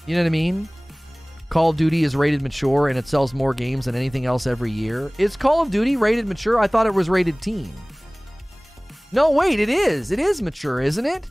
You know what I mean? Call of Duty is rated mature and it sells more games than anything else every year. Is Call of Duty rated mature? I thought it was rated teen. No, wait, it is. It is mature, isn't it?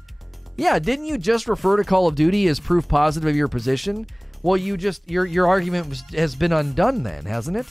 Yeah, didn't you just refer to Call of Duty as proof positive of your position? Well, you just your your argument was, has been undone then, hasn't it?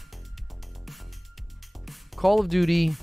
Call of Duty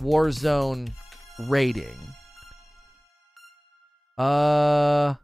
Warzone rating. Uh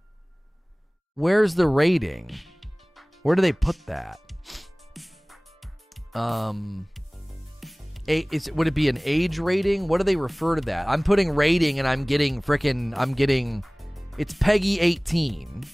Where's the rating? Where do they put that? Um, a, is would it be an age rating? What do they refer to that? I'm putting rating and I'm getting freaking I'm getting it's PEGI 18.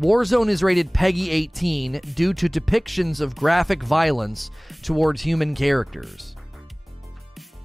Warzone is rated PEGI 18 due to depictions of graphic violence towards human characters.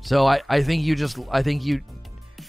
So I, I think you just I think you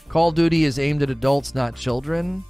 Call of Duty is aimed at adults, not children.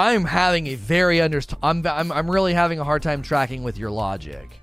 I'm having a very underst- I'm, I'm I'm really having a hard time tracking with your logic.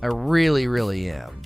I really really am.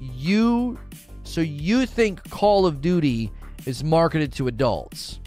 You so you think Call of Duty is marketed to adults?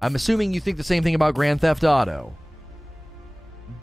I'm assuming you think the same thing about Grand Theft Auto.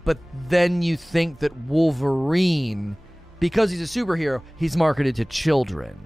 But then you think that Wolverine because he's a superhero, he's marketed to children.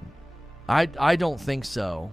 I I don't think so.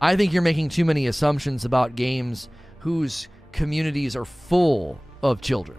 I think you're making too many assumptions about games whose communities are full of children.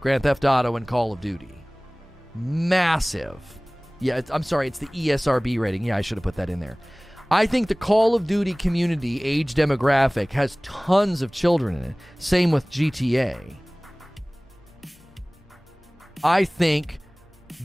Grand Theft Auto and Call of Duty. Massive. Yeah, I'm sorry, it's the ESRB rating. Yeah, I should have put that in there. I think the Call of Duty community age demographic has tons of children in it. Same with GTA. I think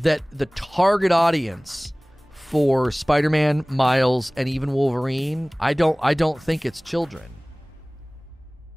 that the target audience for Spider-Man, Miles, and even Wolverine, I don't I don't think it's children.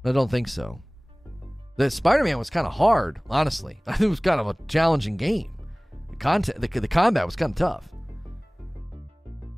I don't think so. The Spider-Man was kind of hard, honestly. I think it was kind of a challenging game. The content, the, the combat was kind of tough.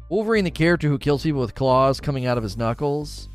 Wolverine, the character who kills people with claws coming out of his knuckles.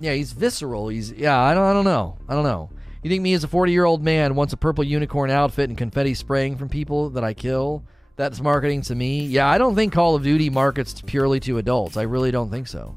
Yeah, he's visceral. He's yeah. I don't. I don't know. I don't know. You think me as a 40 year old man wants a purple unicorn outfit and confetti spraying from people that I kill? That's marketing to me. Yeah, I don't think Call of Duty markets purely to adults. I really don't think so.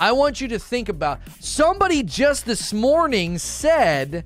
I want you to think about somebody just this morning said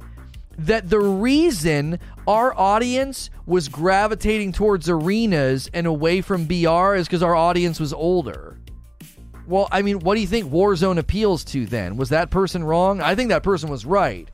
that the reason our audience was gravitating towards arenas and away from BR is because our audience was older. Well, I mean, what do you think Warzone appeals to then? Was that person wrong? I think that person was right.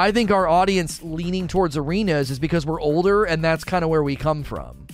I think our audience leaning towards arenas is because we're older and that's kind of where we come from.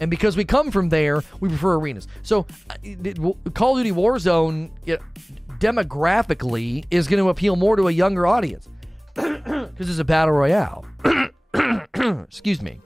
And because we come from there, we prefer arenas. So, uh, Call of Duty Warzone demographically is going to appeal more to a younger audience because it's a battle royale. Excuse me.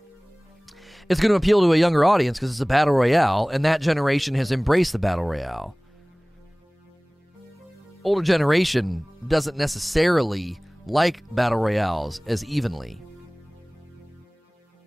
It's going to appeal to a younger audience because it's a battle royale, and that generation has embraced the battle royale. Older generation doesn't necessarily like battle royales as evenly.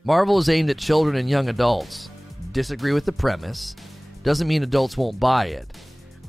Marvel is aimed at children and young adults. Disagree with the premise. Doesn't mean adults won't buy it.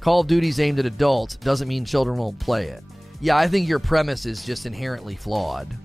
Call of Duty's aimed at adults. Doesn't mean children won't play it. Yeah, I think your premise is just inherently flawed.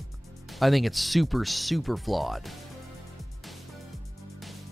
I think it's super, super flawed.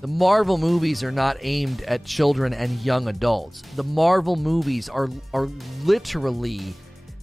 The Marvel movies are not aimed at children and young adults. The Marvel movies are are literally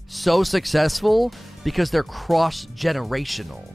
so successful because they're cross generational.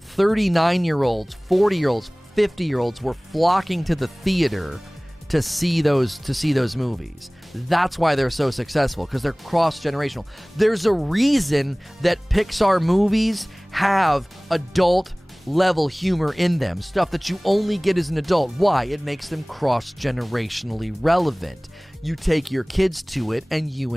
39 year olds, 40 year olds, 50 year olds were flocking to the theater to see those to see those movies. That's why they're so successful because they're cross generational. There's a reason that Pixar movies have adult level humor in them, stuff that you only get as an adult. Why? It makes them cross generationally relevant. You take your kids to it and you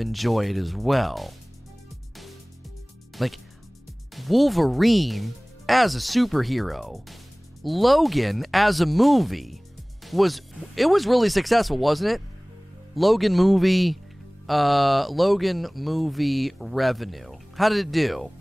enjoy it as well. Like Wolverine as a superhero, Logan as a movie was it was really successful, wasn't it? Logan movie uh Logan movie revenue. How did it do?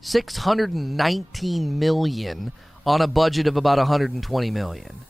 619 million on a budget of about 120 million.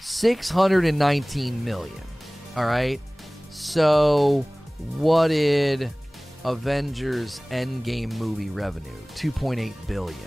619 million. All right. So, what did Avengers Endgame movie revenue? 2.8 billion.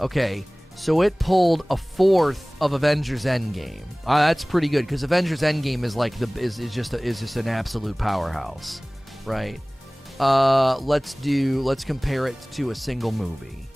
Okay. So it pulled a fourth of Avengers Endgame. Uh, that's pretty good because Avengers Endgame is like the is, is just a, is just an absolute powerhouse, right? Uh, let's do let's compare it to a single movie.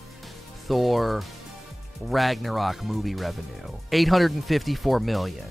Thor Ragnarok movie revenue 854 million.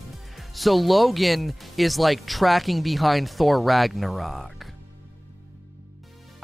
So Logan is like tracking behind Thor Ragnarok.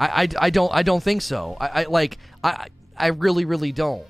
I, I, I don't I don't think so. I, I like I I really really don't.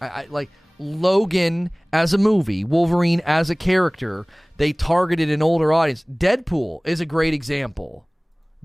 I, I like Logan as a movie, Wolverine as a character. They targeted an older audience. Deadpool is a great example.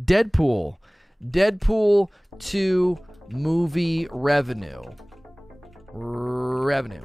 Deadpool Deadpool 2 movie revenue. Revenue.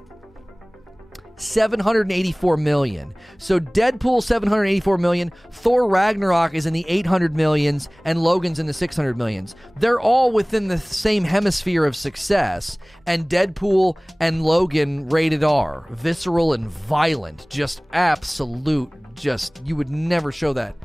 784 million. So Deadpool 784 million, Thor Ragnarok is in the 800 millions and Logan's in the 600 millions. They're all within the same hemisphere of success and Deadpool and Logan rated R, visceral and violent, just absolute just you would never show that.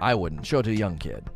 I wouldn't show it to a young kid.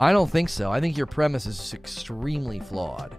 I don't think so. I think your premise is extremely flawed.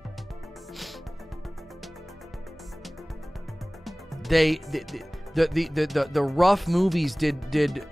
They, the, the, the, the, the rough movies did did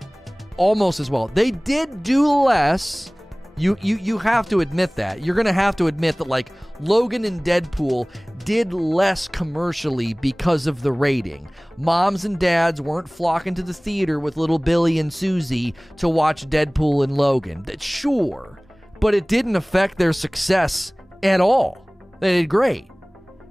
almost as well. They did do less. You you you have to admit that. You're gonna have to admit that like Logan and Deadpool did less commercially because of the rating. Moms and dads weren't flocking to the theater with little Billy and Susie to watch Deadpool and Logan. That sure but it didn't affect their success at all. They did great.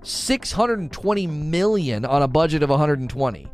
620 million on a budget of 120.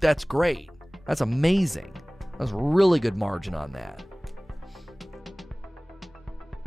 That's great. That's amazing. That's really good margin on that.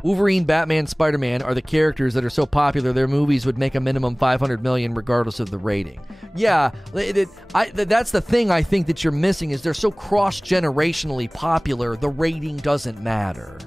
Wolverine, Batman, Spider-Man are the characters that are so popular their movies would make a minimum 500 million regardless of the rating. Yeah, it, it, I, that's the thing I think that you're missing is they're so cross-generationally popular, the rating doesn't matter.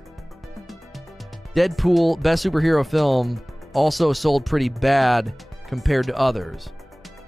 Deadpool, best superhero film, also sold pretty bad compared to others.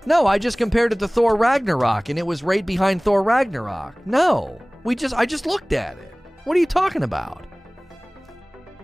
No, I just compared it to Thor Ragnarok and it was right behind Thor Ragnarok. No. We just I just looked at it. What are you talking about?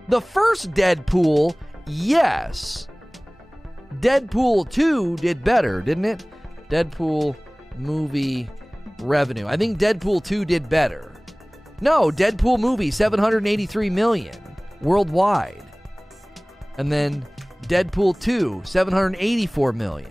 The first Deadpool, yes. Deadpool 2 did better, didn't it? Deadpool movie revenue. I think Deadpool 2 did better. No, Deadpool movie 783 million worldwide. And then Deadpool 2, 784 million.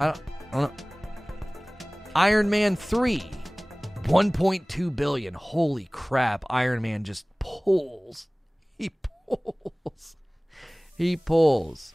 I don't, I don't know. Iron Man 3, 1.2 billion. Holy crap. Iron Man just pulls. He pulls. He pulls.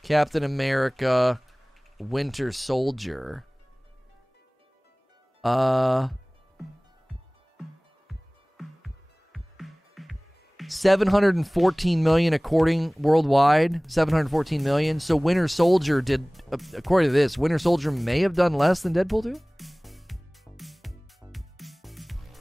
Captain America, Winter Soldier. Uh 714 million according worldwide 714 million. So winter soldier did uh, according to this winter soldier may have done less than deadpool 2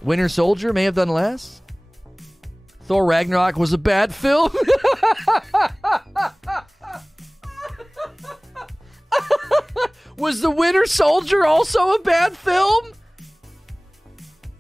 winter soldier may have done less? Thor ragnarok was a bad film? Was the winter soldier also a bad film?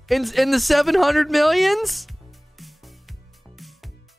In, in the 700 millions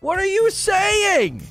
what are you saying?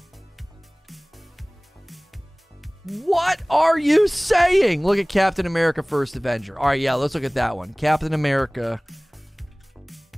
What are you saying? Look at Captain America First Avenger. All right, yeah, let's look at that one. Captain America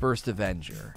First Avenger.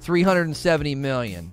370 million.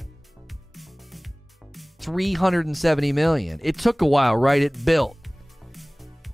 370 million. It took a while, right? It built.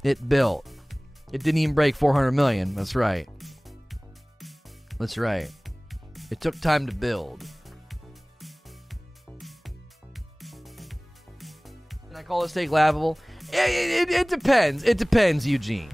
It built. It didn't even break 400 million. That's right. That's right. It took time to build. Call a steak laughable? It, it, it depends. It depends, Eugene.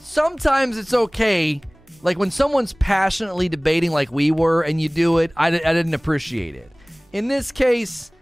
Sometimes it's okay. Like when someone's passionately debating, like we were, and you do it, I, I didn't appreciate it. In this case,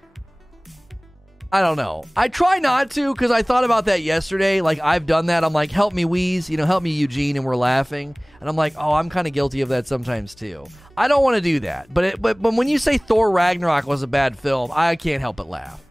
I don't know. I try not to because I thought about that yesterday. Like I've done that. I'm like, help me, Wheeze. You know, help me, Eugene, and we're laughing. And I'm like, oh, I'm kind of guilty of that sometimes too. I don't want to do that. But it, but but when you say Thor Ragnarok was a bad film, I can't help but laugh.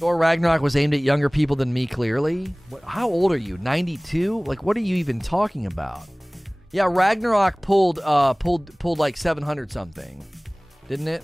Thor Ragnarok was aimed at younger people than me, clearly. What, how old are you? 92? Like, what are you even talking about? Yeah, Ragnarok pulled uh pulled pulled like 700 something, didn't it?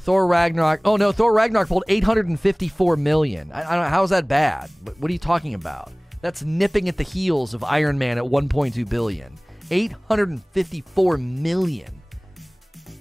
Thor Ragnarok. Oh no, Thor Ragnarok pulled 854 million. I, I don't know how's that bad. What, what are you talking about? That's nipping at the heels of Iron Man at 1.2 billion. 854 million.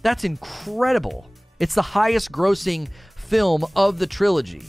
That's incredible. It's the highest grossing film of the trilogy.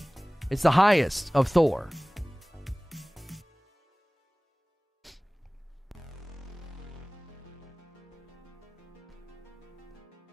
It's the highest of Thor.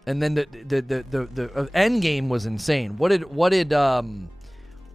And then the the the the, the uh, end game was insane. What did what did um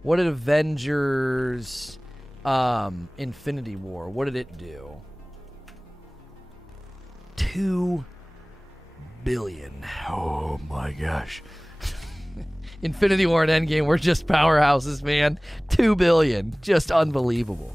what did Avengers um Infinity War what did it do? 2 billion. Oh my gosh. Infinity War and Endgame were just powerhouses, man. Two billion, just unbelievable.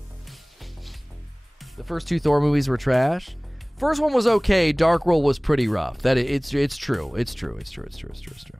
The first two Thor movies were trash. First one was okay. Dark World was pretty rough. That it's it's true. It's true. It's true. It's true. It's true. It's true.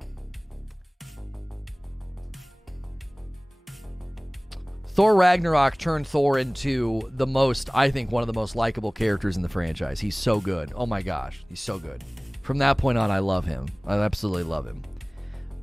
Thor Ragnarok turned Thor into the most, I think, one of the most likable characters in the franchise. He's so good. Oh my gosh, he's so good. From that point on, I love him. I absolutely love him.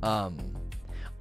Um,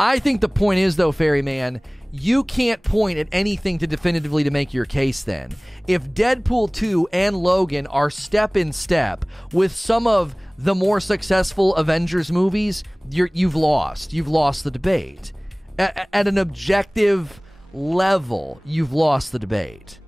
I think the point is, though, Ferryman, you can't point at anything to definitively to make your case then. If Deadpool 2 and Logan are step in step with some of the more successful Avengers movies, you have lost. You've lost the debate. At, at an objective level, you've lost the debate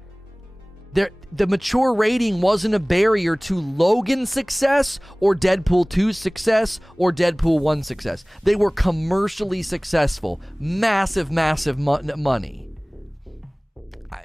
there the mature rating wasn't a barrier to Logan's success or Deadpool 2's success or Deadpool 1's success. They were commercially successful, massive, massive mo- money. I,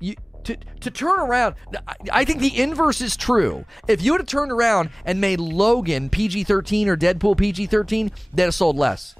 you, to, to turn around, I, I think the inverse is true. If you had turned around and made Logan PG 13 or Deadpool PG 13, they'd have sold less.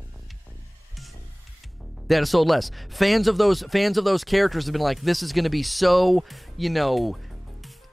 They'd have sold less. Fans of those fans of those characters have been like, this is going to be so, you know,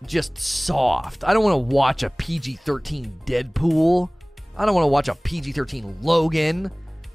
just soft. I don't want to watch a PG 13 Deadpool. I don't want to watch a PG 13 Logan.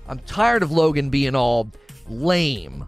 I'm tired of Logan being all lame.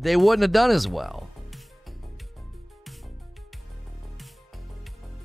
They wouldn't have done as well.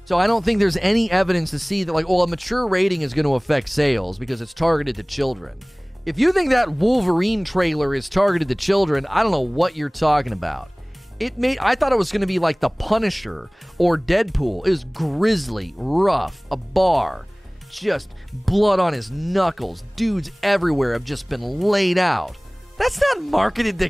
So I don't think there's any evidence to see that, like, well, a mature rating is going to affect sales because it's targeted to children. If you think that Wolverine trailer is targeted to children, I don't know what you're talking about. It made I thought it was going to be like The Punisher or Deadpool. It was grisly, rough, a bar, just blood on his knuckles. Dudes everywhere have just been laid out. That's not marketed to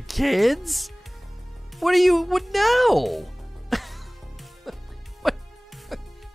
kids. What do you what no?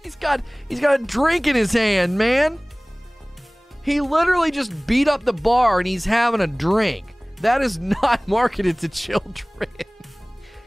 he's got he's got a drink in his hand, man. He literally just beat up the bar and he's having a drink. That is not marketed to children.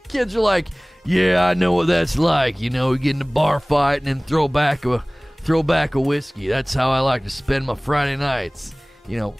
Kids are like, yeah, I know what that's like. You know, we get in a bar fight and then throw back a throw back a whiskey. That's how I like to spend my Friday nights. You know,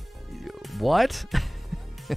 what?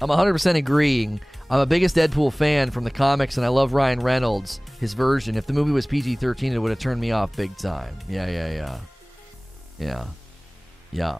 I'm 100% agreeing. I'm a biggest Deadpool fan from the comics, and I love Ryan Reynolds, his version. If the movie was PG 13, it would have turned me off big time. Yeah, yeah, yeah. Yeah. Yeah.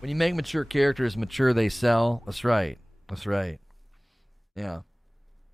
When you make mature characters mature, they sell. That's right. That's right. Yeah.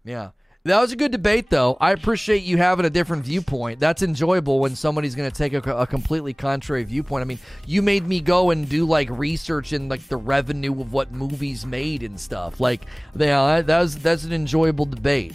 Yeah. That was a good debate, though. I appreciate you having a different viewpoint. That's enjoyable when somebody's going to take a, a, completely contrary viewpoint. I mean, you made me go and do like research in like the revenue of what movies made and stuff. Like, yeah, that was that's an enjoyable debate.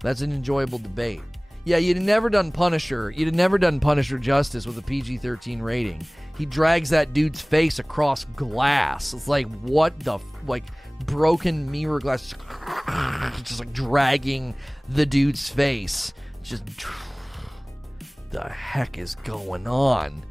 That's an enjoyable debate. Yeah, you'd never done Punisher. You'd never done Punisher justice with a PG-13 rating. He drags that dude's face across glass. It's like what the like broken mirror glass, just like dragging the dude's face. Just the heck is going on?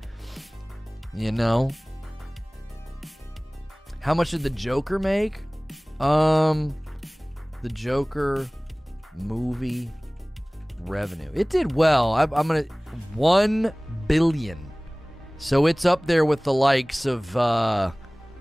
You know? How much did the Joker make? Um, the Joker movie revenue. It did well. I, am gonna one billion. So it's up there with the likes of uh,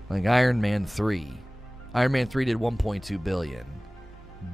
like Iron Man three. Iron Man 3 did 1.2 billion.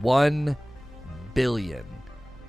1 billion.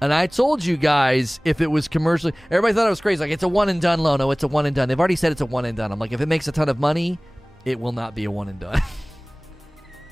And I told you guys if it was commercially, everybody thought it was crazy. Like it's a one and done, Lono. It's a one and done. They've already said it's a one and done. I'm like, if it makes a ton of money, it will not be a one and done.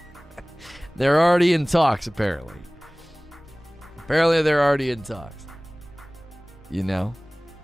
they're already in talks, apparently. Apparently, they're already in talks. You know,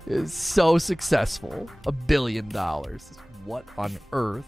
it's so successful. A billion dollars. What on earth?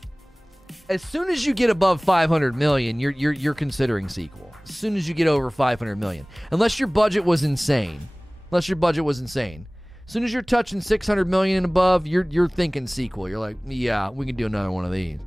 as soon as you get above 500 million, you're you're you're considering sequel. As soon as you get over 500 million, unless your budget was insane, unless your budget was insane. As soon as you're touching 600 million and above, you're you're thinking sequel. You're like, yeah, we can do another one of these.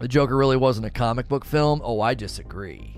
The Joker really wasn't a comic book film. Oh, I disagree.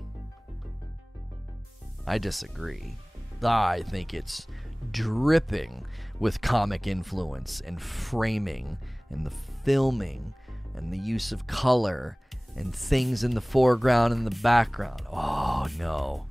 I disagree. I think it's dripping with comic influence and framing and the filming and the use of color and things in the foreground and the background. Oh no.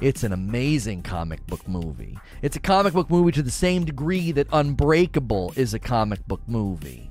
It's an amazing comic book movie. It's a comic book movie to the same degree that Unbreakable is a comic book movie.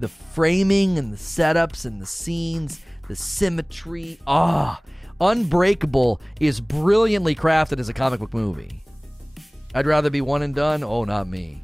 The framing and the setups and the scenes, the symmetry. Ah, oh, Unbreakable is brilliantly crafted as a comic book movie. I'd rather be one and done. Oh, not me.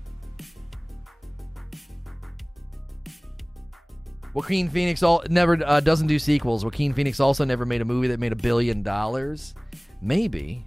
Joaquin Phoenix all never uh, doesn't do sequels. Joaquin Phoenix also never made a movie that made a billion dollars. Maybe.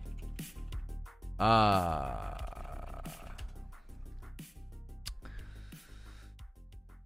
Uh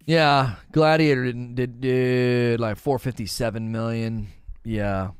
Yeah, Gladiator didn't did, did like 457 million. Yeah.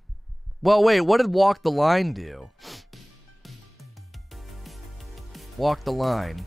Well, wait, what did Walk the Line do? Walk the Line.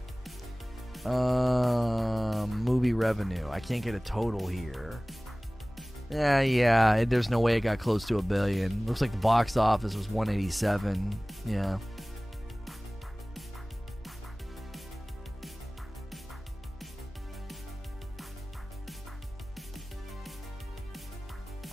Um, movie revenue. I can't get a total here. Yeah, yeah. There's no way it got close to a billion. Looks like the box office was 187. Yeah.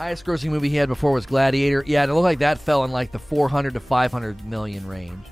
Highest grossing movie he had before was Gladiator. Yeah, it looked like that fell in like the 400 to 500 million range.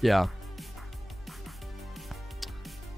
Yeah.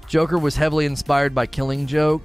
Joker was heavily inspired by Killing Joke.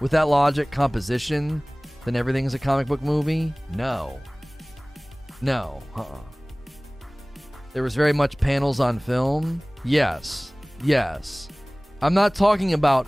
With that logic, composition, then everything's a comic book movie? No. No. Uh-uh. There was very much panels on film? Yes. Yes. I'm not talking about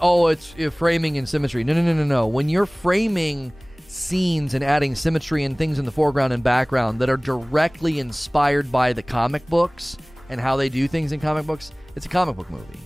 oh, it's uh, framing and symmetry. No, no, no, no, no. When you're framing scenes and adding symmetry and things in the foreground and background that are directly inspired by the comic books and how they do things in comic books, it's a comic book movie.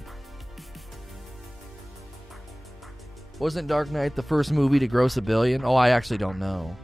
Wasn't Dark Knight the first movie to gross a billion? Oh, I actually don't know.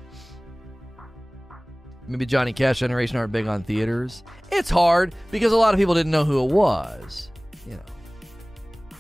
Maybe Johnny Cash generation aren't big on theaters. It's hard because a lot of people didn't know who it was.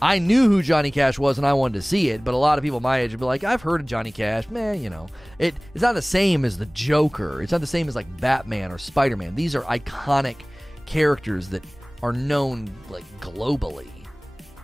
I knew who Johnny Cash was and I wanted to see it, but a lot of people my age would be like, I've heard of Johnny Cash. Man, you know. It it's not the same as the Joker. It's not the same as like Batman or Spider Man. These are iconic characters that are known like globally,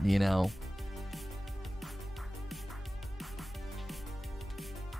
you know.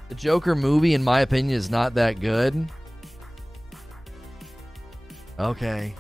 The Joker movie, in my opinion, is not that good. Okay.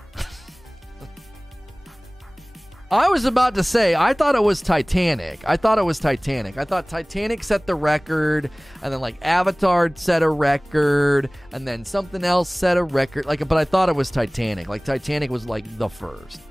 I was about to say, I thought it was Titanic. I thought it was Titanic. I thought Titanic set the record, and then like Avatar set a record, and then something else set a record. Like, but I thought it was Titanic. Like Titanic was like the first.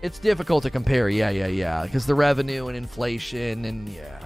It's difficult to compare, yeah, yeah, yeah, because the revenue and inflation, and yeah.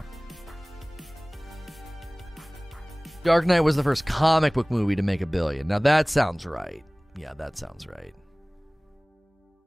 Dark Knight was the first comic book movie to make a billion. Now that sounds right. Yeah, that sounds right.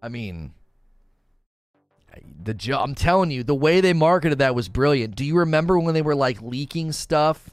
I mean, the jo- I'm telling you, the way they marketed that was brilliant. Do you remember when they were like leaking stuff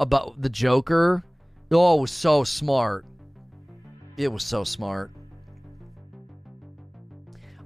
about the Joker? Oh, it was so smart. It was so smart.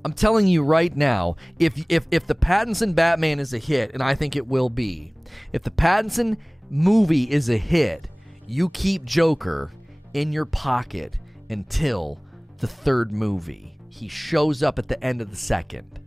I'm telling you right now, if if if the Pattinson Batman is a hit, and I think it will be, if the Pattinson movie is a hit, you keep Joker in your pocket until the third movie. He shows up at the end of the second.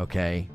Okay?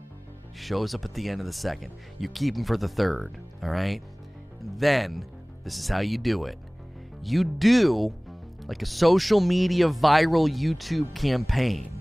Shows up at the end of the second. You keep him for the third. All right? Then, this is how you do it. You do like a social media viral YouTube campaign.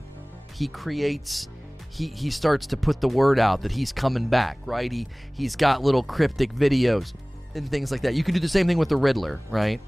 He creates he he starts to put the word out that he's coming back, right? He he's got little cryptic videos and things like that. You can do the same thing with the Riddler, right?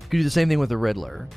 You can do the same thing with the Riddler.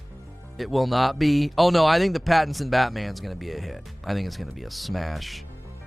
It will not be. Oh no, I think the Pattinson Batman's going to be a hit. I think it's going to be a smash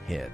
hit.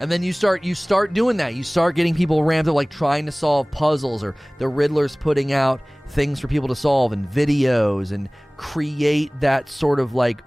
And then you start you start doing that. You start getting people ramped up like trying to solve puzzles or the Riddler's putting out things for people to solve and videos and create that sort of like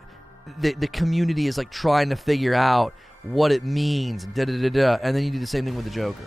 the the community is like trying to figure out what it means da da da da and then you do the same thing with the Joker.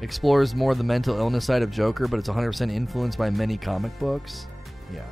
Explores more the mental illness side of Joker, but it's 100% influenced by many comic books. Yeah.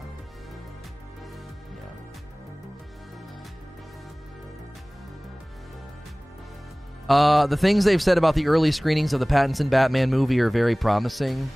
Yeah. Uh, the things they've said about the early screenings of the Pattinson Batman movie are very promising.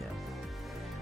Yeah.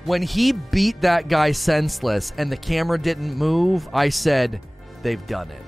When he beat that guy senseless and the camera didn't move, I said, they've done it.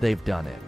They've done it.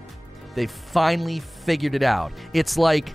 They finally figured it out. It's like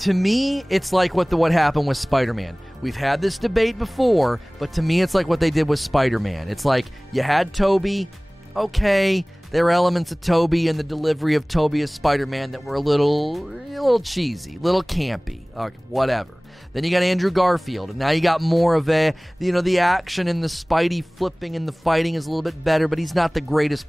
to me, it's like what the what happened with Spider-Man. We've had this debate before, but to me, it's like what they did with Spider-Man. It's like you had Tobey, okay, there are elements of Tobey and the delivery of Tobey as Spider-Man that were a little, a little cheesy, little campy, or whatever. Then you got Andrew Garfield, and now you got more of a, you know, the action and the Spidey flipping and the fighting is a little bit better, but he's not the greatest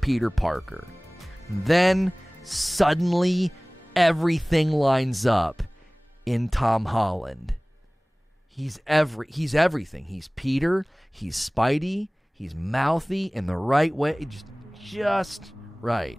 Peter Parker. And then suddenly everything lines up in Tom Holland. He's every he's everything. He's Peter, he's Spidey, he's mouthy in the right way, just just right.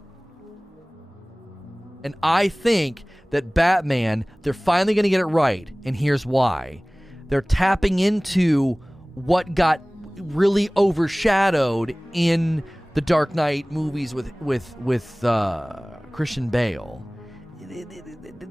And I think that Batman, they're finally going to get it right, and here's why. They're tapping into what got really overshadowed in the Dark Knight movies with with with uh, Christian Bale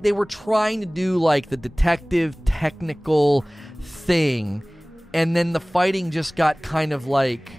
they were trying to do like the detective technical thing and then the fighting just got kind of like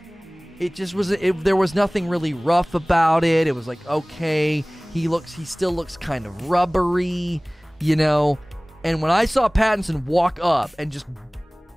it just was it, there was nothing really rough about it. It was like okay he looks he still looks kind of rubbery you know? And when i saw pattinson walk up and just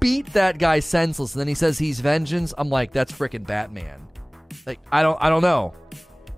beat that guy senseless and then he says he's vengeance i'm like that's freaking batman. Like i don't i don't know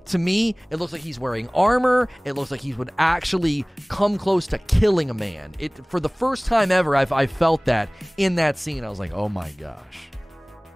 to me, it looks like he's wearing armor. It looks like he would actually come close to killing a man. It for the first time ever, I've I felt that in that scene. I was like, oh my gosh,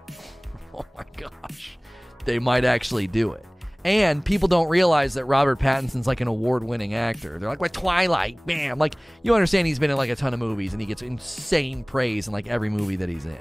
oh my gosh, they might actually do it. And people don't realize that Robert Pattinson's like an award-winning actor. They're like, "What Twilight?" Bam! Like you understand, he's been in like a ton of movies, and he gets insane praise in like every movie that he's in.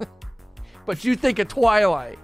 but you think of Twilight.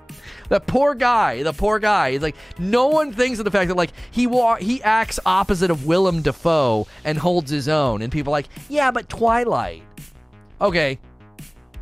That poor guy, the poor guy. Like no one thinks of the fact that like he wa- he acts opposite of Willem Dafoe and holds his own, and people like, yeah, but Twilight. Okay,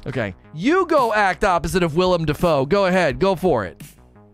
okay, you go act opposite of Willem Dafoe. Go ahead, go for it.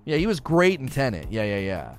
Yeah, he was great in Tenet. Yeah, yeah, yeah.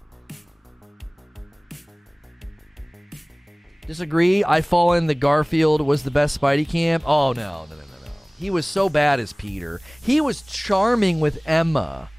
Disagree? I fall in the Garfield was the best Spidey camp. Oh no, no, no, no, no. He was so bad as Peter. He was charming with Emma.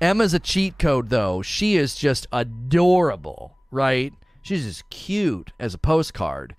Emma's a cheat code though. She is just adorable, right? She's just cute as a postcard.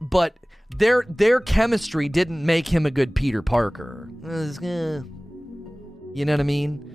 But their their chemistry didn't make him a good Peter Parker. Eh. You know what I mean?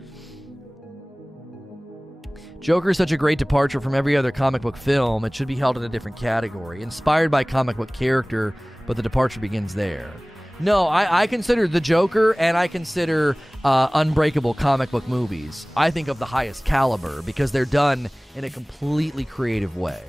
Joker is such a great departure from every other comic book film, it should be held in a different category. Inspired by comic book character, but the departure begins there. No, I, I consider The Joker and I consider uh, Unbreakable comic book movies. I think of the highest caliber because they're done in a completely creative way.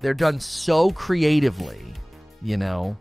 They're done so creatively, you know.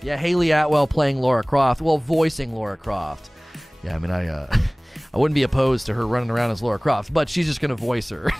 Yeah, Hayley Atwell playing Laura Croft, well, voicing Laura Croft. Yeah, I mean, I uh, I wouldn't be opposed to her running around as Laura Croft, but she's just going to voice her.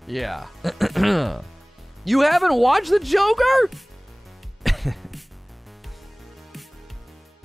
yeah. you haven't watched The Joker? I'm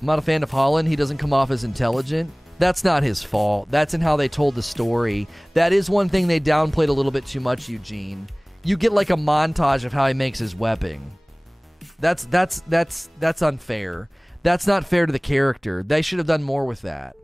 not a fan of Holland. He doesn't come off as intelligent. That's not his fault. That's in how they told the story. That is one thing they downplayed a little bit too much, Eugene. You get like a montage of how he makes his webbing. That's that's that's that's unfair. That's not fair to the character. They should have done more with that.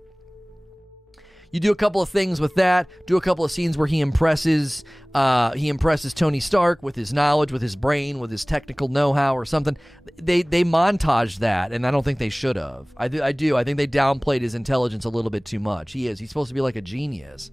You do a couple of things with that. Do a couple of scenes where he impresses uh, he impresses Tony Stark with his knowledge, with his brain, with his technical know-how, or something. They they montage that, and I don't think they should have. I do, I do. I think they downplayed his intelligence a little bit too much. He is. He's supposed to be like a genius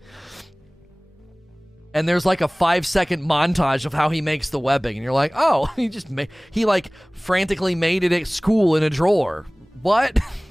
and there's like a five second montage of how he makes the webbing and you're like oh he just he like frantically made it at school in a drawer what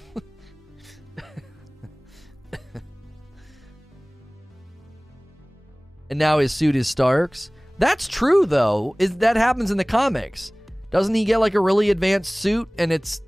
and now his suit is stark's that's true though is that happens in the comics doesn't he get like a really advanced suit and it's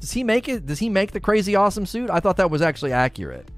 does he make it does he make the crazy awesome suit i thought that was actually accurate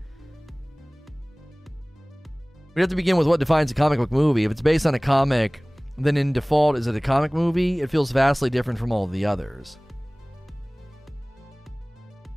we have to begin with what defines a comic book movie. If it's based on a comic, then in default, is it a comic movie? It feels vastly different from all the others.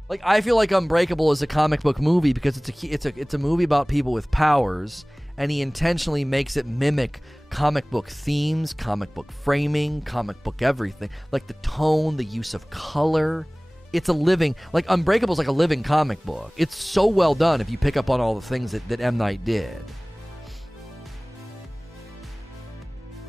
Like I feel like Unbreakable is a comic book movie because it's a it's a it's a movie about people with powers, and he intentionally makes it mimic comic book themes, comic book framing, comic book everything, like the tone, the use of color. It's a living like Unbreakable is like a living comic book. It's so well done if you pick up on all the things that, that M Night did.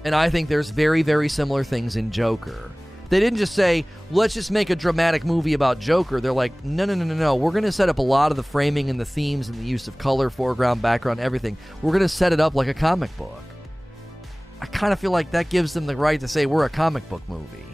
And I think there's very, very similar things in Joker. They didn't just say, let's just make a dramatic movie about Joker. They're like, no, no, no, no, no. We're going to set up a lot of the framing and the themes and the use of color, foreground, background, everything. We're going to set it up like a comic book. I kind of feel like that gives them the right to say we're a comic book movie.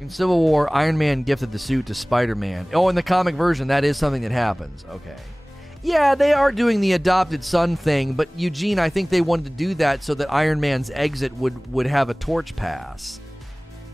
In Civil War, Iron Man gifted the suit to Spider Man. Oh, in the comic version, that is something that happens. Okay. Yeah, they are doing the adopted son thing, but Eugene, I think they wanted to do that so that Iron Man's exit would would have a torch pass.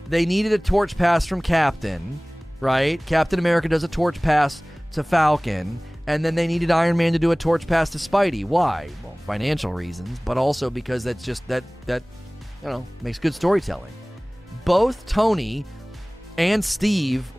They needed a torch pass from Captain, right? Captain America does a torch pass to Falcon, and then they needed Iron Man to do a torch pass to Spidey. Why? Well, financial reasons, but also because that's just that that you know makes good storytelling. Both Tony and Steve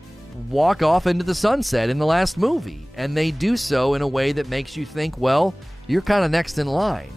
walk off into the sunset in the last movie. And they do so in a way that makes you think, well, you're kind of next in line.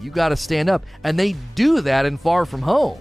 You got to stand up. And they do that in Far From Home.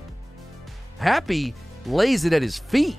Happy lays it at his feet,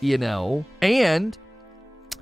you know, and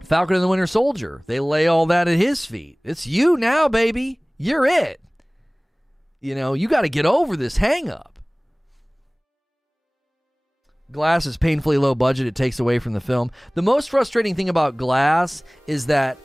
Falcon and the Winter Soldier, they lay all that at his feet. It's you now, baby. You're it. You know, you got to get over this hang up. Glass is painfully low budget. It takes away from the film. The most frustrating thing about Glass is that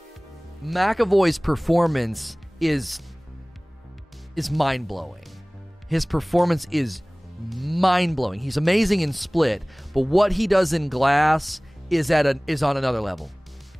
McAvoy's performance is is mind blowing. His performance is mind blowing. He's amazing in Split, but what he does in Glass is at a, is on another level.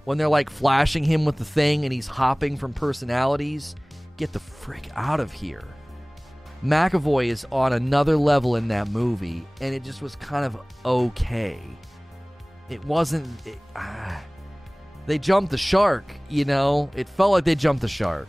When they're like flashing him with the thing and he's hopping from personalities, get the frick out of here. McAvoy is on another level in that movie, and it just was kind of okay. It wasn't. It, ah, they jumped the shark, you know? It felt like they jumped the shark.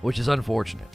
Which is unfortunate.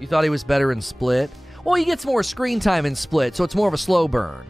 You thought he was better in Split? Well, he gets more screen time in Split, so it's more of a slow burn.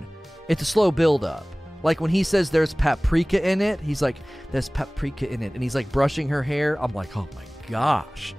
It's a slow build up. Like when he says there's paprika in it, he's like, there's paprika in it. And he's like brushing her hair. I'm like, oh my gosh.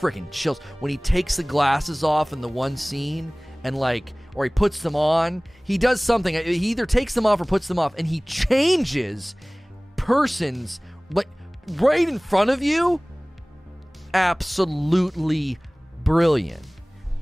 Freaking chills. When he takes the glasses off in the one scene and like, or he puts them on, he does something. He either takes them off or puts them off and he changes persons like right in front of you. Absolutely brilliant.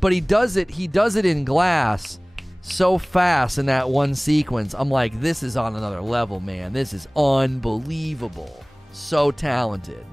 But he does it, he does it in glass so fast in that one sequence. I'm like, this is on another level, man. This is unbelievable. So talented.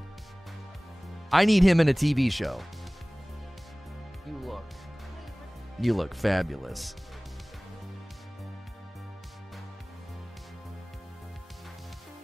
I need him in a TV show. You look. You look fabulous.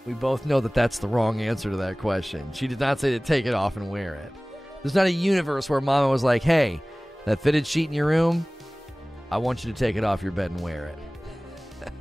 We both know that that's the wrong answer to that question. She did not say to take it off and wear it. There's not a universe where mama was like, hey, that fitted sheet in your room, I want you to take it off your bed and wear it.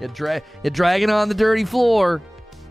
You're, dra- you're dragging on the dirty floor.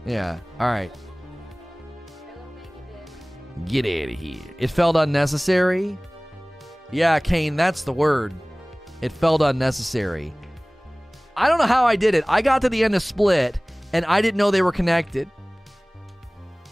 Yeah. All right. Get out of here. It felt unnecessary. Yeah, Kane, that's the word. It felt unnecessary. I don't know how I did it. I got to the end of Split and I didn't know they were connected.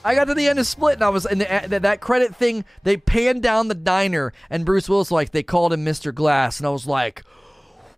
I got to the end of Split, and I was in the, that credit thing. They panned down the diner, and Bruce Willis like they called him Mr. Glass, and I was like,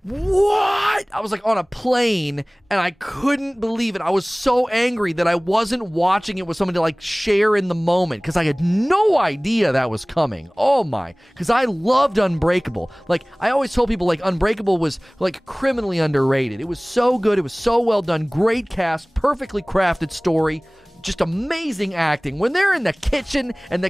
"What?" I was like on a plane, and I couldn't believe it. I was so angry that I wasn't watching it with someone to like share in the moment because I had no idea that was coming. Oh my! Because I loved Unbreakable. Like I always told people, like Unbreakable was like criminally underrated. It was so good. It was so well done. Great cast, perfectly crafted story just amazing acting. When they're in the kitchen and the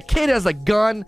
kid has a gun,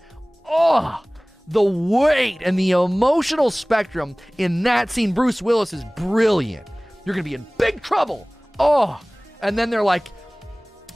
oh, the weight and the emotional spectrum in that scene. Bruce Willis is brilliant. You're going to be in big trouble. Oh, and then they're like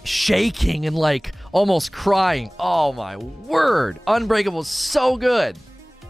shaking and like almost crying. Oh my word. Unbreakable is so good.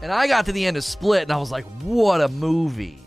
And I got to the end of Split and I was like, what a movie.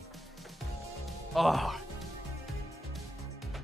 Oh,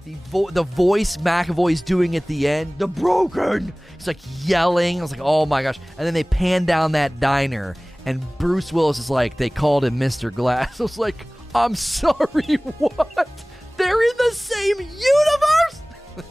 the vo- the voice McAvoy's doing at the end, the broken. He's like yelling. I was like, oh my gosh! And then they pan down that diner, and Bruce Willis is like, they called him Mr. Glass. I was like, I'm sorry, what? They're in the same universe.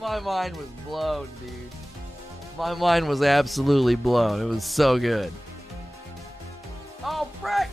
my mind was blown, dude. My mind was absolutely blown. It was so good. Oh, frick!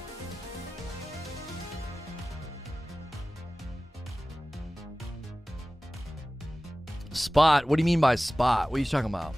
Spot? What do you mean by spot? What are you talking about?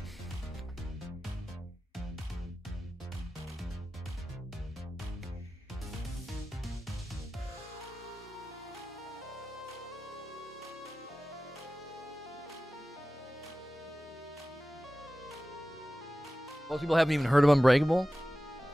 Most people haven't even heard of Unbreakable.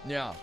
Yeah.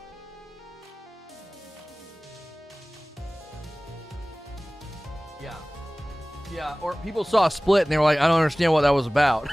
Yeah, or people saw a Split and they were like, I don't understand what that was about.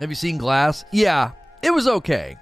Have you seen Glass? Yeah, it was okay.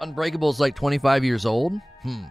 Unbreakable is like 25 years old? Hmm.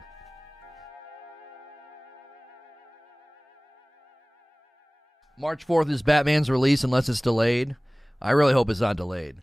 March 4th is Batman's release unless it's delayed. I really hope it's not delayed.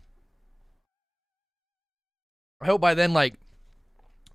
I hope by then, like,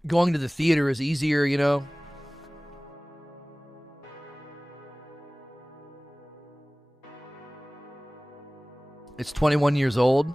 going to the theater is easier, you know? It's 21 years old.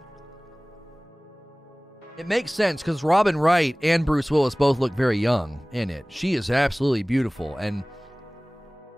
It makes sense because Robin Wright and Bruce Willis both look very young in it. She is absolutely beautiful, and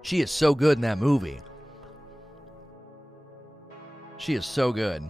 she is so good in that movie. She is so good.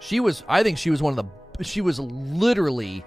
She was, I think she was one of the, she was literally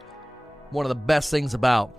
one of the best things about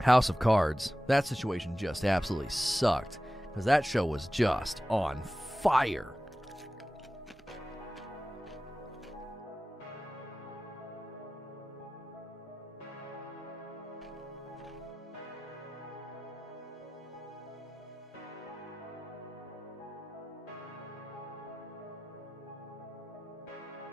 House of Cards. That situation just absolutely sucked because that show was just on fire.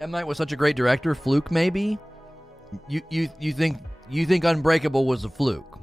M Night was such a great director. Fluke, maybe. You you you think you think Unbreakable was a fluke?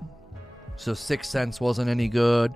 So Sixth Sense wasn't any good.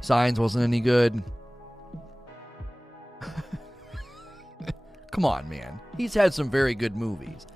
Signs wasn't any good. Come on, man. He's had some very good movies.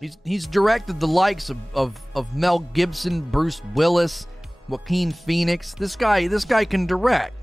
He's he's directed the likes of, of, of Mel Gibson, Bruce Willis, Joaquin Phoenix. This guy this guy can direct.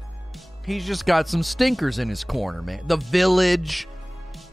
He's just got some stinkers in his corner, man. The Village.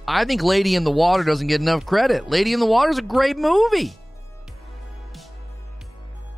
I think Lady in the Water doesn't get enough credit. Lady in the Water is a great movie.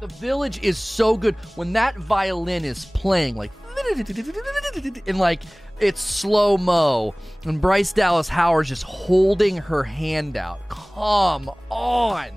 The Village is so good. When that violin is playing, like, and like it's slow mo, and Bryce Dallas Howard's just holding her hand out. Come on,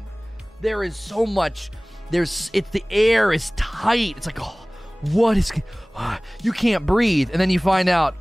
there is so much. There's it's the air is tight. It's like, oh, what is? Uh, you can't breathe, and then you find out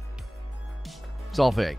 it's all fake.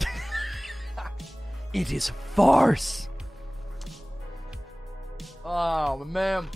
it is farce. Oh man.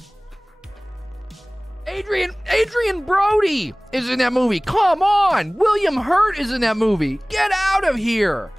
Adrien Adrien Brody is in that movie. Come on. William Hurt is in that movie. Get out of here.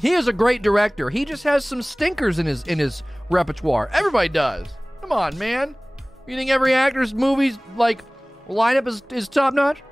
He is a great director. He just has some stinkers in his in his repertoire. Everybody does. Come on, man. You think every actor's movies like lineup is, is top notch?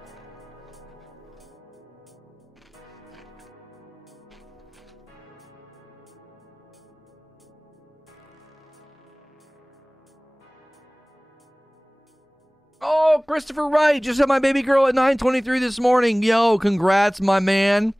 Oh, Christopher Wright just had my baby girl at 9:23 this morning. Yo, congrats, my man.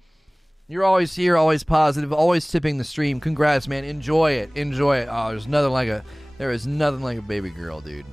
You're always here, always positive, always tipping the stream. Congrats, man. Enjoy it. Enjoy it. Oh, there's nothing like a there is nothing like a baby girl, dude.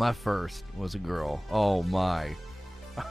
My first was a girl. Oh my.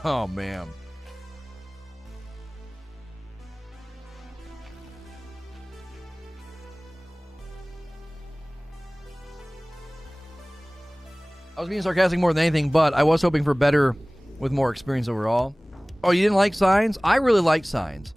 Oh man. I was being sarcastic more than anything, but I was hoping for better with more experience overall. Oh, you didn't like Signs? I really like Signs.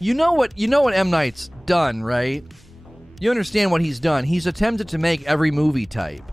You know what? You know what M Night's done, right? You understand what he's done. He's attempted to make every movie type.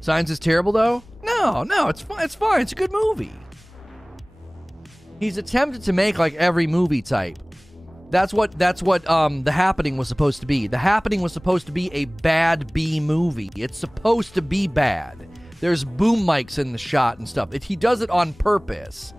Signs is terrible though? No, no, it's fine. It's fine. It's a good movie. He's attempted to make like every movie type. That's what that's what um the happening was supposed to be. The happening was supposed to be a bad B movie. It's supposed to be bad. There's boom mics in the shot and stuff. It, he does it on purpose.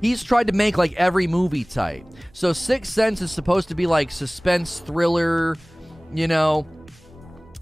He's tried to make like every movie type. So Sixth Sense is supposed to be like suspense thriller, you know,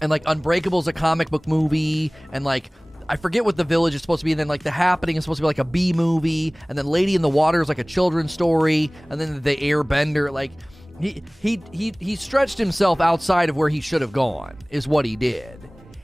and like Unbreakable's a comic book movie, and like I forget what the village is supposed to be, and then like the happening is supposed to be like a B movie, and then Lady in the Water is like a children's story, and then the Airbender, like he he he he stretched himself outside of where he should have gone, is what he did.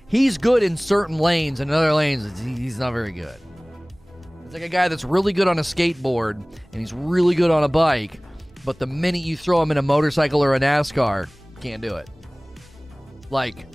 He's good in certain lanes, and in other lanes he's not very good. It's like a guy that's really good on a skateboard and he's really good on a bike, but the minute you throw him in a motorcycle or a NASCAR, can't do it. Like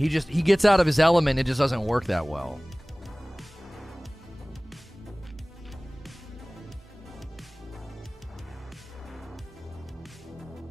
he just he gets out of his element. It just doesn't work that well.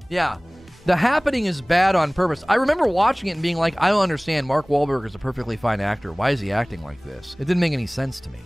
Yeah. The happening is bad on purpose. I remember watching it and being like, I don't understand. Mark Wahlberg is a perfectly fine actor. Why is he acting like this? It didn't make any sense to me.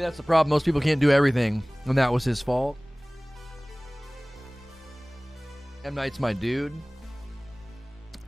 Maybe that's the problem. Most people can't do everything, and that was his fault. M Night's my dude.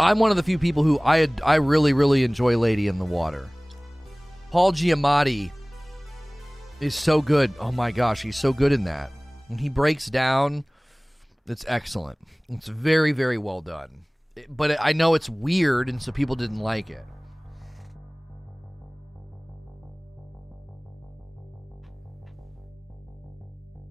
I'm one of the few people who I I really really enjoy Lady in the Water. Paul Giamatti is so good. Oh my gosh, he's so good in that. When he breaks down, it's excellent. It's very very well done. But I know it's weird, and so people didn't like it.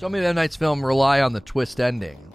So many of M Night's film rely on the twist ending.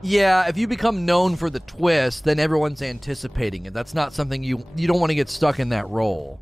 Yeah, if you become known for the twist, then everyone's anticipating it. That's not something you you don't want to get stuck in that role.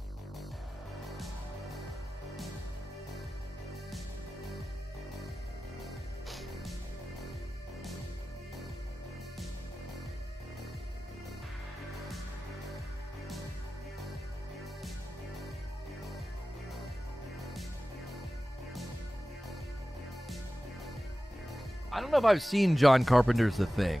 Know if I've seen John Carpenter's The Thing.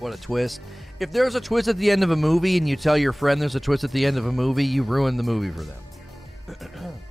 What a twist. If there's a twist at the end of a movie and you tell your friend there's a twist at the end of a movie, you ruin the movie for them.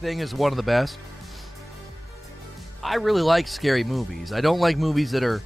Thing is one of the best. I really like scary movies. I don't like movies that are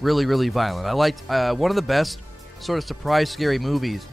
really, really violent. I liked uh, one of the best sort of surprise scary movies.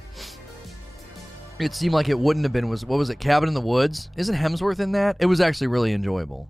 It seemed like it wouldn't have been was what was it? Cabin in the Woods. Isn't Hemsworth in that? It was actually really enjoyable.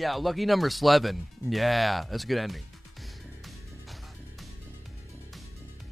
Yeah, lucky number Slevin. Yeah, that's a good ending.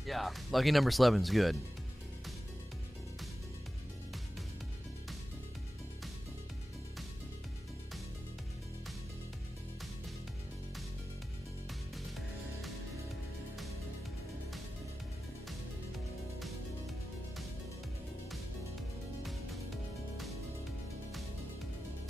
Yeah, lucky number Slevin is good.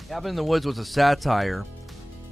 Cabin in the Woods was a satire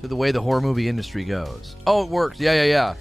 to the way the horror movie industry goes. Oh, it works. Yeah, yeah, yeah.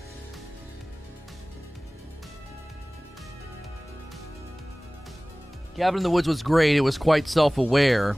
Cabin in the Woods was great. It was quite self aware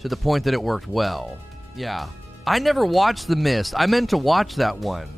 to the point that it worked well. Yeah. I never watched The Mist. I meant to watch that one.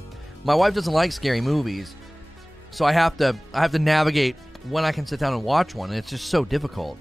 My wife doesn't like scary movies, so I have to I have to navigate when I can sit down and watch one, and it's just so difficult.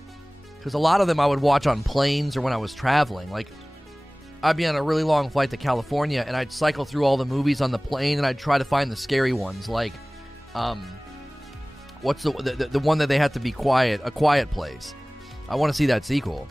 Because a lot of them I would watch on planes or when I was traveling. Like I'd be on a really long flight to California and I'd cycle through all the movies on the plane and I'd try to find the scary ones like um what's the the, the one that they have to be quiet, a quiet place. I want to see that sequel.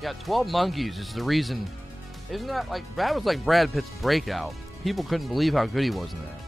Yeah, 12 Monkeys is the reason. Isn't that like that was like Brad Pitt's breakout? People couldn't believe how good he was in that.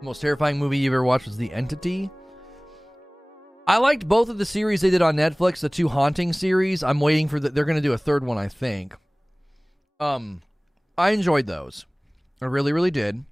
Most terrifying movie you've ever watched was The Entity. I liked both of the series they did on Netflix, the two haunting series. I'm waiting for the, they're going to do a third one, I think. Um I enjoyed those. I really, really did.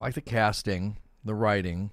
Like the casting, the writing.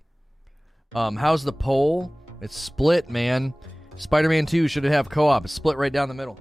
Um, how's the poll? It's split, man. Spider-Man 2 should have co-op. It's split right down the middle.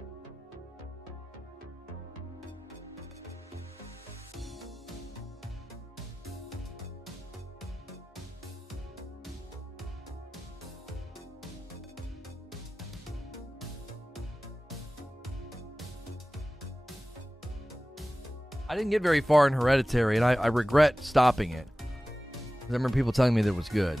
Didn't get very far in Hereditary, and I, I regret stopping it. I remember people telling me that it was good.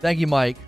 Thank you, Mike.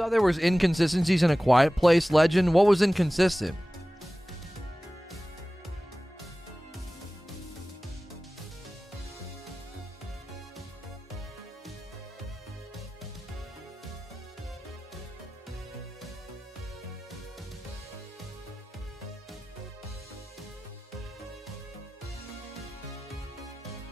Thought there was inconsistencies in a quiet place legend? What was inconsistent?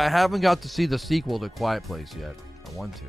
I haven't got to see the sequel to Quiet Place yet. I want to.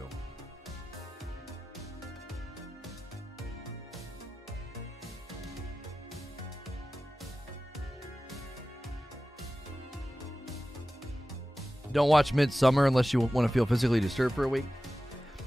Don't watch Midsommar unless you want to feel physically disturbed for a week.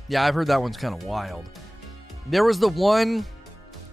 Yeah, I've heard that one's kind of wild. There was the one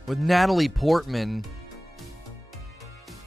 with Natalie Portman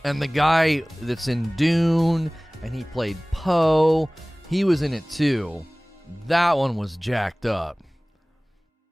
and the guy that's in Dune and he played Poe. He was in it too. That one was jacked up.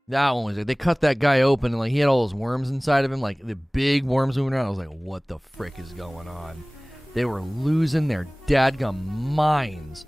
That one was they cut that guy open and like he had all those worms inside of him, like the big worms moving around. I was like, what the frick is going on? They were losing their dadgum minds.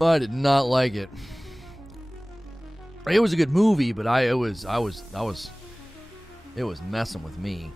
I did not like it. It was a good movie, but I it was I was I was it was messing with me.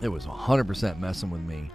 It was 100% messing with me.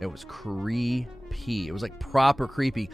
It was creepy. It was like proper creepy.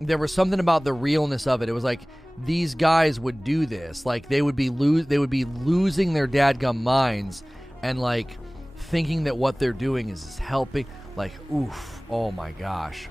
There was something about the realness of it. It was like these guys would do this. Like they would be lose they would be losing their dadgum minds and like thinking that what they're doing is helping. Like, oof, oh my gosh.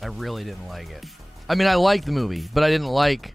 I really didn't like it. I mean, I liked the movie, but I didn't like.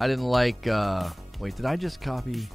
I didn't like. uh Wait, did I just copy?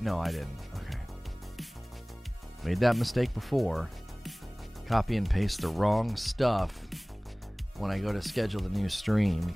No, I didn't. Made that mistake before. Copy and paste the wrong stuff when I go to schedule the new stream.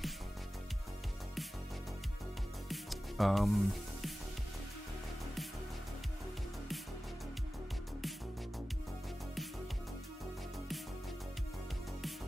Um.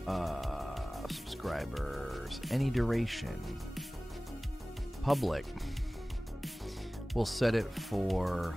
Uh, subscribers, any duration, public. We'll set it for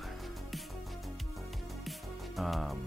um,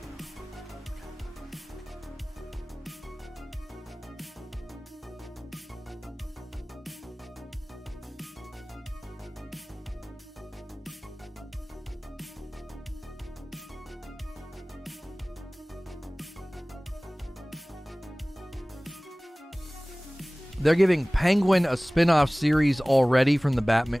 They're giving Penguin a spin off series already from the Batman.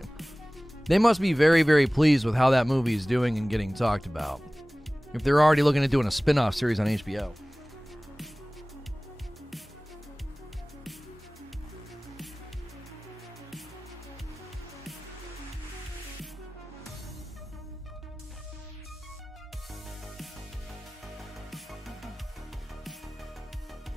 They must be very, very pleased with how that movie is doing and getting talked about. If they're already looking at doing a spin off series on HBO.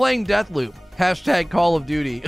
Playing Deathloop. Hashtag Call of Duty.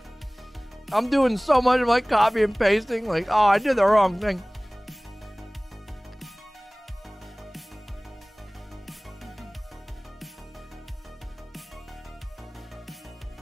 I'm doing so much of like copy and pasting. Like, oh, I did the wrong thing.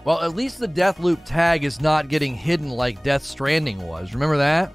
Well, at least the Deathloop tag is not getting hidden like Death Stranding was. Remember that?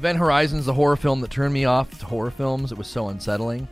Event Horizon's the horror film that turned me off to horror films. It was so unsettling.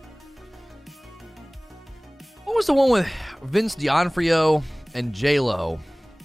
What was the one with Vince D'Onofrio and J Lo?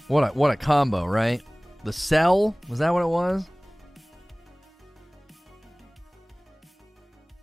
What a what a combo, right? The Cell was that what it was?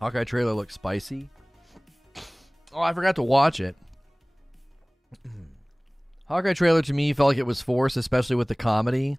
Hawkeye trailer looks spicy. Oh, I forgot to watch it. Hawkeye trailer to me felt like it was forced, especially with the comedy.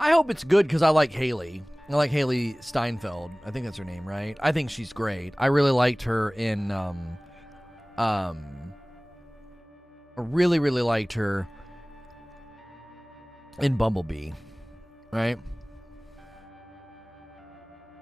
I hope it's good because I like Hailee. I like Hailee Steinfeld. I think that's her name, right? I think she's great. I really liked her in um um I really, really liked her in Bumblebee. Right?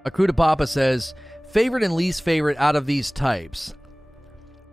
Akuda Papa says, favorite and least favorite out of these types.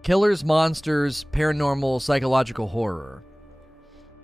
Killers, monsters, paranormal, psychological horror.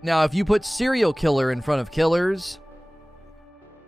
Now, if you put serial killer in front of killers,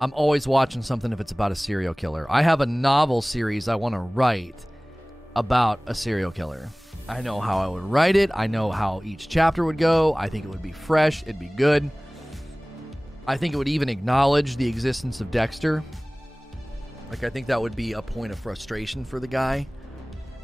I'm always watching something if it's about a serial killer. I have a novel series I want to write about a serial killer. I know how I would write it. I know how each chapter would go. I think it would be fresh. It'd be good. I think it would even acknowledge the existence of Dexter. Like I think that would be a point of frustration for the guy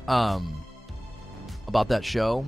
um about that show.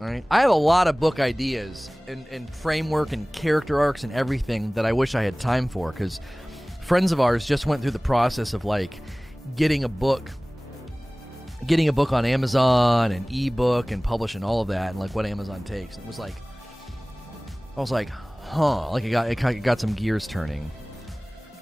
Right? I have a lot of book ideas and, and framework and character arcs and everything that I wish I had time for because friends of ours just went through the process of like getting a book getting a book on Amazon and ebook and publishing all of that and like what Amazon takes. It was like I was like, huh, like it got it got some gears turning.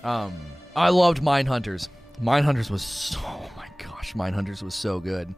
Um I loved Mindhunters. Mine Hunters was so oh my gosh, Mindhunters was so good.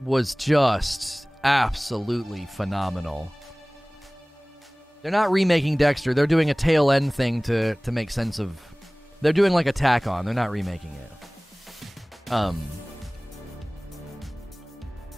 Was just absolutely phenomenal. They're not remaking Dexter. They're doing a tail end thing to to make sense of. They're doing like a tack on. They're not remaking it. Um.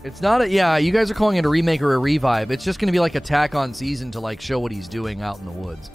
It's not a yeah. You guys are calling it a remake or a revive. It's just going to be like a tack on season to like show what he's doing out in the woods.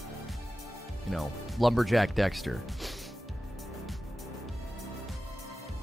You know, lumberjack Dexter.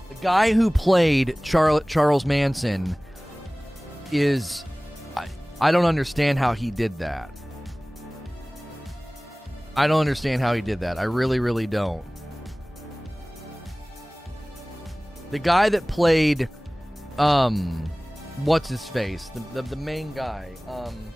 The guy who played Char- Charles Manson is I, I don't understand how he did that. I don't understand how he did that. I really, really don't. The guy that played, um, what's his face? The, the, the main guy. Um,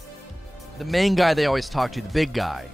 the main guy they always talk to, the big guy.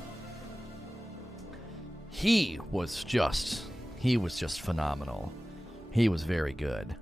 He was just, he was just phenomenal. He was very good.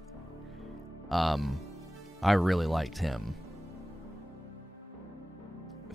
Um, I really liked him.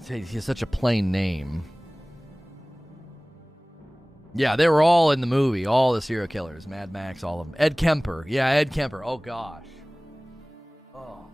He has such a plain name. Yeah, they were all in the movie. All the serial killers, Mad Max, all of them. Ed Kemper. Yeah, Ed Kemper. Oh gosh. Oh.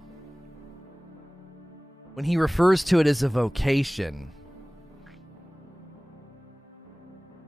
When he refers to it as a vocation,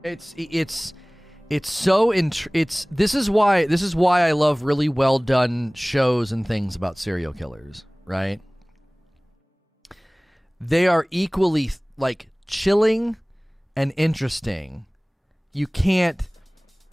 it's it's it's so int- it's this is why this is why I love really well done shows and things about serial killers, right? They are equally like chilling and interesting. You can't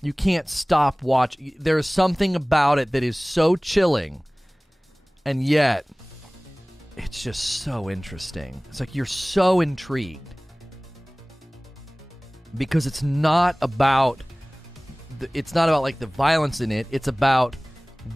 you can't stop watching. There's something about it that is so chilling and yet it's just so interesting. It's like you're so intrigued because it's not about it's not about like the violence in it. It's about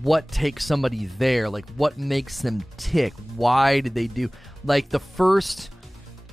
what takes somebody there, like what makes them tick. Why did they do like the first?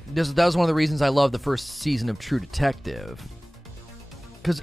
This, that was one of the reasons I love the first season of True Detective because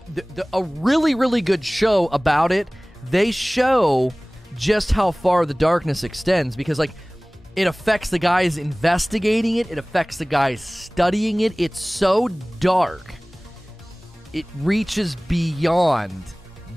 a really really good show about it. They show just how far the darkness extends because like it affects the guys investigating it. It affects the guys studying it. It's so dark it reaches beyond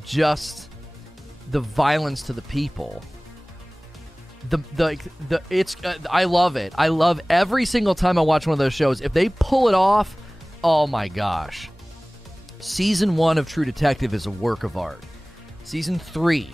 just the violence to the people. The the the it's uh, I love it. I love every single time I watch one of those shows. If they pull it off, oh my gosh. Season 1 of True Detective is a work of art. Season 3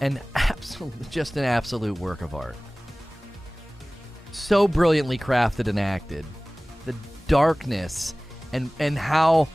an absolute just an absolute work of art. So brilliantly crafted and acted. The darkness and and how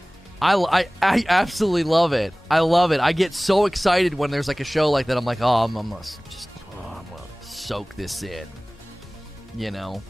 I, I, I absolutely love it. I love it. I get so excited when there's like a show like that. I'm like, oh, I'm, I'm just, oh, I'm gonna soak this in. You know.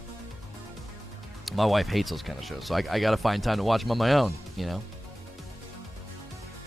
My wife hates those kind of shows, so I, I got to find time to watch them on my own. You know.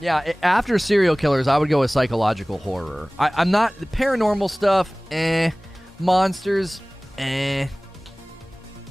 Yeah, after serial killers, I would go with psychological horror. I, I'm not the paranormal stuff. Eh, monsters. Eh.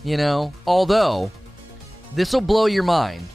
You know. Although, this will blow your mind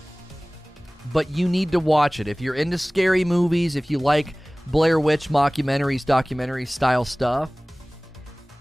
but you need to watch it. If you're into scary movies, if you like Blair Witch mockumentaries, documentary style stuff,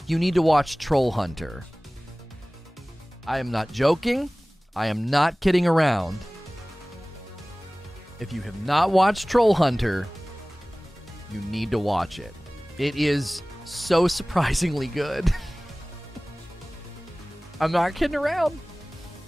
you need to watch Troll Hunter. I am not joking. I am not kidding around. If you have not watched Troll Hunter, you need to watch it. It is so surprisingly good. I'm not kidding around.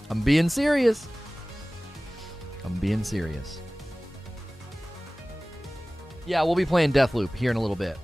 I'm being serious. I'm being serious. Yeah, we'll be playing Deathloop here in a little bit.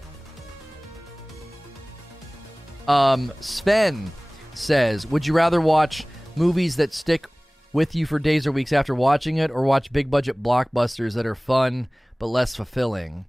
Um, Sven says, "Would you rather watch movies that stick with you for days or weeks after watching it, or watch big budget blockbusters that are fun but less fulfilling,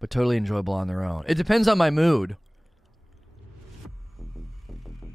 but totally enjoyable on their own?" It depends on my mood.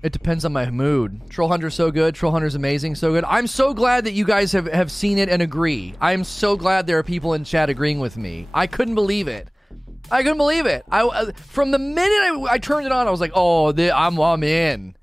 It depends on my mood. Troll Hunter's so good. Troll Hunter's amazing. So good. I'm so glad that you guys have, have seen it and agree. I'm so glad there are people in chat agreeing with me. I couldn't believe it. I couldn't believe it. I uh, from the minute I, I turned it on, I was like, "Oh, the, I'm I'm in,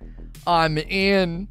I'm in."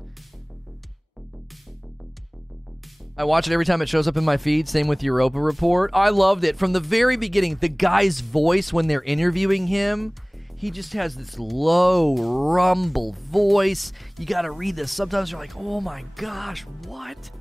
I watch it every time it shows up in my feed. Same with Europa Report. I loved it from the very beginning. The guy's voice when they're interviewing him, he just has this low rumble voice. You got to read this. Sometimes you're like, "Oh my gosh, what?"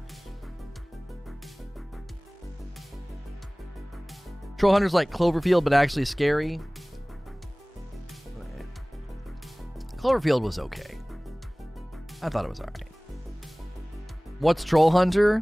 Troll Hunter's like Cloverfield, but actually scary. Cloverfield was okay. I thought it was alright. What's Troll Hunter?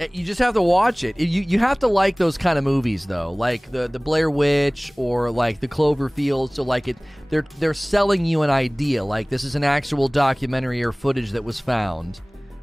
Eh, You just have to watch it. You you have to like those kind of movies though, like the the Blair Witch or like the Cloverfield. So like it, they're they're selling you an idea. Like this is an actual documentary or footage that was found,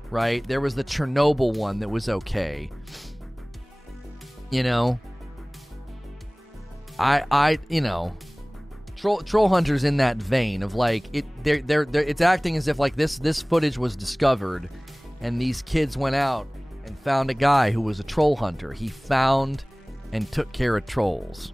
right? There was the Chernobyl one that was okay. You know, I I you know, Troll Troll Hunter's in that vein of like it. They're they're, they're it's acting as if like this this footage was discovered, and these kids went out and found a guy who was a troll hunter. He found and took care of trolls.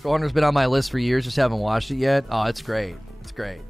Troll Hunter's been on my list for years, just haven't watched it yet. Oh, it's great. It's great.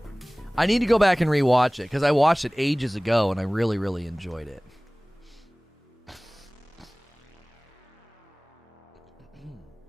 I need to go back and rewatch it because I watched it ages ago and I really, really enjoyed it.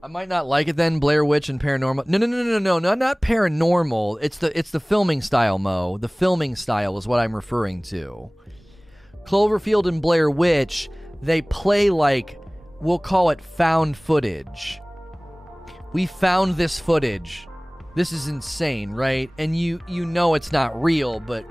I might not like it then, Blair Witch and Paranormal. No, no, no, no, no, no, not paranormal. It's the it's the filming style, Mo. The filming style is what I'm referring to. Cloverfield and Blair Witch, they play like we'll call it found footage. We found this footage. This is insane, right? And you you know it's not real, but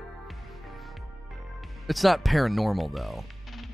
it's not paranormal though,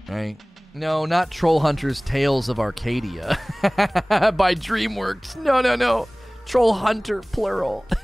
right? No, not Troll Hunters Tales of Arcadia by DreamWorks. No, no, no. Troll Hunter, plural.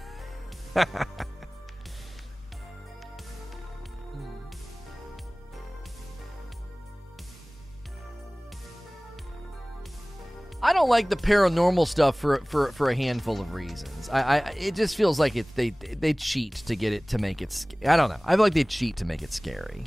I don't like the paranormal stuff for for for a handful of reasons. I, I it just feels like it they they cheat to get it to make it. I don't know. I feel like they cheat to make it scary.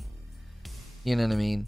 You know what I mean?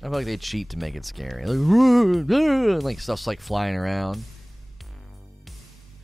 I feel like they cheat to make it scary. Like, like stuff's like flying around.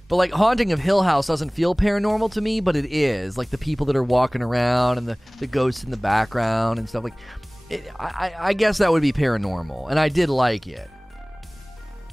But like Haunting of Hill House doesn't feel paranormal to me, but it is. Like the people that are walking around and the, the ghosts in the background and stuff like it, I, I- guess that would be paranormal, and I did like it.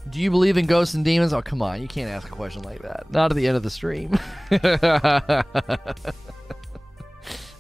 Do you believe in ghosts and demons? Oh, come on. You can't ask a question like that. Not at the end of the stream.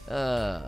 uh,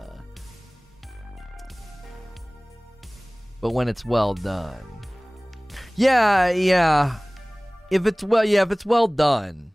but when it's well done. Yeah, yeah. If it's well, yeah, if it's well done.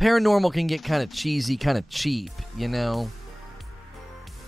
Paranormal can get kind of cheesy, kind of cheap, you know?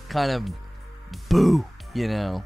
Kind of boo, you know?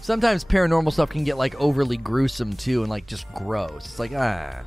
Sometimes paranormal stuff can get like overly gruesome too and like just gross. It's like, ah.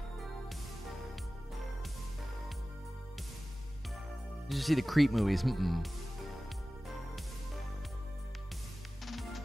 Did you see the creep movies? Mm-mm.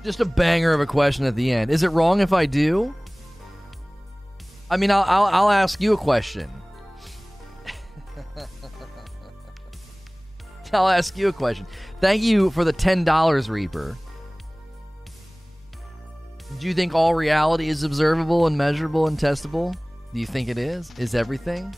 Just a banger of a question at the end. Is it wrong if I do? I mean, I'll I'll, I'll ask you a question. I'll ask you a question. Thank you for the ten dollars, Reaper. Do you think all reality is observable and measurable and testable? Do you think it is? Is everything?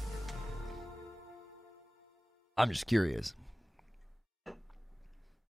I'm just curious.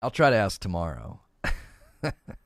I'll try to ask tomorrow.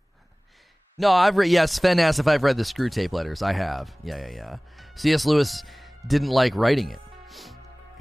no, I've read. Yes, Sven asked if I've read the Screwtape letters. I have. Yeah, yeah, yeah. C.S. Lewis didn't like writing it.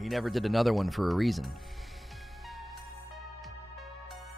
He never did another one for a reason.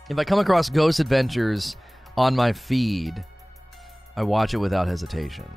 If I come across Ghost Adventures on my feed, I watch it without hesitation.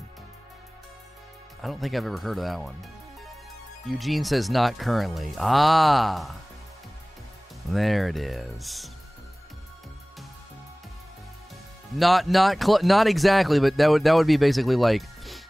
I don't think I've ever heard of that one. Eugene says not currently. Ah. There it is. Not not cl- not exactly, but that would that would be basically like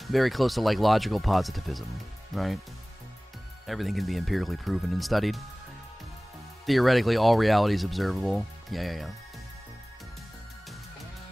very close to like logical positivism, right? Everything can be empirically proven and studied. Theoretically, all reality is observable. Yeah, yeah, yeah.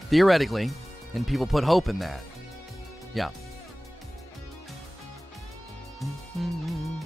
Theoretically, and people put hope in that. Yeah. Mm-hmm.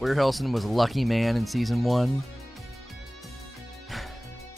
Woody Harrelson was a lucky man in season one.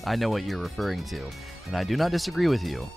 I know what you're referring to. and I do not disagree with you.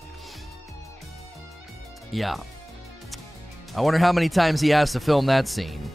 Yeah. I wonder how many times he has to film that scene.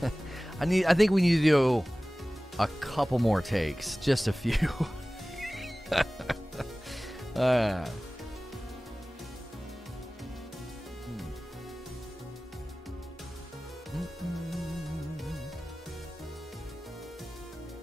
I need. I think we need to do a couple more takes, just a few. uh.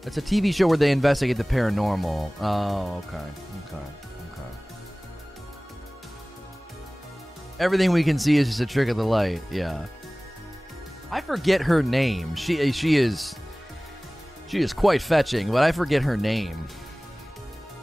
It's a TV show where they investigate the paranormal. Oh, okay. Okay. Okay. Everything we can see is just a trick of the light. Yeah. I forget her name. She she is she is quite fetching, but I forget her name.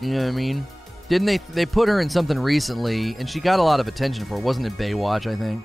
You know what I mean? Didn't they they put her in something recently and she got a lot of attention for it. Wasn't it Baywatch, I think?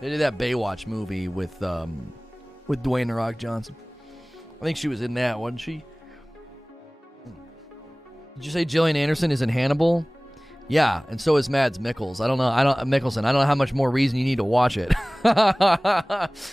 They did that Baywatch movie with um with Dwayne Rock Johnson. I think she was in that, wasn't she? Did you say Gillian Anderson is in Hannibal? Yeah, and so is Mads Mikkels. I don't know. I don't Mikkelsen. I don't know how much more reason you need to watch it.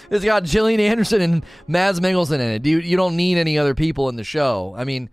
it's got Gillian Anderson and Mads Mikkelsen in it. You you don't need any other people in the show. I mean,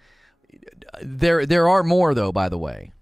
there there are more though. By the way,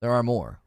there are more.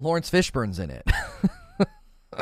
Laurence Fishburne's in it.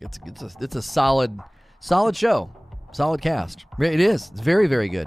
it's it's a, it's a solid solid show, solid cast. It is. It's very very good.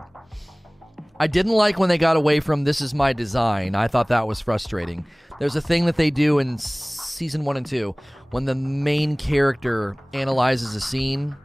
I didn't like when they got away from this is my design. I thought that was frustrating. There's a thing that they do in season 1 and 2 when the main character analyzes a scene,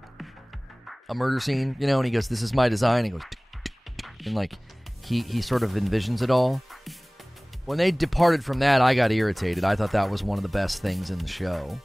a murder scene, you know, and he goes, "This is my design." And he goes and like he he sort of envisions it all. When they departed from that, I got irritated. I thought that was one of the best things in the show.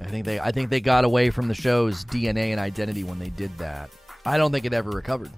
I think they I think they got away from the show's DNA and identity when they did that. I don't think it ever recovered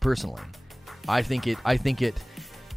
personally. I think it I think it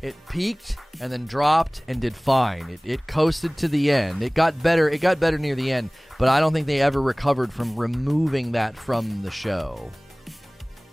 it peaked and then dropped and did fine. It, it coasted to the end. It got better. It got better near the end, but I don't think they ever recovered from removing that from the show.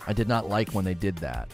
I did not like when they did that.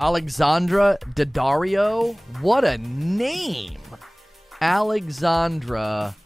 Alexandra Daddario? What a name! Alexandra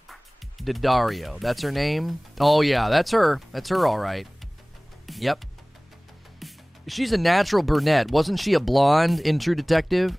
Daddario. That's her name? Oh, yeah, that's her. That's her, all right. Yep. She's a natural brunette. Wasn't she a blonde in True Detective?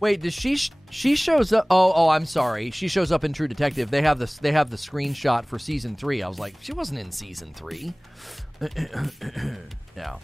Wait, does she sh- she shows up Oh, oh, I'm sorry. She shows up in True Detective. They have this they have the screenshot for season 3. I was like, she wasn't in season 3. yeah.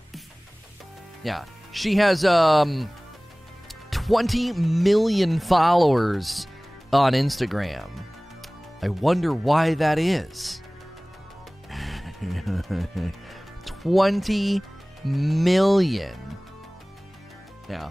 Yeah. She has um 20 million followers on Instagram. I wonder why that is. 20 million. Yeah.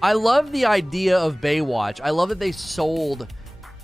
I love the idea of Baywatch. I love that they sold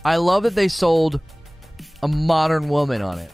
I love that they sold a modern woman on it.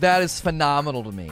That is phenomenal to me.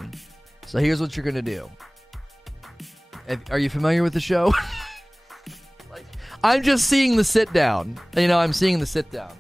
So here's what you're going to do. Are you familiar with the show? like I'm just seeing the sit down. You know, I'm seeing the sit down.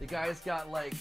The guy's got like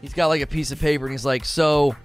he's got like a piece of paper and he's like, "So,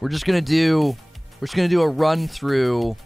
we're just to do we're just to do a run through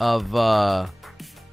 of uh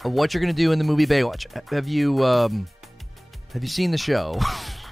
of what you're to do in the movie Baywatch. Have you um, have you seen the show?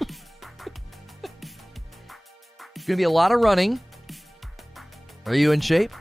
it's to be a lot of running. Are you in shape?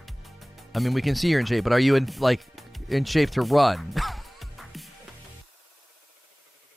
I mean, we can see you're in shape, but are you in like in shape to run?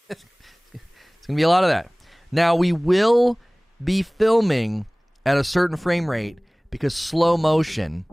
it's going to be a lot of that. Now, we will be filming at a certain frame rate because slow motion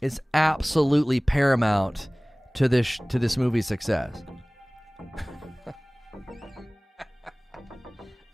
is absolutely paramount to this to this movie's success.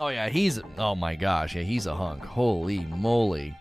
oh yeah, he's oh my gosh, yeah, he's a hunk. Holy moly.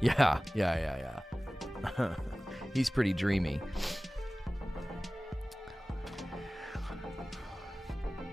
Yeah, yeah, yeah, yeah. he's pretty dreamy.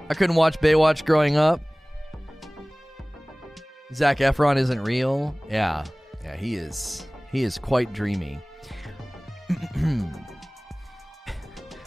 I couldn't watch Baywatch growing up. Zac Efron isn't real. Yeah, yeah, he is. He is quite dreamy.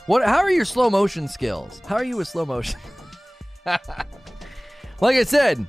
what? How are your slow motion skills? How are you with slow motion? like I said,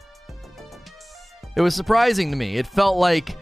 it was surprising to me. It felt like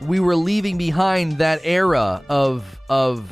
we were leaving behind that era of of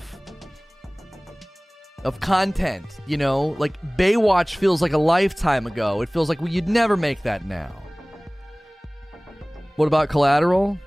of content. You know, like Baywatch feels like a lifetime ago. It feels like well, you'd never make that now. What about Collateral?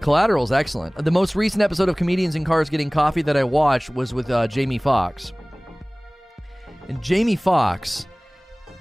Collateral's excellent. The most recent episode of Comedians in Cars Getting Coffee that I watched was with uh, Jamie Foxx. And Jamie Foxx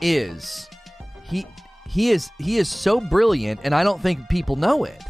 is he he is he is so brilliant and I don't think people know it.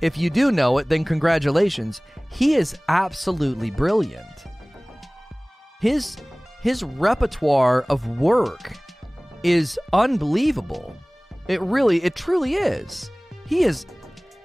If you do know it, then congratulations. He is absolutely brilliant. His his repertoire of work is unbelievable. It really it truly is. He is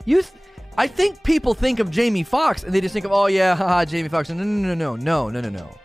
you th- I think people think of Jamie Foxx and they just think of, oh yeah, haha, Jamie Foxx. No, no, no, no, no, no, no, no.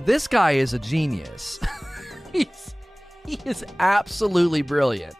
This guy is a genius. He's, he is absolutely brilliant.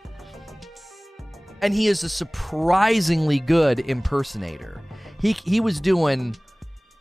And he is a surprisingly good impersonator. He he was doing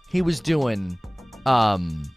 he was doing um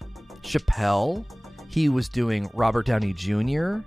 Chappelle. He was doing Robert Downey Jr.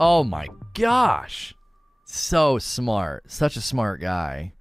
Oh my gosh. So smart. Such a smart guy.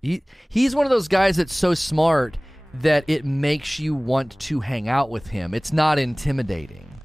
He he's one of those guys that's so smart that it makes you want to hang out with him. It's not intimidating.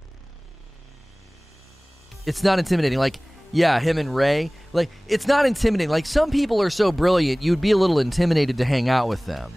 It's not intimidating. Like, yeah, him and Ray. Like, it's not intimidating. Like, some people are so brilliant, you'd be a little intimidated to hang out with them.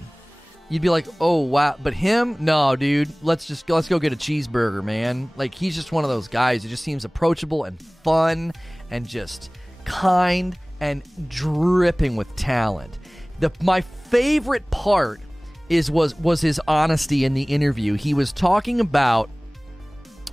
You'd be like, oh wow, but him, no, dude. Let's just let's go get a cheeseburger, man. Like, he's just one of those guys. It just seems approachable and fun, and just kind and dripping with talent. The my favorite part is was was his honesty in the interview. He was talking about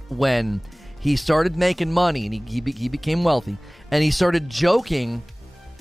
when he started making money and he, he, he became wealthy and he started joking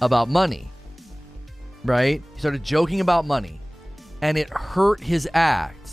about money. Right? He started joking about money and it hurt his act.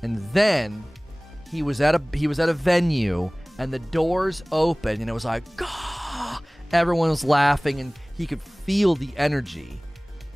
And then he was at a he was at a venue and the doors opened and it was like, Gah! everyone was laughing and he could feel the energy.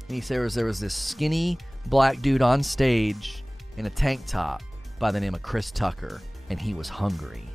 And he said there was, there was this skinny black dude on stage in a tank top by the name of Chris Tucker, and he was hungry.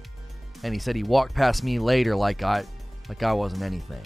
And he said he walked past me later like I like I wasn't anything.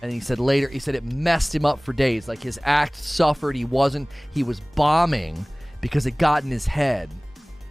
And he said later, he said it messed him up for days. Like his act suffered. He wasn't, he was bombing because it got in his head.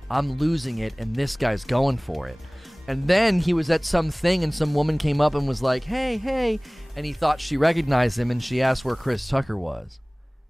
I'm losing it, and this guy's going for it. And then he was at some thing, and some woman came up and was like, hey, hey. And he thought she recognized him, and she asked where Chris Tucker was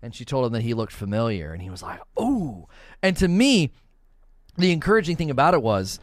and she told him that he looked familiar and he was like ooh and to me the encouraging thing about it was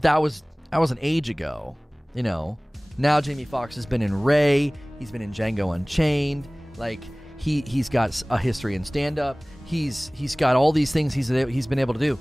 that was that was an age ago you know. Now jamie foxx has been in ray he's been in django unchained like he he's got a history in stand up he's he's got all these things he's he's been able to do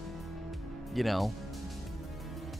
you know.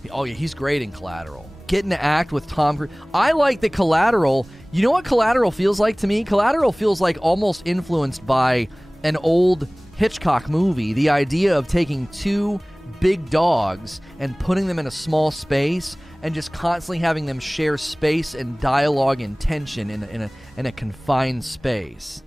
Oh yeah he's great in collateral. Getting to act with tom cruise. I like the collateral you know what Collateral feels like to me? Collateral feels like almost influenced by an old Hitchcock movie. The idea of taking two big dogs and putting them in a small space and just constantly having them share space and dialogue and tension in a, in a, in a confined space.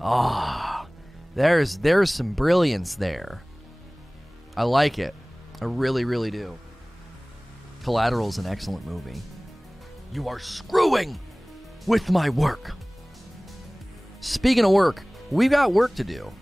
Ah, oh, there's there's some brilliance there. I like it. I really, really do. Collateral is an excellent movie. You are screwing with my work. Speaking of work, we've got work to do.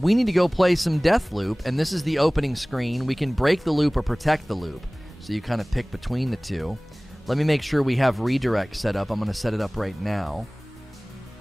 We need to go play some Deathloop, and this is the opening screen. We can break the loop or protect the loop. So you kind of pick between the two. Let me make sure we have redirect set up. I'm going to set it up right now.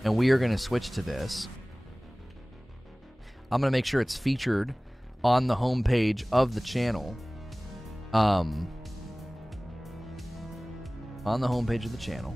And we are going to switch to this. I'm going to make sure it's featured on the homepage of the channel. Um, on the homepage of the channel.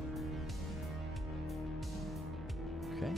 Okay.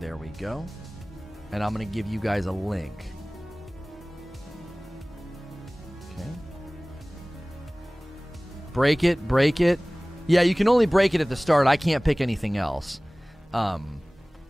There we go. And I'm going to give you guys a link. Okay. Break it, break it. Yeah, you can only break it at the start. I can't pick anything else. Um,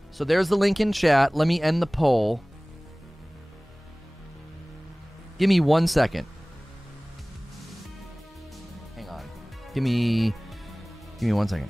so there's the link in chat. Let me end the poll. Give me one second. Hang on. Give me give me one second.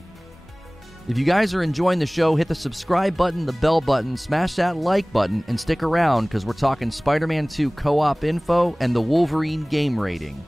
If you guys are enjoying the show, hit the subscribe button, the bell button, smash that like button, and stick around because we're talking Spider Man 2 co op info and the Wolverine game rating.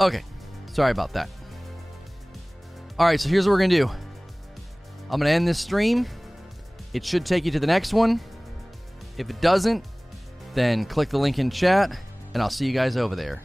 Okay. Sorry about that. All right, so here's what we're going to do. I'm going to end this stream. It should take you to the next one. If it doesn't, then click the link in chat, and I'll see you guys over there.